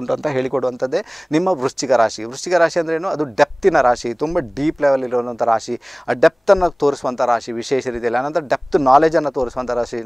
ಉಂಟು ಅಂತ ಹೇಳಿಕೊಡುವಂಥದ್ದೇ ನಿಮ್ಮ ವೃಶ್ಚಿಕ ರಾಶಿ. ವೃಶ್ಚಿಕ ರಾಶಿ ಅಂದ್ರೆ ಏನು? ಅದು ಡೆಪ್ತಿನ ರಾಶಿ ತುಂಬ ಡೀಪ್ ಲೆವೆಲ್ ಇರುವಂಥ ರಾಶಿ. ಆ ಡೆಪ್ತನ್ನು ತೋರಿಸುವಂಥ ರಾಶಿ ವಿಶೇಷ ರೀತಿಯಲ್ಲಿ. ಅನಂತರ ಡೆಪ್ತ್ ನಾಲೆಜನ್ನು ತೋರಿಸುವಂಥ ರಾಶಿ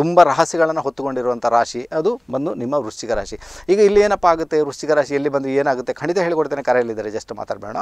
ತುಂಬ ರಹಸ್ಯಗಳನ್ನು ಹೊತ್ತುಕೊಂಡಿರುವಂಥ ರಾಶಿ ಅದು ಬಂದು ನಿಮ್ಮ ವೃಶ್ಚಿಕ ರಾಶಿ. ಈಗ ಇಲ್ಲಿ ಏನಪ್ಪ ಆಗುತ್ತೆ? ವೃಶ್ಚಿಕ ರಾಶಿ ಎಲ್ಲಿ ಬಂದು ಏನಾಗುತ್ತೆ? ಖಂಡಿತ ಹೇಳ್ಕೊಡ್ತೇನೆ ಕರೆಯಲ್ಲಿದ್ದಾರೆ ಜಸ್ಟ್ ಮಾತಾಡಬೇಡ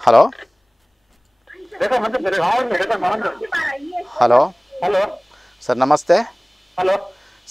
ಹಲೋ? ಹಲೋ? ಹಲೋ? ಸರ್ ನಮಸ್ತೆ. ಹಲೋ?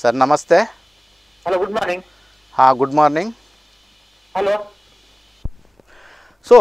ಸರ್ ನಮಸ್ತೆ. Hello good morning. ಹಾಂ ಗುಡ್ ಮಾರ್ನಿಂಗ್ ಹಲೋ ಸೊ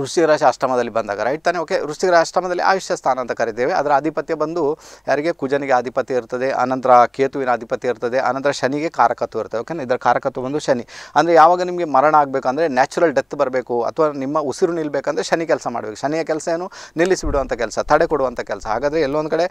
ವೃಶ್ಚಿಕ ರಾಶಿ ಅಷ್ಟಮದಲ್ಲಿ ಬಂದಾಗ ರೈಟ್ ತಾನೇ? ಓಕೆ ವೃಶ್ಚಿಕ ರಾಶಿ ಅಷ್ಟಮದಲ್ಲಿ ಆಯುಷ್ಯ ಸ್ಥಾನ ಅಂತ ಕರಿತೇವೆ. ಅದರ ಆಧಿಪತ್ಯ ಬಂದು ಯಾರಿಗೆ? ಕುಜನಿಗೆ ಆಧಿಪತ್ಯ ಇರ್ತದೆ ಆನಂತರ ಕೇತುವಿನ ಆಧಿಪತ್ಯ ಇರ್ತದೆ ಆನಂತರ ಶನಿಗೆ ಕಾರಕತ್ವ ಇರ್ತದೆ. ಓಕೆ ಇದರ ಕಾರಕತ್ವ ಬಂದು ಶನಿ. ಅಂದರೆ ಯಾವಾಗ ನಿಮಗೆ ಮರಣ ಆಗಬೇಕಂದ್ರೆ ನ್ಯಾಚುರಲ್ ಡೆತ್ ಬರಬೇಕು, ಅಥವಾ ನಿಮ್ಮ ಉಸಿರು ನಿಲ್ಲಬೇಕಂದ್ರೆ ಶನಿ ಕೆಲಸ ಮಾಡಬೇಕು. ಶನಿಯ ಕೆಲಸ ಏನು? ನಿಲ್ಲಿಸಿಬಿಡುವಂಥ ಕೆಲಸ, ತಡೆ ಕೊಡುವಂಥ ಕೆಲಸ. ಹಾಗಾದರೆ ಎಲ್ಲೊಂದು ಕಡೆ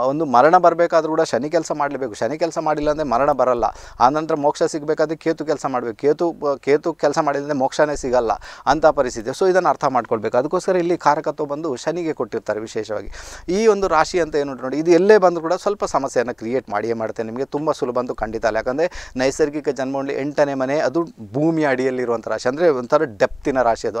ಒಂದು ಮರಣ ಬರಬೇಕಾದ್ರೂ ಕೂಡ ಶನಿ ಕೆಲಸ ಮಾಡಲೇಬೇಕು. ಶನಿ ಕೆಲಸ ಮಾಡಿಲ್ಲ ಅಂದರೆ ಮರಣ ಬರಲ್ಲ. ಆನಂತರ ಮೋಕ್ಷ ಸಿಗಬೇಕಾದ್ರೆ ಕೇತು ಕೆಲಸ ಮಾಡಬೇಕು. ಕೇತು ಕೇತು ಕೆಲಸ ಮಾಡಿದ್ರೆ ಮೋಕ್ಷನೇ ಸಿಗಲ್ಲ ಅಂತ ಪರಿಸ್ಥಿತಿ. ಸೊ ಇದನ್ನು ಅರ್ಥ ಮಾಡ್ಕೊಳ್ಬೇಕು. ಅದಕ್ಕೋಸ್ಕರ ಇಲ್ಲಿ ಕಾರಕತ್ವ ಬಂದು ಶನಿಗೆ ಕೊಟ್ಟಿರ್ತಾರೆ ವಿಶೇಷವಾಗಿ. ಈ ಒಂದು ರಾಶಿ ಅಂತ ಏನು ನೋಡಿ, ಇದು ಎಲ್ಲೇ ಬಂದರೂ ಕೂಡ ಸ್ವಲ್ಪ ಸಮಸ್ಯೆಯನ್ನು ಕ್ರಿಯೇಟ್ ಮಾಡಿಯೇ ಮಾಡುತ್ತೆ. ನಿಮಗೆ ತುಂಬ ಸುಲಭ ಅಂತೂ ಖಂಡಿತ ಅಲ್ಲ. ಯಾಕಂದರೆ ನೈಸರ್ಗಿಕ ಜನ್ಮಂಡಲಿ ಎಂಟನೇ ಮನೆ ಅದು ಭೂಮಿಯ ಅಡಿಯಲ್ಲಿರುವಂಥ ರಾಶಿ. ಅಂದರೆ ಒಂಥರ ಡೆಪ್ತಿನ ರಾಶಿ ಅದು.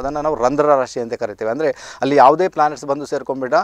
ಅದನ್ನು ನಾವು ರಂಧ್ರ ರಾಶಿ ಅಂತ ಕರಿತೀವಿ. ಅಂದರೆ ಅಲ್ಲಿ ಯಾವುದೇ ಪ್ಲಾನೆಟ್ಸ್ ಬಂದು ಸೇರ್ಕೊಂಡ್ಬಿಟ್ಟ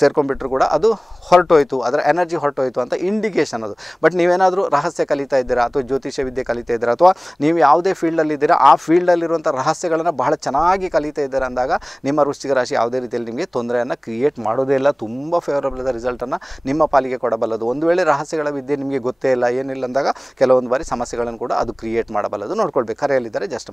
ಸೇರ್ಕೊಂಡ್ಬಿಟ್ರು ಕೂಡ ಅದು ಹೊರಟೋಯ್ತು. ಅದರ ಎನರ್ಜಿ ಹೊರಟೋಯ್ತು ಅಂತ ಇಂಡಿಕೇಶನ್ ಅದು. ಬಟ್ ನೀವೇನಾದರೂ ರಹಸ್ಯ ಕಲಿತಾ ಇದ್ದೀರಾ? ಅಥವಾ ಜ್ಯೋತಿಷ್ಯ ವಿದ್ಯೆ ಕಲಿತಾ ಇದ್ದೀರಾ? ಅಥವಾ ನೀವು ಯಾವುದೇ ಫೀಲ್ಡಲ್ಲಿದ್ದೀರಾ ಆ ಫೀಲ್ಡಲ್ಲಿರುವಂಥ ರಹಸ್ಯಗಳನ್ನು ಬಹಳ ಚೆನ್ನಾಗಿ ಕಲಿತಾ ಇದ್ದೀರಾ ಅಂದಾಗ ನಿಮ್ಮ ವೃಶ್ಚಿಕ ರಾಶಿ ಯಾವುದೇ ರೀತಿಯಲ್ಲಿ ನಿಮಗೆ ತೊಂದರೆಯನ್ನು ಕ್ರಿಯೇಟ್ ಮಾಡೋದೇ ಇಲ್ಲ. ತುಂಬ ಫೇವರಬಲ್ ಆದ ರಿಸಲ್ಟನ್ನು ನಿಮ್ಮ ಪಾಲಿಗೆ ಕೊಡಬಲ್ಲದು ಒಂದು ವೇಳೆ ರಹಸ್ಯಗಳ ವಿದ್ಯೆ ನಿಮಗೆ ಗೊತ್ತೇ ಇಲ್ಲ ಏನಿಲ್ಲ ಅಂದಾಗ ಕೆಲವೊಂದು ಬಾರಿ ಸಮಸ್ಯೆಗಳನ್ನು ಕೂಡ ಅದು ಕ್ರಿಯೇಟ್ ಮಾಡಬಲ್ಲದು. ನೋಡ್ಕೊಳ್ಬೇಕು. ಕರೆಯಲ್ಲಿದ್ದಾರೆ ಜಸ್ಟ್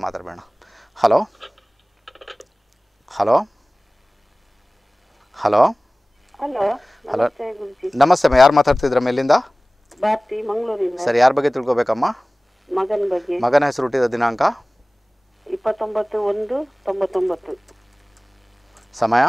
ಮಾತಾಡಬೇಡ. Hello hello hello hello hello ನಮಸ್ತೆ ನಮಸ್ತೆ ಅಮ್ಮ ಯಾರು ಮಾತಾಡ್ತಿದ್ರ ಮೇಲಿಂದ? ಸರ್ ಯಾರ ಬಗ್ಗೆ ತಿಳ್ಕೊಬೇಕಮ್ಮ? ಮಗನ ಹೆಸರು ಹುಟ್ಟಿದ ದಿನಾಂಕ? ಇಪ್ಪತ್ತೊಂಬತ್ತು ಒಂದು ತೊಂಬತ್ತೊಂಬತ್ತು. ಸಮಯ?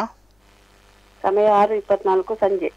ಸಮಯ ಆರು ಇಪ್ಪತ್ನಾಲ್ಕು ಸಂಜೆ.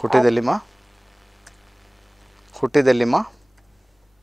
ಹುಟ್ಟಿದೆಲ್ಲಿಮ್ಮ? ಹುಟ್ಟಿದೆಲ್ಲಿಮ್ಮ?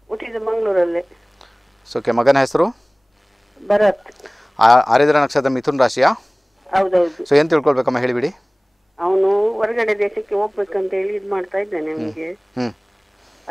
ಹುಟ್ಟಿದ ಮಂಗಳೂರಲ್ಲಿ. ಓಕೆ ಮಗನ ಹೆಸರು? ಭರತ್. ಆರಿದ್ರ ನಕ್ಷತ್ರ ಮಿಥುನ್ ರಾಶಿಯಾ? ಹೌದೌದು. ಸೊ ಏನು ತಿಳ್ಕೊಳ್ಬೇಕಮ್ಮ ಹೇಳಿಬಿಡಿ. ಅವನು ಹೊರಗಡೆ ದೇಶಕ್ಕೆ ಹೋಗ್ಬೇಕಂತ ಹೇಳಿ ಇದು ಮಾಡ್ತಾ ಇದ್ದಾನೆ ಅವನಿಗೆ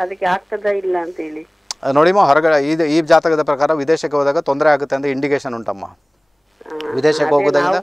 ಅದಕ್ಕೆ ಆಗ್ತದಾ ಇಲ್ಲ ಅಂತ ಹೇಳಿ ನೋಡಿಮ್ಮ ಹೊರಗಡೆ ಇದು ಈ ಜಾತಕದ ಪ್ರಕಾರ ವಿದೇಶಕ್ಕೆ ಹೋದಾಗ ತೊಂದರೆ ಆಗುತ್ತೆ ಅಂತ ಇಂಡಿಕೇಶನ್ ಉಂಟಮ್ಮ. ವಿದೇಶಕ್ಕೆ ಹೋಗೋದ್ರಿಂದ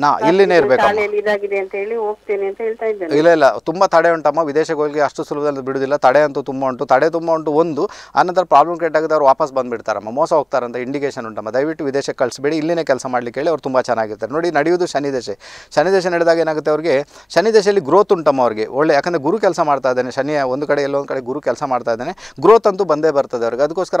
ನಾ ಇಲ್ಲಿನೇ ಇರಬೇಕು ಶಾಲೆಯಲ್ಲಿ ಇದಾಗಿದೆ ಅಂತ ಹೇಳಿ ಹೋಗ್ತೇನೆ ಅಂತ ಹೇಳ್ತಾ ಇದ್ದಾನೆ. ಇಲ್ಲ ಇಲ್ಲ ತುಂಬಾ ತಡೆ ಉಂಟಮ್ಮ. ವಿದೇಶಕ್ಕೆ ಹೋಗಿ ಅಷ್ಟು ಸುಲಭದಲ್ಲಿ ಬಿಡುವುದಿಲ್ಲ ತಡೆ ಅಂತೂ ತುಂಬಾ ಉಂಟು. ತಡೆ ತುಂಬಾ ಉಂಟು ಒಂದು. ಆನಂತರ ಪ್ರಾಬ್ಲಮ್ ಕ್ರಿಯೇಟ್ ಆಗಿದೆ ಅವ್ರು ವಾಪಸ್ ಬಂದ್ಬಿಡ್ತಾರಮ್ಮ. ಮೋಸ ಹೋಗ್ತಾರಂತ ಇಂಡಿಕೇಶನ್ ಉಂಟಮ್ಮ. ದಯವಿಟ್ಟು ವಿದೇಶಕ್ಕೆ ಕಳಿಸ್ಬೇಡಿ. ಇಲ್ಲಿನೇ ಕೆಲಸ ಮಾಡ್ಲಿಕ್ಕೆ ಹೇಳಿ ಅವ್ರು ತುಂಬ ಚೆನ್ನಾಗಿರ್ತಾರೆ. ನೋಡಿ ನಡೆಯುವುದು ಶನಿ ದಶೆ. ಶನಿ ದಶೆ ನಡೆದಾಗ ಏನಾಗುತ್ತೆ ಅವ್ರಿಗೆ? ಶನಿ ದಶೆಯಲ್ಲಿ ಗ್ರೋತ್ ಉಂಟಮ್ಮ ಅವ್ರಿಗೆ. ಒಳ್ಳೆ ಯಾಕಂದರೆ ಗುರು ಕೆಲಸ ಮಾಡ್ತಾ ಇದ್ದಾನೆ. ಶನಿಯ ಒಂದು ಕಡೆ ಎಲ್ಲೊಂದು ಕಡೆ ಗುರು ಕೆಲಸ ಮಾಡ್ತಾ ಇದ್ದಾನೆ. ಗ್ರೋತ್ ಅಂತೂ ಬಂದೇ ಬರ್ತದೆ ಅವ್ರಿಗೆ. ಅದಕ್ಕೋಸ್ಕರ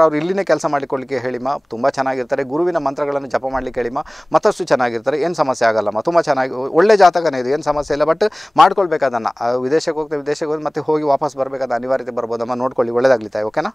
ಅವ್ರು ಇಲ್ಲಿನೇ ಕೆಲಸ ಮಾಡಿಕೊಳ್ಳಿಕ್ಕೆ ಹೇಳಿಮ್ಮ. ತುಂಬ ಚೆನ್ನಾಗಿರ್ತಾರೆ. ಗುರುವಿನ ಮಂತ್ರಗಳನ್ನು ಜಪ ಮಾಡ್ಲಿಕ್ಕೆ ಹೇಳಿಮ್ಮ. ಮತ್ತಷ್ಟು ಚೆನ್ನಾಗಿರ್ತಾರೆ. ಏನು ಸಮಸ್ಯೆ ಆಗಲ್ಲಮ್ಮ ತುಂಬ ಚೆನ್ನಾಗಿ ಒಳ್ಳೆ ಜಾತಕನೇ ಇದು ಏನು ಸಮಸ್ಯೆ ಇಲ್ಲ ಬಟ್ ಮಾಡ್ಕೊಳ್ಬೇಕು ಅದನ್ನು ವಿದೇಶಕ್ಕೆ ಹೋಗ್ತೇವೆ ವಿದೇಶಕ್ಕೆ ಹೋಗಿ ಮತ್ತೆ ಹೋಗಿ ವಾಪಸ್ ಬರಬೇಕಾದ ಅನಿವಾರ್ಯತೆ ಬರ್ಬೋದಮ್ಮ ನೋಡ್ಕೊಳ್ಳಿ ಒಳ್ಳೇದಾಗ್ಲಿ ತಾಯಿ ಓಕೆನಾ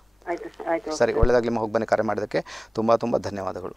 ಸರಿ ಒಳ್ಳೇದಾಗಲಿ ಹೋಗಿ ಬನ್ನಿ ಕರೆ ಮಾಡೋದಕ್ಕೆ ತುಂಬ ತುಂಬ ಧನ್ಯವಾದಗಳು.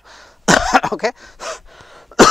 ಓಕೆ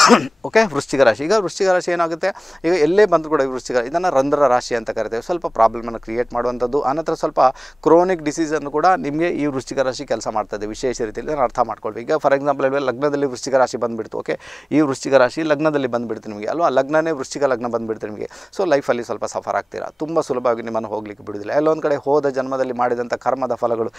ಓಕೆ ವೃಶ್ಚಿಕ ರಾಶಿ. ಈಗ ವೃಶ್ಚಿಕ ರಾಶಿ ಏನಾಗುತ್ತೆ? ಈಗ ಎಲ್ಲೇ ಬಂದರೂ ಕೂಡ ವೃಶ್ಚಿಕ ಇದನ್ನು ರಂಧ್ರ ರಾಶಿ ಅಂತ ಕರಿತೇವೆ. ಸ್ವಲ್ಪ ಪ್ರಾಬ್ಲಮನ್ನು ಕ್ರಿಯೇಟ್ ಮಾಡುವಂಥದ್ದು. ಆನಂತರ ಸ್ವಲ್ಪ ಕ್ರೋನಿಕ್ ಡಿಸೀಸನ್ನು ಕೂಡ ನಿಮಗೆ ಈ ವೃಶ್ಚಿಕ ರಾಶಿ ಕೆಲಸ ಮಾಡ್ತದೆ ವಿಶೇಷ ರೀತಿಯಲ್ಲಿ ನಾನು ಅರ್ಥ ಮಾಡ್ಕೊಳ್ಬೇಕು. ಈಗ ಫಾರ್ ಎಕ್ಸಾಂಪಲ್ ಹೇಳುವ ಲಗ್ನದಲ್ಲಿ ವೃಶ್ಚಿಕ ರಾಶಿ ಬಂದುಬಿಡ್ತು. ಓಕೆ ಈ ವೃಶ್ಚಿಕ ರಾಶಿ ಲಗ್ನದಲ್ಲಿ ಬಂದುಬಿಡ್ತು ನಿಮಗೆ. ಅಲ್ವಾ? ಲಗ್ನನೇ ವೃಶ್ಚಿಕ ಲಗ್ನ ಬಂದುಬಿಡ್ತು ನಿಮಗೆ. ಸೊ ಲೈಫಲ್ಲಿ ಸ್ವಲ್ಪ ಸಫರ್ ಆಗ್ತೀರಾ? ತುಂಬ ಸುಲಭವಾಗಿ ನಿಮ್ಮನ್ನು ಹೋಗ್ಲಿಕ್ಕೆ ಬಿಡುವುದಿಲ್ಲ. ಎಲ್ಲೊಂದು ಕಡೆ ಹೋದ ಜನ್ಮದಲ್ಲಿ ಮಾಡಿದಂಥ ಕರ್ಮದ ಫಲಗಳು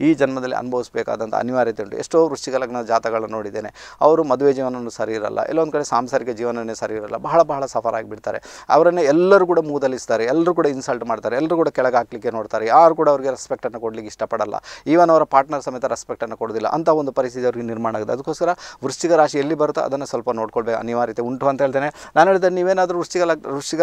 ಈ ಜನ್ಮದಲ್ಲಿ ಅನುಭವಿಸಬೇಕಾದಂಥ ಅನಿವಾರ್ಯತೆ ಉಂಟು. ಎಷ್ಟೋ ವೃಶ್ಚಿಕ ಲಗ್ನದ ಜಾತಗಳನ್ನು ನೋಡಿದ್ದೇನೆ. ಅವರು ಮದುವೆ ಜೀವನವನ್ನು ಸರಿ ಇರಲ್ಲ. ಎಲ್ಲೊಂದು ಕಡೆ ಸಾಂಸಾರಿಕ ಜೀವನವೇ ಸರಿ ಇರಲ್ಲ, ಬಹಳ ಬಹಳ ಸಫರ್ ಆಗಿಬಿಡ್ತಾರೆ. ಅವರನ್ನು ಎಲ್ಲರೂ ಕೂಡ ಮೂದಲಿಸ್ತಾರೆ, ಎಲ್ಲರೂ ಕೂಡ ಇನ್ಸಲ್ಟ್ ಮಾಡ್ತಾರೆ, ಎಲ್ಲರೂ ಕೂಡ ಕೆಳಗೆ ಹಾಕ್ಲಿಕ್ಕೆ ನೋಡ್ತಾರೆ. ಯಾರು ಕೂಡ ಅವರಿಗೆ ರೆಸ್ಪೆಕ್ಟನ್ನು ಕೊಡಲಿಕ್ಕೆ ಇಷ್ಟಪಡಲ್ಲ. ಈವನ್ ಅವರ ಪಾರ್ಟ್ನರ್ ಸಮೇತ ರೆಸ್ಪೆಕ್ಟನ್ನು ಕೊಡೋದಿಲ್ಲ. ಅಂತ ಒಂದು ಪರಿಸ್ಥಿತಿ ಅವರಿಗೆ ನಿರ್ಮಾಣ ಆಗುತ್ತೆ. ಅದಕ್ಕೋಸ್ಕರ ವೃಶ್ಚಿಕ ರಾಶಿ ಎಲ್ಲಿ ಬರುತ್ತೋ ಅದನ್ನು ಸ್ವಲ್ಪ ನೋಡ್ಕೊಳ್ಬೇಕು. ಅನಿವಾರ್ಯತೆ ಉಂಟು ಅಂತ ಹೇಳ್ತೇನೆ. ನಾನು ಹೇಳಿದೆ ನೀವೇನಾದರೂ ವೃಶ್ಚಿಕ ಲಗ್, ವೃಶ್ಚಿಕ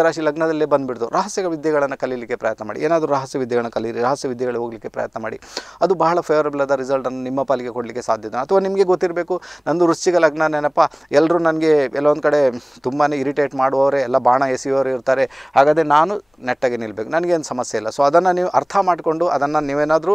ರಾಶಿ ಲಗ್ನದಲ್ಲೇ ಬಂದುಬಿಡ್ದು. ರಹಸ್ಯ ವಿದ್ಯೆಗಳನ್ನು ಕಲೀಲಿಕ್ಕೆ ಪ್ರಯತ್ನ ಮಾಡಿ. ಏನಾದರೂ ರಹಸ್ಯ ವಿದ್ಯೆಗಳನ್ನು ಕಲೀರಿ, ರಹಸ್ಯ ವಿದ್ಯೆಗಳು ಹೋಗಲಿಕ್ಕೆ ಪ್ರಯತ್ನ ಮಾಡಿ. ಅದು ಬಹಳ ಫೇವರಬಲ್ ಆದ ರಿಸಲ್ಟನ್ನು ನಿಮ್ಮ ಪಾಲಿಗೆ ಕೊಡಲಿಕ್ಕೆ ಸಾಧ್ಯ ಅಥವಾ ನಿಮಗೆ ಗೊತ್ತಿರಬೇಕು, ನಂದು ವೃಶ್ಚಿಕ ಲಗ್ನ ನೆನಪ ಎಲ್ಲರೂ ನನಗೆ ಎಲ್ಲೊಂದು ಕಡೆ ತುಂಬಾ ಇರಿಟೇಟ್ ಮಾಡುವವರೇ, ಎಲ್ಲ ಬಾಣ ಎಸೆಯುವವರು ಇರ್ತಾರೆ. ಹಾಗಾದರೆ ನಾನು ನೆಟ್ಟಾಗಿ ನಿಲ್ಲಬೇಕು ನನಗೇನು ಸಮಸ್ಯೆ ಇಲ್ಲ. ಸೊ ಅದನ್ನು ನೀವು ಅರ್ಥ ಮಾಡಿಕೊಂಡು ಅದನ್ನು ನೀವೇನಾದರೂ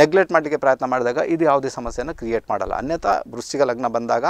ನೆಗ್ಲೆಕ್ಟ್ ಮಾಡಲಿಕ್ಕೆ ಪ್ರಯತ್ನ ಮಾಡಿದಾಗ ಇದು ಯಾವುದೇ ಸಮಸ್ಯೆಯನ್ನು ಕ್ರಿಯೇಟ್ ಮಾಡಲ್ಲ. ಅನ್ಯಥಾ ವೃಶ್ಚಿಕ ಲಗ್ನ ಬಂದಾಗ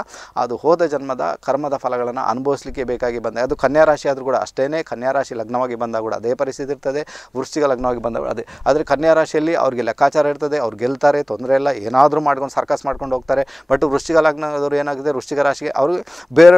ಅದು ಹೋದ ಜನ್ಮದ ಕರ್ಮದ ಫಲಗಳನ್ನು ಅನುಭವಿಸಲಿಕ್ಕೆ ಬೇಕಾಗಿ ಬಂದೆ, ಅದು ಕನ್ಯಾ ರಾಶಿ ಆದರೂ ಕೂಡ ಅಷ್ಟೇ ರಾಶಿ ಲಗ್ನವಾಗಿ ಬಂದಾಗ ಕೂಡ ಅದೇ ಪರಿಸ್ಥಿತಿ ಇರ್ತದೆ, ವೃಶ್ಚಿಕ ಲಗ್ನವಾಗಿ ಬಂದಾಗ ಅದೇ. ಆದರೆ ಕನ್ಯಾ ರಾಶಿಯಲ್ಲಿ ಅವ್ರಿಗೆ ಲೆಕ್ಕಾಚಾರ ಇರ್ತದೆ, ಅವ್ರು ಗೆಲ್ತಾರೆ, ತೊಂದರೆ ಇಲ್ಲ, ಏನಾದರೂ ಮಾಡ್ಕೊಂಡು, ಸರ್ಕಸ್ ಮಾಡ್ಕೊಂಡು ಹೋಗ್ತಾರೆ. ಬಟ್ ವೃಶ್ಚಿಕ ಲಗ್ನದವರು ಏನಾಗಿದೆ, ವೃಶ್ಚಿಕ ರಾಶಿಗೆ ಅವರು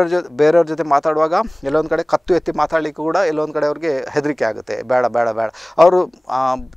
ಬೇರೆಯವ್ರ ಜೊತೆ ಬೇರೆಯವ್ರ ಜೊತೆ ಮಾತಾಡುವಾಗ ಎಲ್ಲೊಂದು ಕಡೆ ಕತ್ತು ಎತ್ತಿ ಮಾತಾಡಲಿಕ್ಕೆ ಕೂಡ ಎಲ್ಲೊಂದು ಕಡೆ ಅವ್ರಿಗೆ ಹೆದರಿಕೆ ಆಗುತ್ತೆ. ಬೇಡ ಬೇಡ ಬೇಡ. ಅವರು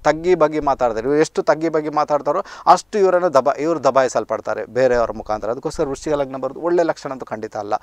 ತಗ್ಗಿ ಬಗ್ಗೆ ಮಾತಾಡ್ತಾರೆ. ಇವ್ರು ಎಷ್ಟು ತಗ್ಗಿ ಬಗ್ಗೆ ಮಾತಾಡ್ತಾರೋ ಅಷ್ಟು ಇವರನ್ನು ದಬ, ಇವರು ದಬಾಯಿಸಲ್ಪಡ್ತಾರೆ ಬೇರೆಯವರ ಮುಖಾಂತರ. ಅದಕ್ಕೋಸ್ಕರ ವೃಶ್ಚಿಕ ಲಗ್ನ ಬರೋದು ಒಳ್ಳೆ ಲಕ್ಷಣ ಅಂತೂ ಖಂಡಿತ ಅಲ್ಲ.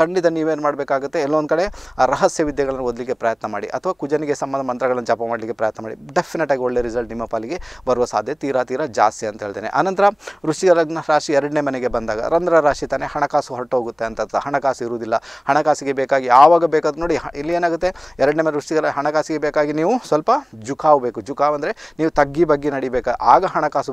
ಖಂಡಿತ ನೀವೇನು ಮಾಡಬೇಕಾಗುತ್ತೆ, ಎಲ್ಲೊಂದು ಕಡೆ ರಹಸ್ಯ ವಿದ್ಯೆಗಳನ್ನು ಓದಲಿಕ್ಕೆ ಪ್ರಯತ್ನ ಮಾಡಿ ಅಥವಾ ಕುಜನಿಗೆ ಸಂಬಂಧ ಮಂತ್ರಗಳನ್ನು ಜಪ ಮಾಡಲಿಕ್ಕೆ ಪ್ರಯತ್ನ ಮಾಡಿ. ಡೆಫಿನೆಟ್ ಆಗಿ ಒಳ್ಳೆ ರಿಸಲ್ಟ್ ನಿಮ್ಮ ಪಾಲಿಗೆ ಬರುವ ಸಾಧ್ಯತೆ ತೀರಾ ತೀರಾ ಜಾಸ್ತಿ ಅಂತ ಹೇಳ್ತೇನೆ. ಆನಂತರ ವೃಶ್ಚಿಕ ಲಗ್ನ ರಾಶಿ ಎರಡನೇ ಮನೆಗೆ ಬಂದಾಗ ರಂಧ್ರ ರಾಶಿ ತಾನೇ ಹಣಕಾಸು ಹೊರಟೋಗುತ್ತೆ ಅಂತ ಅರ್ಥ. ಹಣಕಾಸು ಇರುವುದಿಲ್ಲ. ಹಣಕಾಸಿಗೆ ಬೇಕಾಗಿ ಯಾವಾಗ ಬೇಕಾದ್ರೂ ನೋಡಿ ಇಲ್ಲಿ ಏನಾಗುತ್ತೆ? ಎರಡನೇ ಮೇಲೆ ವೃಷ್ಟಿಗೆ ಹಣಕಾಸಿಗೆ ಬೇಕಾಗಿ ನೀವು ಸ್ವಲ್ಪ ಜುಕಾವ್ ಬೇಕು. ಜುಕಾವ್ ಅಂದರೆ ನೀವು ತಗ್ಗಿ ಬಗ್ಗಿ ನಡಿಬೇಕು? ಆಗ ಹಣಕಾಸು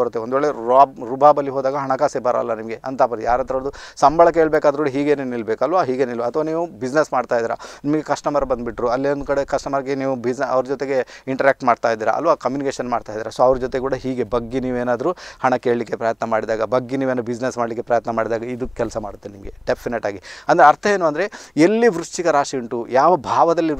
ಬರುತ್ತೆ. ಒಂದು ವೇಳೆ ರಾಬ್ ರುಬಾಬಲ್ಲಿ ಹೋದಾಗ ಹಣಕಾಸೆ ಬರಲ್ಲ ನಿಮಗೆ. ಅಂತ ಪರಿ ಯಾರ ಹತ್ರದ್ದು ಸಂಬಳ ಕೇಳಬೇಕಾದ್ರೂ ಹೀಗೇನೆ ನಿಲ್ಬೇಕಲ್ವಾ? ಹೀಗೆ ನಿಲ್ವ. ಅಥವಾ ನೀವು ಬಿಸ್ನೆಸ್ ಮಾಡ್ತಾ ಇದ್ದೀರಾ. ನಿಮಗೆ ಕಸ್ಟಮರ್ ಬಂದುಬಿಟ್ರು. ಅಲ್ಲಿ ಒಂದು ಕಡೆ ಕಸ್ಟಮರ್ಗೆ ನೀವು ಬಿಸ್ನೆ ಅವ್ರ ಜೊತೆಗೆ ಇಂಟ್ರ್ಯಾಕ್ಟ್ ಮಾಡ್ತಾ ಇದ್ದೀರಾ. ಅಲ್ವಾ? ಕಮ್ಯುನಿಕೇಷನ್ ಮಾಡ್ತಾ ಇದ್ದೀರಾ. ಸೊ ಅವ್ರ ಜೊತೆ ಕೂಡ ಹೀಗೆ ಬಗ್ಗಿ ನೀವೇನಾದರೂ ಹಣ ಕೇಳಲಿಕ್ಕೆ ಪ್ರಯತ್ನ ಮಾಡಿದಾಗ, ಬಗ್ಗಿ ನೀವೇನು ಬಿಸ್ನೆಸ್ ಮಾಡಲಿಕ್ಕೆ ಪ್ರಯತ್ನ ಮಾಡಿದಾಗ ಇದು ಕೆಲಸ ಮಾಡುತ್ತೆ ನಿಮಗೆ. ಡೆಫಿನೆಟ್ ಆಗಿ. ಅಂದರೆ ಅರ್ಥ ಏನು ಅಂದರೆ, ಎಲ್ಲಿ ವೃಶ್ಚಿಕ ರಾಶಿ ಉಂಟು, ಯಾವ ಭಾವದಲ್ಲಿ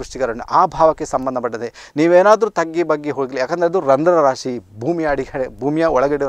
ವೃಶ್ಚಿಕ ರಾಶಿ ಆ ಭಾವಕ್ಕೆ ಸಂಬಂಧಪಟ್ಟದೆ ನೀವೇನಾದರೂ ತಗ್ಗಿ ಬಗ್ಗಿ ಹೋಗಲಿ, ಯಾಕಂದರೆ ಅದು ರಂಧ್ರ ರಾಶಿ, ಭೂಮಿಯ ಅಡಿಗಡೆ ಭೂಮಿಯ ಒಳಗಡೆ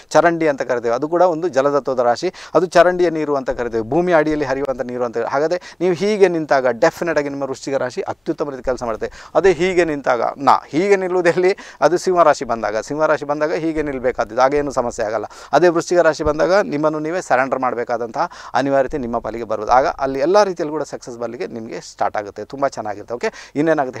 ಚರಂಡಿ ಅಂತ ಕರಿತೇವೆ. ಅದು ಕೂಡ ಒಂದು ಜಲದತ್ವದ ರಾಶಿ, ಅದು ಚರಂಡಿಯ ನೀರು ಅಂತ ಕರಿತೇವೆ. ಭೂಮಿಯ ಅಡಿಯಲ್ಲಿ ಹರಿಯುವಂಥ ನೀರು ಅಂತ ಹಾಗಾದರೆ ನೀವು ಹೀಗೆ ನಿಂತಾಗ ಡೆಫಿನೆಟ್ ಆಗಿ ನಿಮ್ಮ ವೃಶ್ಚಿಕ ರಾಶಿ ಅತ್ಯುತ್ತಮ ರೀತಿ ಕೆಲಸ ಮಾಡುತ್ತೆ. ಅದೇ ಹೀಗೆ ನಿಂತಾಗ, ನಾ ಹೀಗೆ ನಿಲ್ಲುವುದಲ್ಲಿ? ಅದು ಸಿಂಹರಾಶಿ ಬಂದಾಗ. ಸಿಂಹರಾಶಿ ಬಂದಾಗ ಹೀಗೆ ನಿಲ್ಲಬೇಕಾದ್ದು ಆಗೇನು ಸಮಸ್ಯೆ ಆಗಲ್ಲ. ಅದೇ ವೃಶ್ಚಿಕ ರಾಶಿ ಬಂದಾಗ ನಿಮ್ಮನ್ನು ನೀವೇ ಸರೆಂಡರ್ ಮಾಡಬೇಕಾದಂತಹ ಅನಿವಾರ್ಯತೆ ನಿಮ್ಮ ಪಾಲಿಗೆ ಬರುವುದು. ಆಗ ಅಲ್ಲಿ ಎಲ್ಲ ರೀತಿಯಲ್ಲಿ ಕೂಡ ಸಕ್ಸಸ್ ಬರಲಿಕ್ಕೆ ನಿಮಗೆ ಸ್ಟಾರ್ಟ್ ಆಗುತ್ತೆ. ತುಂಬ ಚೆನ್ನಾಗಿರುತ್ತೆ ಓಕೆ ಇನ್ನೇನಾಗುತ್ತೆ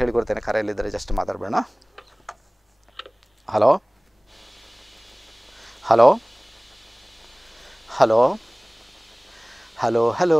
ಹೇಳಿಕೊಡ್ತೇನೆ ಕರೆಯಲ್ಲಿದ್ದರೆ ಜಸ್ಟ್ ಮಾತಾಡಬೇಡ hello hello hello hello hello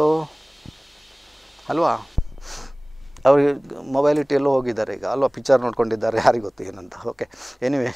ಅಲ್ವಾ ಅವ್ರಿಗೆ ಮೊಬೈಲ್ ಇಟ್ಟು ಎಲ್ಲೋ ಹೋಗಿದ್ದಾರೆ ಈಗ. ಅಲ್ವಾ ಪಿಕ್ಚರ್ ನೋಡ್ಕೊಂಡಿದ್ದಾರೆ, ಯಾರಿಗೆ ಗೊತ್ತು ಏನಂತ ಓಕೆ ಎನಿವೆ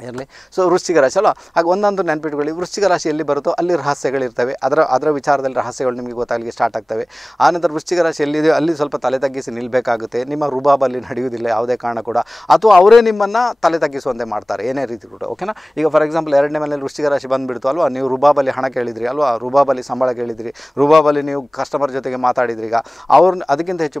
ಇರಲಿ. ಸೊ ವೃಶ್ಚಿಕ ರಾಶಿ ಅಲ್ಲ ಹಾಗೆ ಒಂದೊಂದು ನೆನಪಿಟ್ಕೊಳ್ಳಿ. ವೃಶ್ಚಿಕ ರಾಶಿ ಎಲ್ಲಿ ಬರುತ್ತೋ, ಅಲ್ಲಿ ರಹಸ್ಯಗಳಿರ್ತವೆ. ಅದರ ಅದರ ವಿಚಾರದಲ್ಲಿ ರಹಸ್ಯಗಳು ನಿಮಗೆ ಗೊತ್ತಾಗಲಿಕ್ಕೆ ಸ್ಟಾರ್ಟ್ ಆಗ್ತವೆ. ಆನಂತರ ವೃಶ್ಚಿಕ ರಾಶಿ ಎಲ್ಲಿದೆ ಅಲ್ಲಿ ಸ್ವಲ್ಪ ತಲೆ ತಗ್ಗಿಸಿ ನಿಲ್ಲಬೇಕಾಗುತ್ತೆ ನಿಮ್ಮ ರುಬಾಬಲ್ಲಿ ನಡೆಯುವುದಿಲ್ಲ, ಯಾವುದೇ ಕಾರಣ ಕೂಡ. ಅಥವಾ ಅವರೇ ನಿಮ್ಮನ್ನು ತಲೆ ತಗ್ಗಿಸುವಂತೆ ಮಾಡ್ತಾರೆ. ಏನೇ ರೀತಿ ಕೂಡ ಓಕೆನಾ ಈಗ ಫಾರ್ ಎಕ್ಸಾಂಪಲ್ ಎರಡನೇ ಮನೇಲಿ ವೃಶ್ಚಿಕ ರಾಶಿ ಬಂದುಬಿಡ್ತು ಅಲ್ವಾ? ನೀವು ರುಬಾಬಲ್ಲಿ ಹಣ ಕೇಳಿದ್ರಿ ಅಲ್ವಾ? ರುಬಾಬಲ್ಲಿ ಸಂಬಳ ಕೇಳಿದ್ರಿ. ರುಬಾಬಲ್ಲಿ ನೀವು ಕಸ್ಟಮರ್ ಜೊತೆಗೆ ಮಾತಾಡಿದ್ರಿ. ಈಗ ಅವ್ರು ಅದಕ್ಕಿಂತ ಹೆಚ್ಚು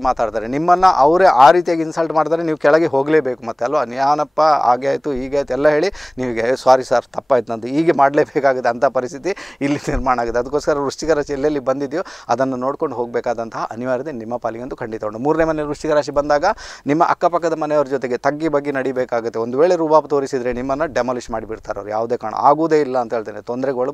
ಮಾತಾಡ್ತಾರೆ. ನಿಮ್ಮನ್ನು ಅವರೇ ಆ ರೀತಿಯಾಗಿ ಇನ್ಸಲ್ಟ್ ಮಾಡ್ತಾರೆ. ನೀವು ಕೆಳಗೆ ಹೋಗಲೇಬೇಕು ಮತ್ತೆ, ಅಲ್ವಾ? ನ್ಯಾನಪ್ಪ ಹಾಗೆ ಆಯಿತು, ಹೀಗೆ ಆಯಿತು, ಎಲ್ಲ ಹೇಳಿ ನೀವೀಗ ಸಾರಿ ಸರ್ ತಪ್ಪಾಯ್ತು, ನಂದು ಹೀಗೆ ಮಾಡಲೇಬೇಕಾಗುತ್ತೆ ಅಂಥ ಪರಿಸ್ಥಿತಿ ಇಲ್ಲಿ ನಿರ್ಮಾಣ ಆಗಿದೆ. ಅದಕ್ಕೋಸ್ಕರ ವೃಶ್ಚಿಕ ರಾಶಿ ಎಲ್ಲೆಲ್ಲಿ ಬಂದಿದೆಯೋ ಅದನ್ನು ನೋಡ್ಕೊಂಡು ಹೋಗಬೇಕಾದಂತಹ ಅನಿವಾರ್ಯತೆ ನಿಮ್ಮ ಪಾಲಿಗಂತೂ ಖಂಡಿತ ಉಂಟು. ಮೂರನೇ ಮನೆ ವೃಶ್ಚಿಕ ರಾಶಿ ಬಂದಾಗ ನಿಮ್ಮ ಅಕ್ಕಪಕ್ಕದ ಮನೆಯವ್ರ ಜೊತೆಗೆ ತಗ್ಗಿ ಬಗ್ಗೆ ನಡಿಬೇಕಾಗುತ್ತೆ. ಒಂದು ವೇಳೆ ರೂಬಾಬ್ ತೋರಿಸಿದರೆ ನಿಮ್ಮನ್ನು ಡೆಮಾಲಿಷ್ ಮಾಡಿಬಿಡ್ತಾರೆ ಅವ್ರು. ಯಾವುದೇ ಕಾರಣ ಆಗುವುದೇ ಇಲ್ಲ ಅಂತ ಹೇಳ್ತೇನೆ. ತೊಂದರೆಗಳು,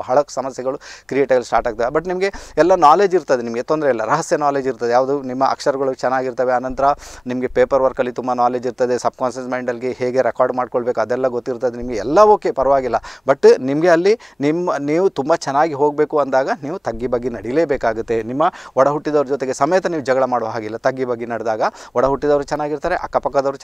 ಬಹಳ ಸಮಸ್ಯೆಗಳು ಕ್ರಿಯೇಟ್ ಆಗಲು ಸ್ಟಾರ್ಟ್ ಆಗ್ತವೆ. ಬಟ್ ನಿಮಗೆ ಎಲ್ಲ ನಾಲೆಜ್ ಇರ್ತದೆ ನಿಮಗೆ, ತೊಂದರೆ ಇಲ್ಲ. ರಹಸ್ಯ ನಾಲೆಜ್ ಇರ್ತದೆ. ಯಾವುದು ನಿಮ್ಮ ಅಕ್ಷರಗಳು ಚೆನ್ನಾಗಿರ್ತವೆ ಆನಂತರ ನಿಮಗೆ ಪೇಪರ್ ವರ್ಕಲ್ಲಿ ತುಂಬ ನಾಲೆಜ್ ಇರ್ತದೆ. ಸಬ್ ಕಾನ್ಷಿಯಸ್ ಮೈಂಡಲ್ಲಿ ಹೇಗೆ ರೆಕಾರ್ಡ್ ಮಾಡ್ಕೊಳ್ಬೇಕು ಅದೆಲ್ಲ ಗೊತ್ತಿರ್ತದೆ. ನಿಮಗೆ ಎಲ್ಲ ಓಕೆ ಪರವಾಗಿಲ್ಲ. ಬಟ್ ನಿಮಗೆ ಅಲ್ಲಿ ನಿಮ್ಮ, ನೀವು ತುಂಬ ಚೆನ್ನಾಗಿ ಹೋಗಬೇಕು ಅಂದಾಗ ನೀವು ತಗ್ಗಿ ಬಗ್ಗಿ ನಡೀಲೇಬೇಕಾಗುತ್ತೆ. ನಿಮ್ಮ ಒಡ ಹುಟ್ಟಿದವ್ರ ಜೊತೆಗೆ ಸಮೇತ ನೀವು ಜಗಳ ಮಾಡುವ ಹಾಗಿಲ್ಲ. ತಗ್ಗಿ ಬಗ್ಗಿ ನಡೆದಾಗ ಒಡ ಹುಟ್ಟಿದವರು ಚೆನ್ನಾಗಿರ್ತಾರೆ, ಅಕ್ಕಪಕ್ಕದವರು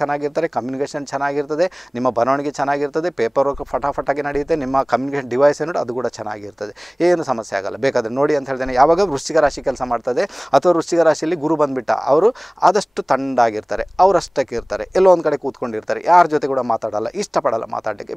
ಚೆನ್ನಾಗಿರ್ತಾರೆ ಕಮ್ಯುನಿಕೇಷನ್ ಚೆನ್ನಾಗಿರ್ತದೆ, ನಿಮ್ಮ ಬರವಣಿಗೆ ಚೆನ್ನಾಗಿರ್ತದೆ ಪೇಪರ್ ವರ್ಕ್ ಫಟಾಫಟಾಗಿ ನಡೆಯುತ್ತೆ, ನಿಮ್ಮ ಕಮ್ಯುನಿಕೇಷನ್ ಡಿವೈಸ್ ಏನೋ ಅದು ಕೂಡ ಚೆನ್ನಾಗಿರ್ತದೆ. ಏನು ಸಮಸ್ಯೆ ಆಗಲ್ಲ. ಬೇಕಾದರೆ ನೋಡಿ ಅಂತ ಹೇಳ್ತೇನೆ. ಯಾವಾಗ ವೃಶ್ಚಿಕ ರಾಶಿ ಕೆಲಸ ಮಾಡ್ತದೆ ಅಥವಾ ವೃಶ್ಚಿಕ ರಾಶಿಯಲ್ಲಿ ಗುರು ಬಂದುಬಿಟ್ಟ, ಅವರು ಆದಷ್ಟು ತಂಡಾಗಿರ್ತಾರೆ ಅವರಷ್ಟಕ್ಕೆ ಇರ್ತಾರೆ, ಎಲ್ಲೋ ಒಂದು ಕಡೆ ಕೂತ್ಕೊಂಡಿರ್ತಾರೆ, ಯಾರ ಜೊತೆ ಕೂಡ ಮಾತಾಡಲ್ಲ, ಇಷ್ಟಪಡಲ್ಲ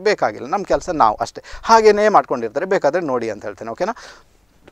ಬೇಕಾಗಿಲ್ಲ. ನಮ್ಮ ಕೆಲಸ ನಾವು ಅಷ್ಟೇ. ಹಾಗೇನೇ ಮಾಡ್ಕೊಂಡಿರ್ತಾರೆ. ಬೇಕಾದರೆ ನೋಡಿ ಅಂತ ಹೇಳ್ತೇನೆ ಓಕೆನಾ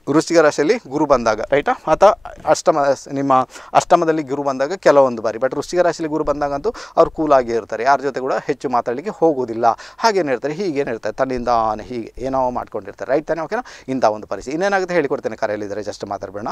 ವೃಶ್ಚಿಕ ರಾಶಿಯಲ್ಲಿ ಗುರು ಬಂದಾಗ ರೈಟಾ ಅಥವಾ ಅಷ್ಟಮ ನಿಮ್ಮ ಅಷ್ಟಮದಲ್ಲಿ ಗುರು ಬಂದಾಗ ಕೆಲವೊಂದು ಬಾರಿ. ಬಟ್ ವೃಶ್ಚಿಕ ರಾಶಿಯಲ್ಲಿ ಗುರು ಬಂದಾಗಂತೂ ಅವ್ರು ಕೂಲಾಗಿ ಇರ್ತಾರೆ. ಯಾರ ಜೊತೆ ಕೂಡ ಹೆಚ್ಚು ಮಾತಾಡಲಿಕ್ಕೆ ಹೋಗೋದಿಲ್ಲ. ಹಾಗೇನು ಇರ್ತಾರೆ ಹೀಗೇನು ಇರ್ತಾರೆ ತನ್ನಿಂದ ಹೀಗೆ ಏನೋ ಮಾಡ್ಕೊಂಡಿರ್ತಾರೆ. ರೈಟ್ ತಾನೇ ಓಕೆನಾ ಇಂಥ ಒಂದು ಪರಿಸ್ಥಿತಿ. ಇನ್ನೇನಾಗುತ್ತೆ ಹೇಳಿಕೊಡ್ತೇನೆ ಕರೆಯಲ್ಲಿದ್ದಾರೆ ಜಸ್ಟ್ ಮಾತಾಡಬೇಡ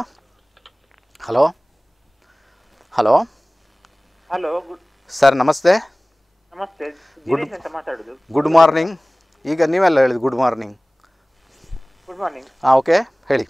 ಹಲೋ ಹಲೋ ಹಲೋ ಸರ್ ನಮಸ್ತೆ. ನಮಸ್ತೆ. ಅಂತ ಮಾತಾಡುದು. Good morning. ಈಗ ನೀವೆಲ್ಲ ಹೇಳಿದ್ದು ಗುಡ್ ಮಾರ್ನಿಂಗ್. Good morning. ಹಾಂ ಓಕೆ ಹೇಳಿ.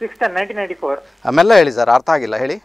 Six ten nineteen ninety four ಆಮೇಲೆ ಹೇಳಿ ಸರ್ ಅರ್ಥ ಆಗಿಲ್ಲ ಹೇಳಿ.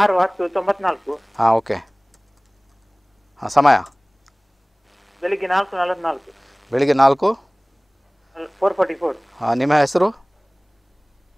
ಆರು ಹತ್ತು ತೊಂಬತ್ನಾಲ್ಕು. ಹಾಂ ಓಕೆ. ಹಾಂ ಸಮಯ? ಬೆಳಿಗ್ಗೆ ನಾಲ್ಕು ನಲವತ್ನಾಲ್ಕು. ಬೆಳಿಗ್ಗೆ ನಾಲ್ಕು? ಫೋರ್ ಫಾರ್ಟಿ ಫೋರ್ ಹಾಂ ನಿಮ್ಮ ಹೆಸರು?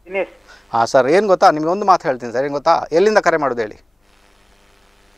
ದಿನೇಶ್. ಹಾಂ ಸರ್ ಏನು ಗೊತ್ತಾ? ನಿಮಗೆ ಒಂದು ಮಾತು ಹೇಳ್ತೀನಿ ಸರ್ ಏನು ಗೊತ್ತಾ? ಎಲ್ಲಿಂದ ಕರೆ ಮಾಡೋದು ಹೇಳಿ?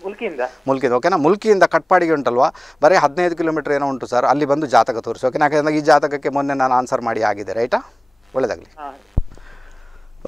ಮುಲ್ಕಿಂದ ಓಕೆನಾ ಮುಲ್ಕಿಯಿಂದ ಕಟ್ಪಾಡಿಗೆ ಉಂಟಲ್ವಾ? ಬರೀ ಹದಿನೈದು ಕಿಲೋಮೀಟರ್ ಏನೋ ಉಂಟು ಸರ್ ಅಲ್ಲಿ ಬಂದು ಜಾತಕ ತೋರಿಸಿ. ಓಕೆನಾ ಯಾಕಂದರೆ ಈ ಜಾತಕಕ್ಕೆ ಮೊನ್ನೆ ನಾನು ಆನ್ಸರ್ ಮಾಡಿ ಆಗಿದೆ ರೈಟಾ ಒಳ್ಳೆಯದಾಗಲಿ ಹಾಂ.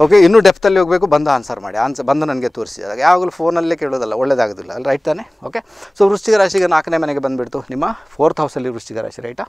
ಓಕೆ ಇನ್ನೂ ಡೆಪ್ತಲ್ಲಿ ಹೋಗಬೇಕು ಬಂದು ಆನ್ಸರ್ ಮಾಡಿ. ಆನ್ಸರ್ ಬಂದು ನನಗೆ ತೋರಿಸಿ. ಅದಾಗ ಯಾವಾಗಲೂ ಫೋನಲ್ಲೇ ಕೇಳೋದಲ್ಲ ಒಳ್ಳೇದಾಗೋದಿಲ್ಲ. ಅಲ್ಲಿ ರೈಟ್ ತಾನೆ? ಓಕೆ ಸೊ ವೃಶ್ಚಿಕ ರಾಶಿಗೆ ನಾಲ್ಕನೇ ಮನೆಗೆ ಬಂದುಬಿಡ್ತು. ನಿಮ್ಮ ಫೋರ್ತ್ ಹೌಸಲ್ಲಿ ವೃಶ್ಚಿಕ ರಾಶಿ ರೈಟಾ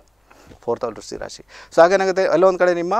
ಫೋರ್ತ್ ವೃಶ್ಚಿಕ ರಾಶಿ. ಸೊ ಹಾಗೇನಾಗುತ್ತೆ ಅಲ್ಲೊಂದು ಕಡೆ ನಿಮ್ಮ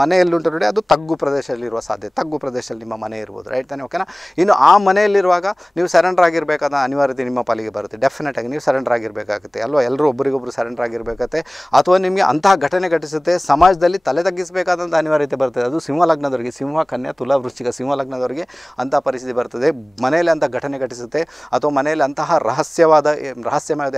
ಮನೆ ಉಂಟು ನೋಡಿ, ಅದು ತಗ್ಗು ಪ್ರದೇಶದಲ್ಲಿರುವ ಸಾಧ್ಯತೆ, ತಗ್ಗು ಪ್ರದೇಶದಲ್ಲಿ ನಿಮ್ಮ ಮನೆ ಇರ್ಬೋದು ರೈಟ್ ತಾನೆ? ಓಕೆನಾ ಇನ್ನು ಆ ಮನೆಯಲ್ಲಿರುವಾಗ ನೀವು ಸರೆಂಡರ್ ಆಗಿರಬೇಕಾದ ಅನಿವಾರ್ಯತೆ ನಿಮ್ಮ ಪಾಲಿಗೆ ಬರುತ್ತೆ ಡೆಫಿನೆಟ್ ಆಗಿ ನೀವು ಸರೆಂಡರ್ ಆಗಿರಬೇಕಾಗುತ್ತೆ, ಅಲ್ವಾ? ಎಲ್ಲರೂ ಒಬ್ಬರಿಗೊಬ್ಬರು ಸರೆಂಡರ್ ಆಗಿರಬೇಕಾಗುತ್ತೆ, ಅಥವಾ ನಿಮಗೆ ಅಂತಹ ಘಟನೆ ಘಟಿಸುತ್ತೆ, ಸಮಾಜದಲ್ಲಿ ತಲೆ ತಗ್ಗಿಸಬೇಕಾದಂಥ ಅನಿವಾರ್ಯತೆ ಬರುತ್ತೆ ಅದು ಸಿಂಹ ಲಗ್ನದವರಿಗೆ, ಸಿಂಹ, ಕನ್ಯಾ, ತುಲಾ, ವೃಶ್ಚಿಕ, ಸಿಂಹ ಲಗ್ನದವರಿಗೆ ಅಂತಹ ಪರಿಸ್ಥಿತಿ ಬರ್ತದೆ. ಮನೆಯಲ್ಲಿ ಅಂತ ಘಟನೆ ಘಟಿಸುತ್ತೆ, ಅಥವಾ ಮನೆಯಲ್ಲಿ ಅಂತಹ ರಹಸ್ಯವಾದ ರಹಸ್ಯವಾದ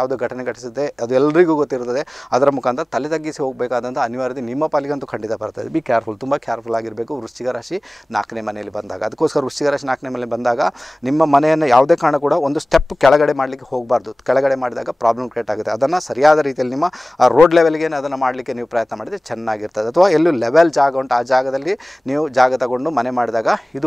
ಯಾವುದೋ ಘಟನೆ ಘಟಿಸುತ್ತೆ, ಅದು ಎಲ್ಲರಿಗೂ ಗೊತ್ತಿರುತ್ತದೆ, ಅದರ ಮುಖಾಂತರ ತಲೆ ತಗ್ಗಿಸಿ ಹೋಗಬೇಕಾದಂಥ ಅನಿವಾರ್ಯತೆ ನಿಮ್ಮ ಪಾಲಿಗಂತೂ ಖಂಡಿತ ಬರ್ತದೆ ಬಿ ಕೇರ್ಫುಲ್ ತುಂಬ ಕೇರ್ಫುಲ್ ಆಗಿರಬೇಕು. ವೃಶ್ಚಿಕ ರಾಶಿ ನಾಲ್ಕನೇ ಮನೆಯಲ್ಲಿ ಬಂದಾಗ. ಅದಕ್ಕೋಸ್ಕರ ವೃಶ್ಚಿಕ ರಾಶಿ ನಾಲ್ಕನೇ ಮನೆಯಲ್ಲಿ ಬಂದಾಗ ನಿಮ್ಮ ಮನೆಯನ್ನು ಯಾವುದೇ ಕಾರಣ ಕೂಡ ಒಂದು ಸ್ಟೆಪ್ ಕೆಳಗಡೆ ಮಾಡಲಿಕ್ಕೆ ಹೋಗಬಾರ್ದು. ಕೆಳಗಡೆ ಮಾಡಿದಾಗ ಪ್ರಾಬ್ಲಮ್ ಕ್ರಿಯೇಟ್ ಆಗುತ್ತೆ. ಅದನ್ನು ಸರಿಯಾದ ರೀತಿಯಲ್ಲಿ ನಿಮ್ಮ ರೋಡ್ ಲೆವೆಲ್ಗೆ ಅದನ್ನು ಮಾಡಲಿಕ್ಕೆ ನೀವು ಪ್ರಯತ್ನ ಮಾಡಿದರೆ ಚೆನ್ನಾಗಿರ್ತದೆ. ಅಥವಾ ಎಲ್ಲೂ ಲೆವೆಲ್ ಜಾಗ ಉಂಟು, ಆ ಜಾಗದಲ್ಲಿ ನೀವು ಜಾಗ ತಗೊಂಡು ಮನೆ ಮಾಡಿದಾಗ ಇದು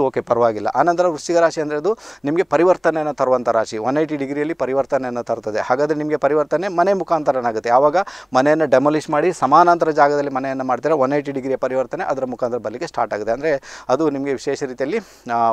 ಓಕೆ ಪರವಾಗಿಲ್ಲ. ಆನಂತರ ವೃಶ್ಚಿಕ ರಾಶಿ ಅಂದರೆ ಅದು ನಿಮಗೆ ಪರಿವರ್ತನೆಯನ್ನು ತರುವಂಥ ರಾಶಿ. ಒನ್ ಏಯ್ಟಿ ಡಿಗ್ರಿಯಲ್ಲಿ ಪರಿವರ್ತನೆಯನ್ನು ತರ್ತದೆ. ಹಾಗಾದರೆ ನಿಮಗೆ ಪರಿವರ್ತನೆ ಮನೆ ಮುಖಾಂತರನಾಗುತ್ತೆ. ಯಾವಾಗ ಮನೆಯನ್ನು ಡೆಮೊಲಿಷ್ ಮಾಡಿ ಸಮಾನಾಂತರ ಜಾಗದಲ್ಲಿ ಮನೆಯನ್ನು ಮಾಡ್ತಾರೆ ಒನ್ ಏಯ್ಟಿ ಡಿಗ್ರಿಯ ಪರಿವರ್ತನೆ ಅದರ ಮುಖಾಂತರ ಬರಲಿಕ್ಕೆ ಸ್ಟಾರ್ಟ್ ಆಗಿದೆ. ಅಂದರೆ ಅದು ನಿಮಗೆ ವಿಶೇಷ ರೀತಿಯಲ್ಲಿ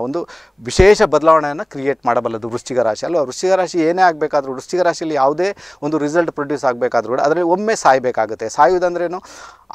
ಒಂದು ವಿಶೇಷ ಬದಲಾವಣೆಯನ್ನು ಕ್ರಿಯೇಟ್ ಮಾಡಬಲ್ಲದು ವೃಶ್ಚಿಕ ರಾಶಿ. ಅಲ್ವಾ? ವೃಶ್ಚಿಕ ರಾಶಿ ಏನೇ ಆಗಬೇಕಾದ್ರೂ, ವೃಶ್ಚಿಕ ರಾಶಿಯಲ್ಲಿ ಯಾವುದೇ ಒಂದು ರಿಸಲ್ಟ್ ಪ್ರೊಡ್ಯೂಸ್ ಆಗಬೇಕಾದ್ರೂ ಕೂಡ, ಅದರಲ್ಲಿ ಒಮ್ಮೆ ಸಾಯಬೇಕಾಗುತ್ತೆ. ಸಾಯುವುದಂದ್ರೇನು?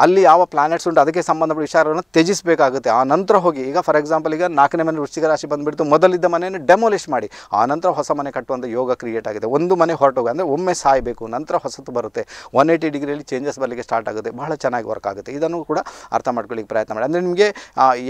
ಅಲ್ಲಿ ಯಾವ ಪ್ಲಾನೆಟ್ಸ್ ಉಂಟು ಅದಕ್ಕೆ ಸಂಬಂಧಪಟ್ಟ ವಿಚಾರವನ್ನು ತ್ಯಜಿಸಬೇಕಾಗುತ್ತೆ. ಆ ನಂತರ ಹೋಗಿ, ಈಗ ಫಾರ್ ಎಕ್ಸಾಂಪಲ್ ಈಗ ನಾಲ್ಕನೇ ಮನೆ ವೃಶ್ಚಿಕ ರಾಶಿ ಬಂದುಬಿಡ್ತು, ಮೊದಲಿದ್ದ ಮನೆಯನ್ನು ಡೆಮೊಲಿಷ್ ಮಾಡಿ, ಆ ನಂತರ ಹೊಸ ಮನೆ ಕಟ್ಟುವಂಥ ಯೋಗ ಕ್ರಿಯೇಟ್ ಆಗಿದೆ. ಒಂದು ಮನೆ ಹೊರಟೋಗ, ಅಂದರೆ ಒಮ್ಮೆ ಸಾಯಬೇಕು, ನಂತರ ಹೊಸತು ಬರುತ್ತೆ. ಒನ್ ಏಯ್ಟಿ ಡಿಗ್ರಿಯಲ್ಲಿ ಚೇಂಜಸ್ ಬರಲಿಕ್ಕೆ ಸ್ಟಾರ್ಟ್ ಆಗುತ್ತೆ. ಬಹಳ ಚೆನ್ನಾಗಿ ವರ್ಕ್ ಆಗುತ್ತೆ. ಇದನ್ನು ಕೂಡ ಅರ್ಥ ಮಾಡ್ಕೊಳ್ಳಿಕ್ಕೆ ಪ್ರಯತ್ನ ಮಾಡಿ. ಅಂದರೆ ನಿಮಗೆ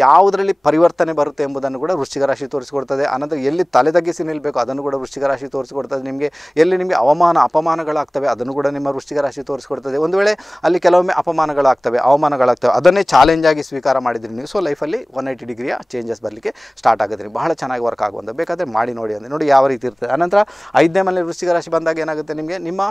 ಯಾವುದರಲ್ಲಿ ಪರಿವರ್ತನೆ ಬರುತ್ತೆ ಎಂಬುದನ್ನು ಕೂಡ ವೃಶ್ಚಿಕ ರಾಶಿ ತೋರಿಸಿಕೊಡ್ತದೆ. ಅನಂತರ ಎಲ್ಲಿ ತಲೆ ತಗ್ಗಿಸಿ ನಿಲ್ಲಬೇಕು ಅದನ್ನು ಕೂಡ ವೃಶ್ಚಿಕ ರಾಶಿ ತೋರಿಸಿಕೊಡ್ತದೆ ನಿಮಗೆ. ಎಲ್ಲಿ ನಿಮಗೆ ಅವಮಾನ, ಅಪಮಾನಗಳಾಗ್ತವೆ, ಅದನ್ನು ಕೂಡ ನಿಮ್ಮ ವೃಶ್ಚಿಕ ರಾಶಿ ತೋರಿಸಿಕೊಡ್ತದೆ. ಒಂದು ವೇಳೆ ಅಲ್ಲಿ ಕೆಲವೊಮ್ಮೆ ಅಪಮಾನಗಳಾಗ್ತವೆ ಅವಮಾನಗಳಾಗ್ತವೆ ಅದನ್ನೇ ಚಾಲೆಂಜ್ ಆಗಿ ಸ್ವೀಕಾರ ಮಾಡಿದ್ರಿ ನೀವು. ಸೊ ಲೈಫಲ್ಲಿ ಒನ್ ಏಯ್ಟಿ ಡಿಗ್ರಿಯ ಚೇಂಜಸ್ ಬರಲಿಕ್ಕೆ ಸ್ಟಾರ್ಟ್ ನಿಮ್ಗೆ. ಬಹಳ ಚೆನ್ನಾಗಿ ವರ್ಕ್ ಆಗುವಂಥ ಬೇಕಾದರೆ ಮಾಡಿ ನೋಡಿ ಅಂದರೆ ನೋಡಿ ಯಾವ ರೀತಿ ಇರ್ತದೆ. ಆನಂತರ ಐದನೇ ಮನೆ ವೃಶ್ಚಿಕ ರಾಶಿ ಬಂದಾಗ ಏನಾಗುತ್ತೆ ನಿಮಗೆ? ನಿಮ್ಮ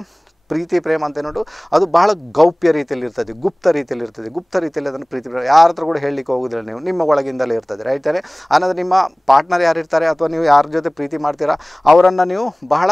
ಪ್ರೀತಿ, ಪ್ರೇಮ ಅಂತ ನೋಡು ಅದು ಬಹಳ ಗೌಪ್ಯ ರೀತಿಯಲ್ಲಿ ಇರ್ತದೆ. ಗುಪ್ತ ರೀತಿಯಲ್ಲಿ ಇರ್ತದೆ. ಗುಪ್ತ ರೀತಿಯಲ್ಲಿ ಅದನ್ನು ಪ್ರೀತಿ, ಪ್ರೇಮ, ಯಾರ ಹತ್ರ ಕೂಡ ಹೇಳಲಿಕ್ಕೆ ಹೋಗೋದಿಲ್ಲ ನೀವು. ನಿಮ್ಮ ಒಳಗಿಂದಲೇ ಇರ್ತದೆ ರೈಟ್ ಅನ್ನೋದು ನಿಮ್ಮ ಪಾರ್ಟ್ನರ್ ಯಾರು ಇರ್ತಾರೆ ಅಥವಾ ನೀವು ಯಾರ ಜೊತೆ ಪ್ರೀತಿ ಮಾಡ್ತೀರಾ? ಅವರನ್ನು ನೀವು ಬಹಳ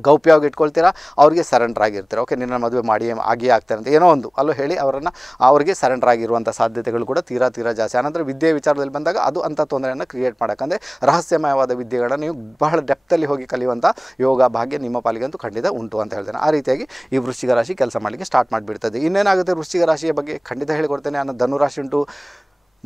ಗೌಪ್ಯವಾಗಿ ಇಟ್ಕೊಳ್ತೀರಾ ಅವ್ರಿಗೆ ಸರೆಂಡರ್ ಆಗಿರ್ತೀರ? ಓಕೆ ನಿನ್ನ ಮದುವೆ ಮಾಡಿ ಆಗಿಯೇ ಆಗ್ತಾರೆ ಅಂತ ಏನೋ ಒಂದು. ಅಲ್ಲೂ ಹೇಳಿ ಅವರನ್ನು, ಅವರಿಗೆ ಸರೆಂಡರ್ ಆಗಿರುವಂಥ ಸಾಧ್ಯತೆಗಳು ಕೂಡ ತೀರಾ ತೀರಾ ಜಾಸ್ತಿ. ಆನಂತರ ವಿದ್ಯೆ ವಿಚಾರದಲ್ಲಿ ಬಂದಾಗ ಅದು ಅಂಥ ತೊಂದರೆಯನ್ನು ಕ್ರಿಯೇಟ್ ಮಾಡೋಕ್ಕಂದ್ರೆ ರಹಸ್ಯಮಯವಾದ ವಿದ್ಯೆಗಳನ್ನ ನೀವು ಬಹಳ ಡೆಪ್ತಲ್ಲಿ ಹೋಗಿ ಕಲಿಯುವಂಥ ಯೋಗ ಭಾಗ್ಯ ನಿಮ್ಮ ಪಾಲಿಗಂತೂ ಖಂಡಿತ ಉಂಟು ಅಂತ ಹೇಳ್ತೇನೆ. ಆ ರೀತಿಯಾಗಿ ಈ ವೃಶ್ಚಿಕ ರಾಶಿ ಕೆಲಸ ಮಾಡಲಿಕ್ಕೆ ಸ್ಟಾರ್ಟ್ ಮಾಡಿಬಿಡ್ತದೆ ಇನ್ನೇನಾಗುತ್ತೆ ವೃಶ್ಚಿಕ ರಾಶಿಯ ಬಗ್ಗೆ? ಖಂಡಿತ ಹೇಳಿಕೊಡ್ತೇನೆ. ಅನ್ನೋ ಧನುರಾಶಿ ಉಂಟು.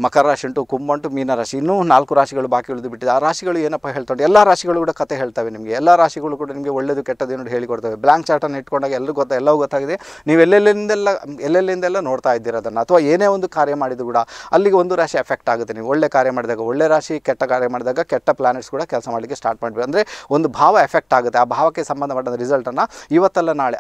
ಮಕರ ರಾಶಿ ಉಂಟು ಕುಂಭಂಟು ಮೀನ ರಾಶಿ, ಇನ್ನೂ ನಾಲ್ಕು ರಾಶಿಗಳು ಬಾಕಿ ಉಳಿದು ಬಿಟ್ಟಿದೆ. ಆ ರಾಶಿಗಳು ಏನಪ್ಪ ಹೇಳ್ತಾರೆ ಎಲ್ಲ ರಾಶಿಗಳು ಕೂಡ ಕತೆ ಹೇಳ್ತವೆ ನಿಮಗೆ. ಎಲ್ಲ ರಾಶಿಗಳು ಕೂಡ ನಿಮಗೆ ಒಳ್ಳೆಯದು ಕೆಟ್ಟದ್ದು ನೋಡಿ ಹೇಳಿಕೊಡ್ತವೆ. ಬ್ಲ್ಯಾಂಕ್ ಚಾರ್ಟನ್ನು ಇಟ್ಕೊಂಡಾಗ ಎಲ್ಲರೂ ಗೊತ್ತ, ಎಲ್ಲವೂ ಗೊತ್ತಾಗಿದೆ. ನೀವು ಎಲ್ಲೆಲ್ಲಿಂದೆಲ್ಲ ಎಲ್ಲೆಲ್ಲಿಂದೆಲ್ಲ ನೋಡ್ತಾ ಇದ್ದೀರ ಅದನ್ನು? ಅಥವಾ ಏನೇ ಒಂದು ಕಾರ್ಯ ಮಾಡಿದ್ರು ಕೂಡ ಅಲ್ಲಿಗೆ ಒಂದು ರಾಶಿ ಎಫೆಕ್ಟ್ ಆಗುತ್ತೆ. ನೀವು ಒಳ್ಳೆ ಕಾರ್ಯ ಮಾಡಿದಾಗ ಒಳ್ಳೆ ರಾಶಿ, ಕೆಟ್ಟ ಕಾರ್ಯ ಮಾಡಿದಾಗ ಕೆಟ್ಟ ಪ್ಲಾನೆಟ್ಸ್ ಕೂಡ ಕೆಲಸ ಮಾಡಲಿಕ್ಕೆ ಸ್ಟಾರ್ಟ್ ಮಾಡಬೇಕು. ಅಂದರೆ ಒಂದು ಭಾವ ಎಫೆಕ್ಟ್ ಆಗುತ್ತೆ. ಆ ಭಾವಕ್ಕೆ ಸಂಬಂಧಪಟ್ಟ ರಿಸಲ್ಟನ್ನು ಇವತ್ತಲ್ಲ ನಾಳೆ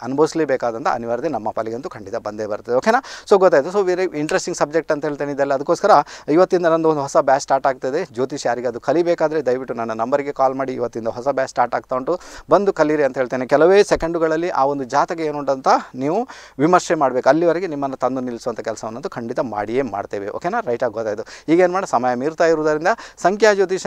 ಅನುಭವಿಸಲೇಬೇಕಾದಂಥ ಅನಿವಾರ್ಯತೆ ನಮ್ಮ ಪಾಲಿಗಂತೂ ಖಂಡಿತ ಬಂದೇ ಬರ್ತದೆ. ಓಕೆನಾ ಸೊ ಗೊತ್ತಾಯಿತು. ಸೊ ವೆರಿ ಇಂಟ್ರೆಸ್ಟಿಂಗ್ ಸಬ್ಜೆಕ್ಟ್ ಅಂತ ಹೇಳ್ತೇನೆ ಇದೆಲ್ಲ. ಅದಕ್ಕೋಸ್ಕರ ಇವತ್ತಿಂದ ನಂದು ಒಂದು ಹೊಸ ಬ್ಯಾಚ್ ಸ್ಟಾರ್ಟ್ ಆಗ್ತದೆ. ಜ್ಯೋತಿಷ್ ಯಾರಿಗೆ ಅದು ಕಲಿಬೇಕಾದ್ರೆ ದಯವಿಟ್ಟು ನನ್ನ ನಂಬರಿಗೆ ಕಾಲ್ ಮಾಡಿ ಇವತ್ತಿಂದ ಹೊಸ ಬ್ಯಾಚ್ ಸ್ಟಾರ್ಟ್ ಆಗ್ತಾ ಉಂಟು. ಬಂದು ಕಲೀರಿ ಅಂತ ಹೇಳ್ತೇನೆ. ಕೆಲವೇ ಸೆಕೆಂಡುಗಳಲ್ಲಿ ಆ ಒಂದು ಜಾತಕ ಏನುಂಟಂತ ನೀವು ವಿಮರ್ಶೆ ಮಾಡಬೇಕು. ಅಲ್ಲಿವರೆಗೆ ನಿಮ್ಮನ್ನು ತಂದು ನಿಲ್ಲಿಸುವಂಥ ಕೆಲಸವನ್ನು ಖಂಡಿತ ಮಾಡಿಯೇ ಮಾಡ್ತೇವೆ. ಓಕೆನಾ? ರೈಟಾಗಿ ಗೊತ್ತಾಯಿತು. ಈಗ ಏನು ಮಾಡಿ, ಸಮಯ ಮೀರ್ತಾ ಇರುವುದರಿಂದ ಸಂಖ್ಯಾ ಜ್ಯೋತಿಷ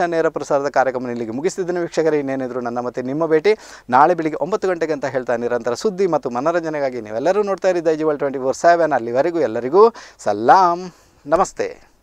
ನೇರ ಪ್ರಸಾರದ ಕಾರ್ಯಕ್ರಮ ಇಲ್ಲಿಗೆ ಮುಗಿಸ್ತಿದ್ದೇನೆ ವೀಕ್ಷಕರೇ. ಇನ್ನೇನಿದ್ರು ನನ್ನ ಮತ್ತೆ ನಿಮ್ಮ ಭೇಟಿ. ನಾಳೆ ಬೆಳಿಗ್ಗೆ ಒಂಬತ್ತು ಗಂಟೆಗೆ ಅಂತ ಹೇಳ್ತಾ ನಿರಂತರ ಸುದ್ದಿ ಮತ್ತು ಮನರಂಜನೆಗಾಗಿ ನೀವೆಲ್ಲರೂ ನೋಡ್ತಾ ಇರಿ. ದೈಜಿವಲ್ ಟ್ವೆಂಟಿ ಫೋರ್ ಸೆವೆನ್. ಅಲ್ಲಿವರೆಗೂ ಎಲ್ಲರಿಗೂ ಸಲಾಂ. ನಮಸ್ತೆ.